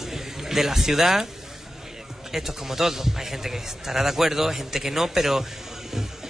de la ciudad. Esto es como todo, hay gente que estará de acuerdo, hay gente que no, pero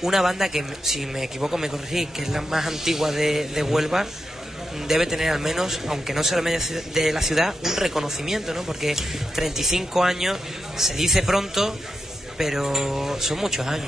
una banda que, si me equivoco, me corregí, que es la más antigua de, Huelva, debe tener al menos, aunque no sea la media de la ciudad, un reconocimiento, ¿no? Porque 35 años se dice pronto, pero son muchos años.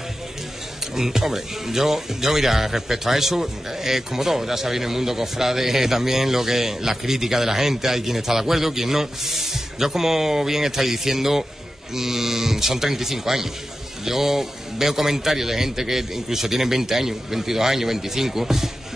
Mm, Hombre, yo, yo mira, respecto a eso, es como todo, ya sabéis en el mundo cofrade eh, también lo que las críticas de la gente, hay quien está de acuerdo, quien no. Yo como bien estáis diciendo, mm, son 35 años. Yo veo comentarios de gente que incluso tienen 20 años, 22 años, 25,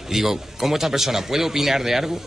y digo, ¿cómo esta persona puede opinar de algo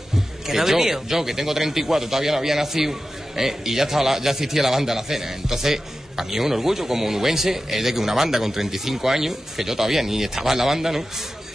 Que no yo, yo, que tengo 34, todavía no había nacido, eh, y ya, estaba la- ya existía la banda a la cena? Entonces, para mí es un orgullo como nubense es de que una banda con 35 años, que yo todavía ni estaba en la banda, ¿no?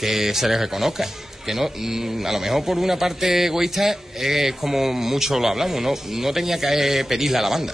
Que se les reconozca. Que no, mm, a lo mejor por una parte egoísta, es como mucho lo hablamos, no, no tenía que pedirle a la banda,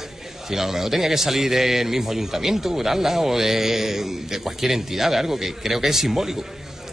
sino a lo mejor tenía que salir del mismo ayuntamiento, darla, o de, cualquier entidad, de algo que creo que es simbólico.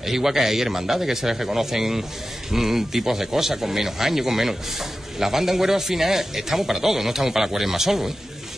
Es igual que hay hermandades que se les reconocen mm, tipos de cosas, con menos años, con menos. Las bandas en Huelva al final estamos para todo, no estamos para cuaresma solo, ¿eh?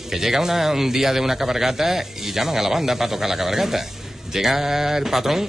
Que llega una- un día de una cabalgata y llaman a la banda para tocar la cabalgata. Llega el patrón,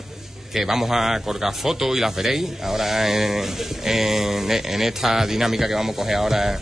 que vamos a colgar fotos y las veréis ahora en- en esta dinámica que vamos a coger ahora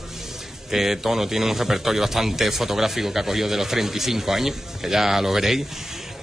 que Tono tiene un repertorio bastante fotográfico que ha cogido de los 35 años, que ya lo veréis.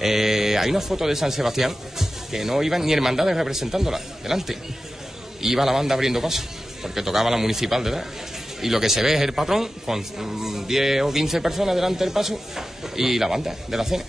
Eh, hay una foto de San Sebastián que no iban ni hermandades representándola delante. Iba la banda abriendo paso, porque tocaba la municipal detrás. Y lo que se ve es el patrón con mm, 10 o 15 personas delante del paso y la banda de la cena.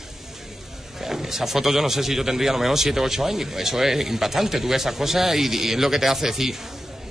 Esa foto yo no sé si yo tendría a lo mejor 7 o 8 años. Eso es impactante. Tú ves esas cosas y es lo que te hace decir.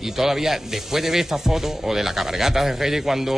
Y todavía, después de ver esta foto, o de la cabalgata de Reyes, cuando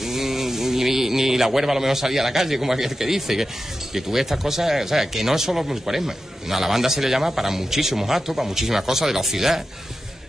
mm, ni, la huerva a lo mejor salía a la calle, como aquel que dice, que, ves estas cosas, o sea, que no es solo por cuaresma. A la banda se le llama para muchísimos actos, para muchísimas cosas de la ciudad.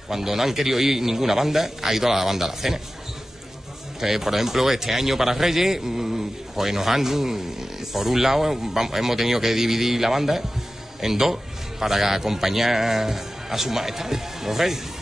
Cuando no han querido ir ninguna banda, ha ido la banda a la cena. Entonces, por ejemplo, este año para Reyes, mm, pues nos han, mm, por un lado, hemos tenido que dividir la banda en dos para acompañar a sus majestades, los reyes.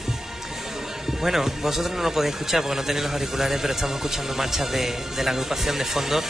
Bueno, vosotros no lo podéis escuchar porque no tenéis los auriculares, pero estamos escuchando marchas de, de la agrupación de fondo.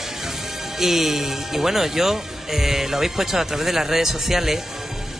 Y, y bueno, yo eh, lo habéis puesto a través de las redes sociales.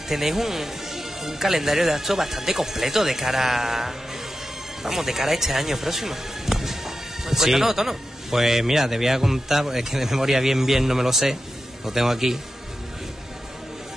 Tenéis un, un calendario de actos bastante completo de cara, vamos, de cara a este año próximo. Cuéntanos, Tono. Pues mira, te voy a contar, es que de memoria bien, bien no me lo sé, lo tengo aquí.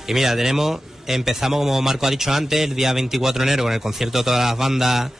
Y mira, tenemos Empezamos, como Marco ha dicho antes, el día 24 de enero con el concierto de todas las bandas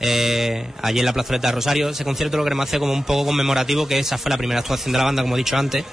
eh, allí en la plazoleta de Rosario. Ese concierto lo queremos hacer como un poco conmemorativo, que esa fue la primera actuación de la banda, como he dicho antes,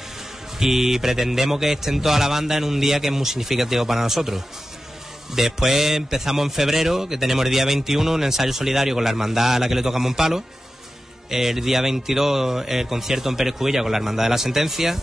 y pretendemos que estén toda la banda en un día que es muy significativo para nosotros. Después empezamos en febrero, que tenemos el día 21 un ensayo solidario con la hermandad a la que le tocamos un palo. El día 22 el concierto en Pérez Cubilla con la hermandad de la sentencia.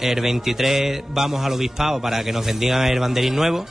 El 23 vamos al obispado para que nos bendigan el banderín nuevo.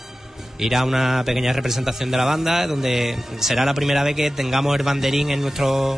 Irá una pequeña representación de la banda donde será la primera vez que tengamos el banderín en nuestro,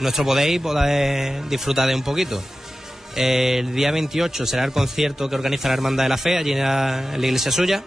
nuestro poder y poder disfrutar de un poquito. El día 28 será el concierto que organiza la Hermandad de la Fe allí en la, en la iglesia suya.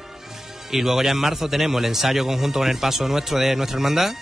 Y luego ya en marzo tenemos el ensayo conjunto con el paso nuestro de nuestra hermandad.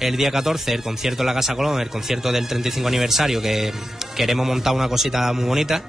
El día 14 el concierto en la Casa Colón, el concierto del 35 aniversario, que queremos montar una cosita muy bonita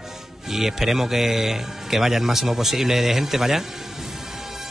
y esperemos que, que vaya el máximo posible de gente para allá.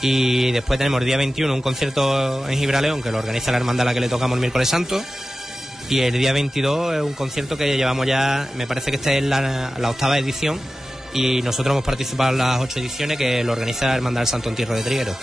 Y después tenemos día 21 un concierto en Gibraleón que lo organiza la hermandad a la que le tocamos el miércoles santo. Y el día 22 es un concierto que llevamos ya, me parece que esta es la, octava edición y nosotros hemos participado en las ocho ediciones que lo organiza la Hermandad del Santo Entierro de Triguero.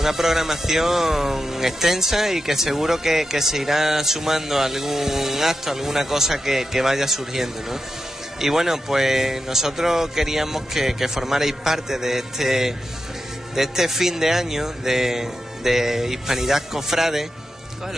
Una programación extensa y que seguro que, que se irá sumando algún acto, alguna cosa que, que vaya surgiendo, ¿no? Y bueno, pues nosotros queríamos que, que formarais parte de este, de este fin de año de, de Hispanidad Cofrade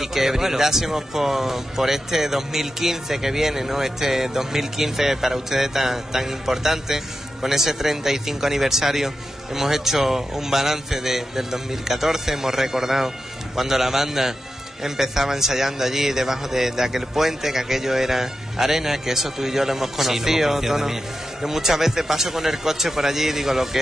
y que brindásemos por, por este 2015 que viene, ¿no? Este 2015 para ustedes tan, tan importante. Con ese 35 aniversario hemos hecho un balance de- del 2014, hemos recordado cuando la banda empezaba ensayando allí debajo de, de aquel puente, que aquello era arena, que eso tú y yo lo hemos Sí, lo conocido. también. Yo muchas veces paso con el coche por allí y digo lo que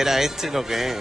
era esto y lo que es.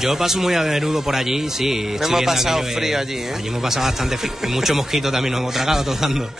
Yo paso muy a menudo por allí, sí. estoy hemos pasado aquello, frío allí, ¿eh? Allí hemos pasado bastante frío. Mucho mosquito también nos hemos tragado tocando.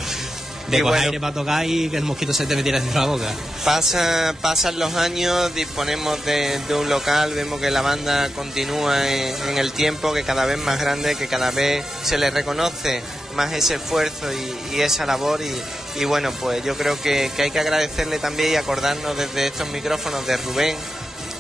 De coger bueno. aire para tocar y que el mosquito se te metiera dentro de la boca. Pasa, pasan los años, disponemos de, de un local, vemos que la banda continúa en, en el tiempo, que cada vez más grande, que cada vez se le reconoce más ese esfuerzo y, y esa labor y, y bueno, pues yo creo que, que hay que agradecerle también y acordarnos desde estos micrófonos de Rubén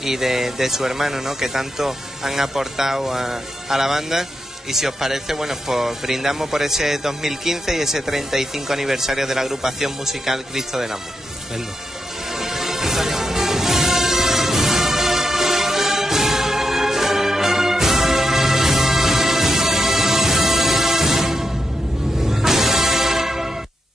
y de, de su hermano, ¿no? Que tanto han aportado a, a la banda. Y si os parece, bueno, pues brindamos por ese 2015 y ese 35 aniversario de la agrupación musical Cristo del Amor. Estupendo.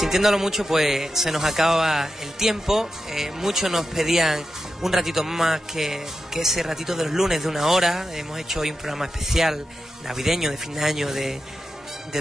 Sintiéndolo mucho, pues se nos acaba el tiempo. Eh, muchos nos pedían un ratito más que, ese ratito de los lunes de una hora. Hemos hecho hoy un programa especial navideño de fin de año de,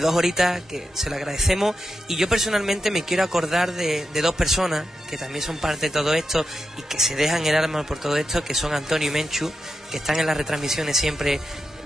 dos horitas que se lo agradecemos. Y yo personalmente me quiero acordar de, dos personas que también son parte de todo esto y que se dejan el alma por todo esto, que son Antonio y Menchu, que están en las retransmisiones siempre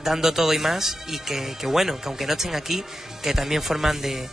dando todo y más y que, bueno, que aunque no estén aquí, que también forman de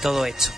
todo esto.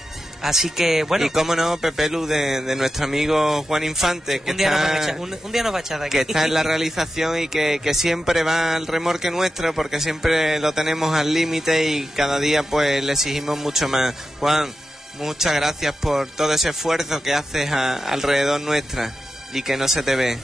Así que bueno, Y cómo no, Pepe Lu, de, de nuestro amigo Juan Infante, que, un día, nos está, echar, un, un día nos va a echar de aquí. que está en la realización y que, que siempre va al remorque nuestro porque siempre lo tenemos al límite y cada día pues le exigimos mucho más. Juan, muchas gracias por todo ese esfuerzo que haces a- alrededor nuestra y que no se te ve.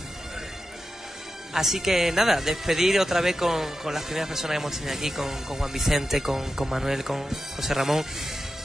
Así que nada, despedir otra vez con, con las primeras personas que hemos tenido aquí, con, con Juan Vicente, con, con Manuel, con José Ramón,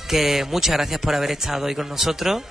que muchas gracias por haber estado hoy con nosotros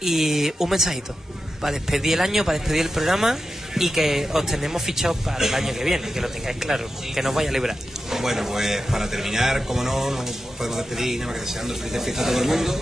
y un mensajito para despedir el año, para despedir el programa y que os tenemos fichados para el año que viene, que lo tengáis claro, que nos vaya a librar. Bueno, pues para terminar, como no, nos podemos despedir nada más que deseando felices fiestas a todo el mundo.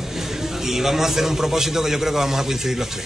Y vamos a hacer un propósito que yo creo que vamos a coincidir los tres.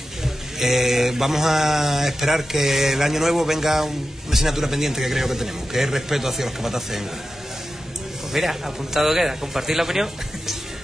Eh, vamos a esperar que el año nuevo venga un- una asignatura pendiente que creo que tenemos, que es respeto hacia los capataces en. Pues mira, apuntado queda, compartir la opinión.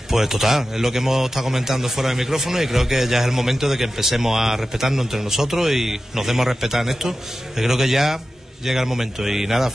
Pues total, es lo que hemos estado comentando fuera del micrófono y creo que ya es el momento de que empecemos a respetarnos entre nosotros y nos demos a respetar en esto. Creo que ya llega el momento y nada,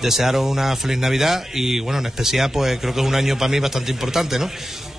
desearos una feliz Navidad y bueno, en especial pues creo que es un año para mí bastante importante, ¿no?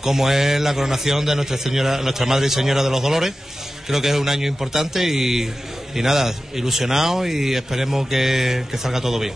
Como es la coronación de Nuestra Señora, Nuestra Madre y Señora de los Dolores. Creo que es un año importante y, nada, ilusionados y esperemos que, salga todo bien.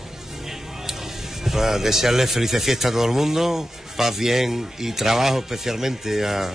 Para desearle felices fiestas a todo el mundo, paz, bien y trabajo especialmente a,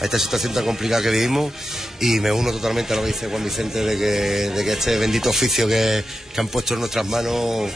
esta situación tan complicada que vivimos. Y me uno totalmente a lo que dice Juan Vicente de que, este bendito oficio que han puesto en nuestras manos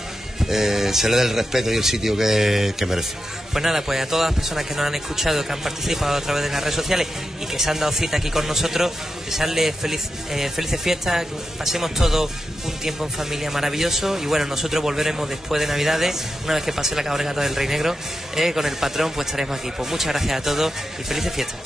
eh, se le dé el respeto y el sitio que, merece. Pues nada, pues a todas las personas que nos han escuchado, que han participado a través de las redes sociales y que se han dado cita aquí con nosotros, desearles feliz, eh, felices fiestas, pasemos todo un tiempo en familia maravilloso y bueno, nosotros volveremos después de Navidades, una vez que pase la cabalgata del Rey Negro, eh, con el patrón pues estaremos aquí. Pues muchas gracias a todos y felices fiestas.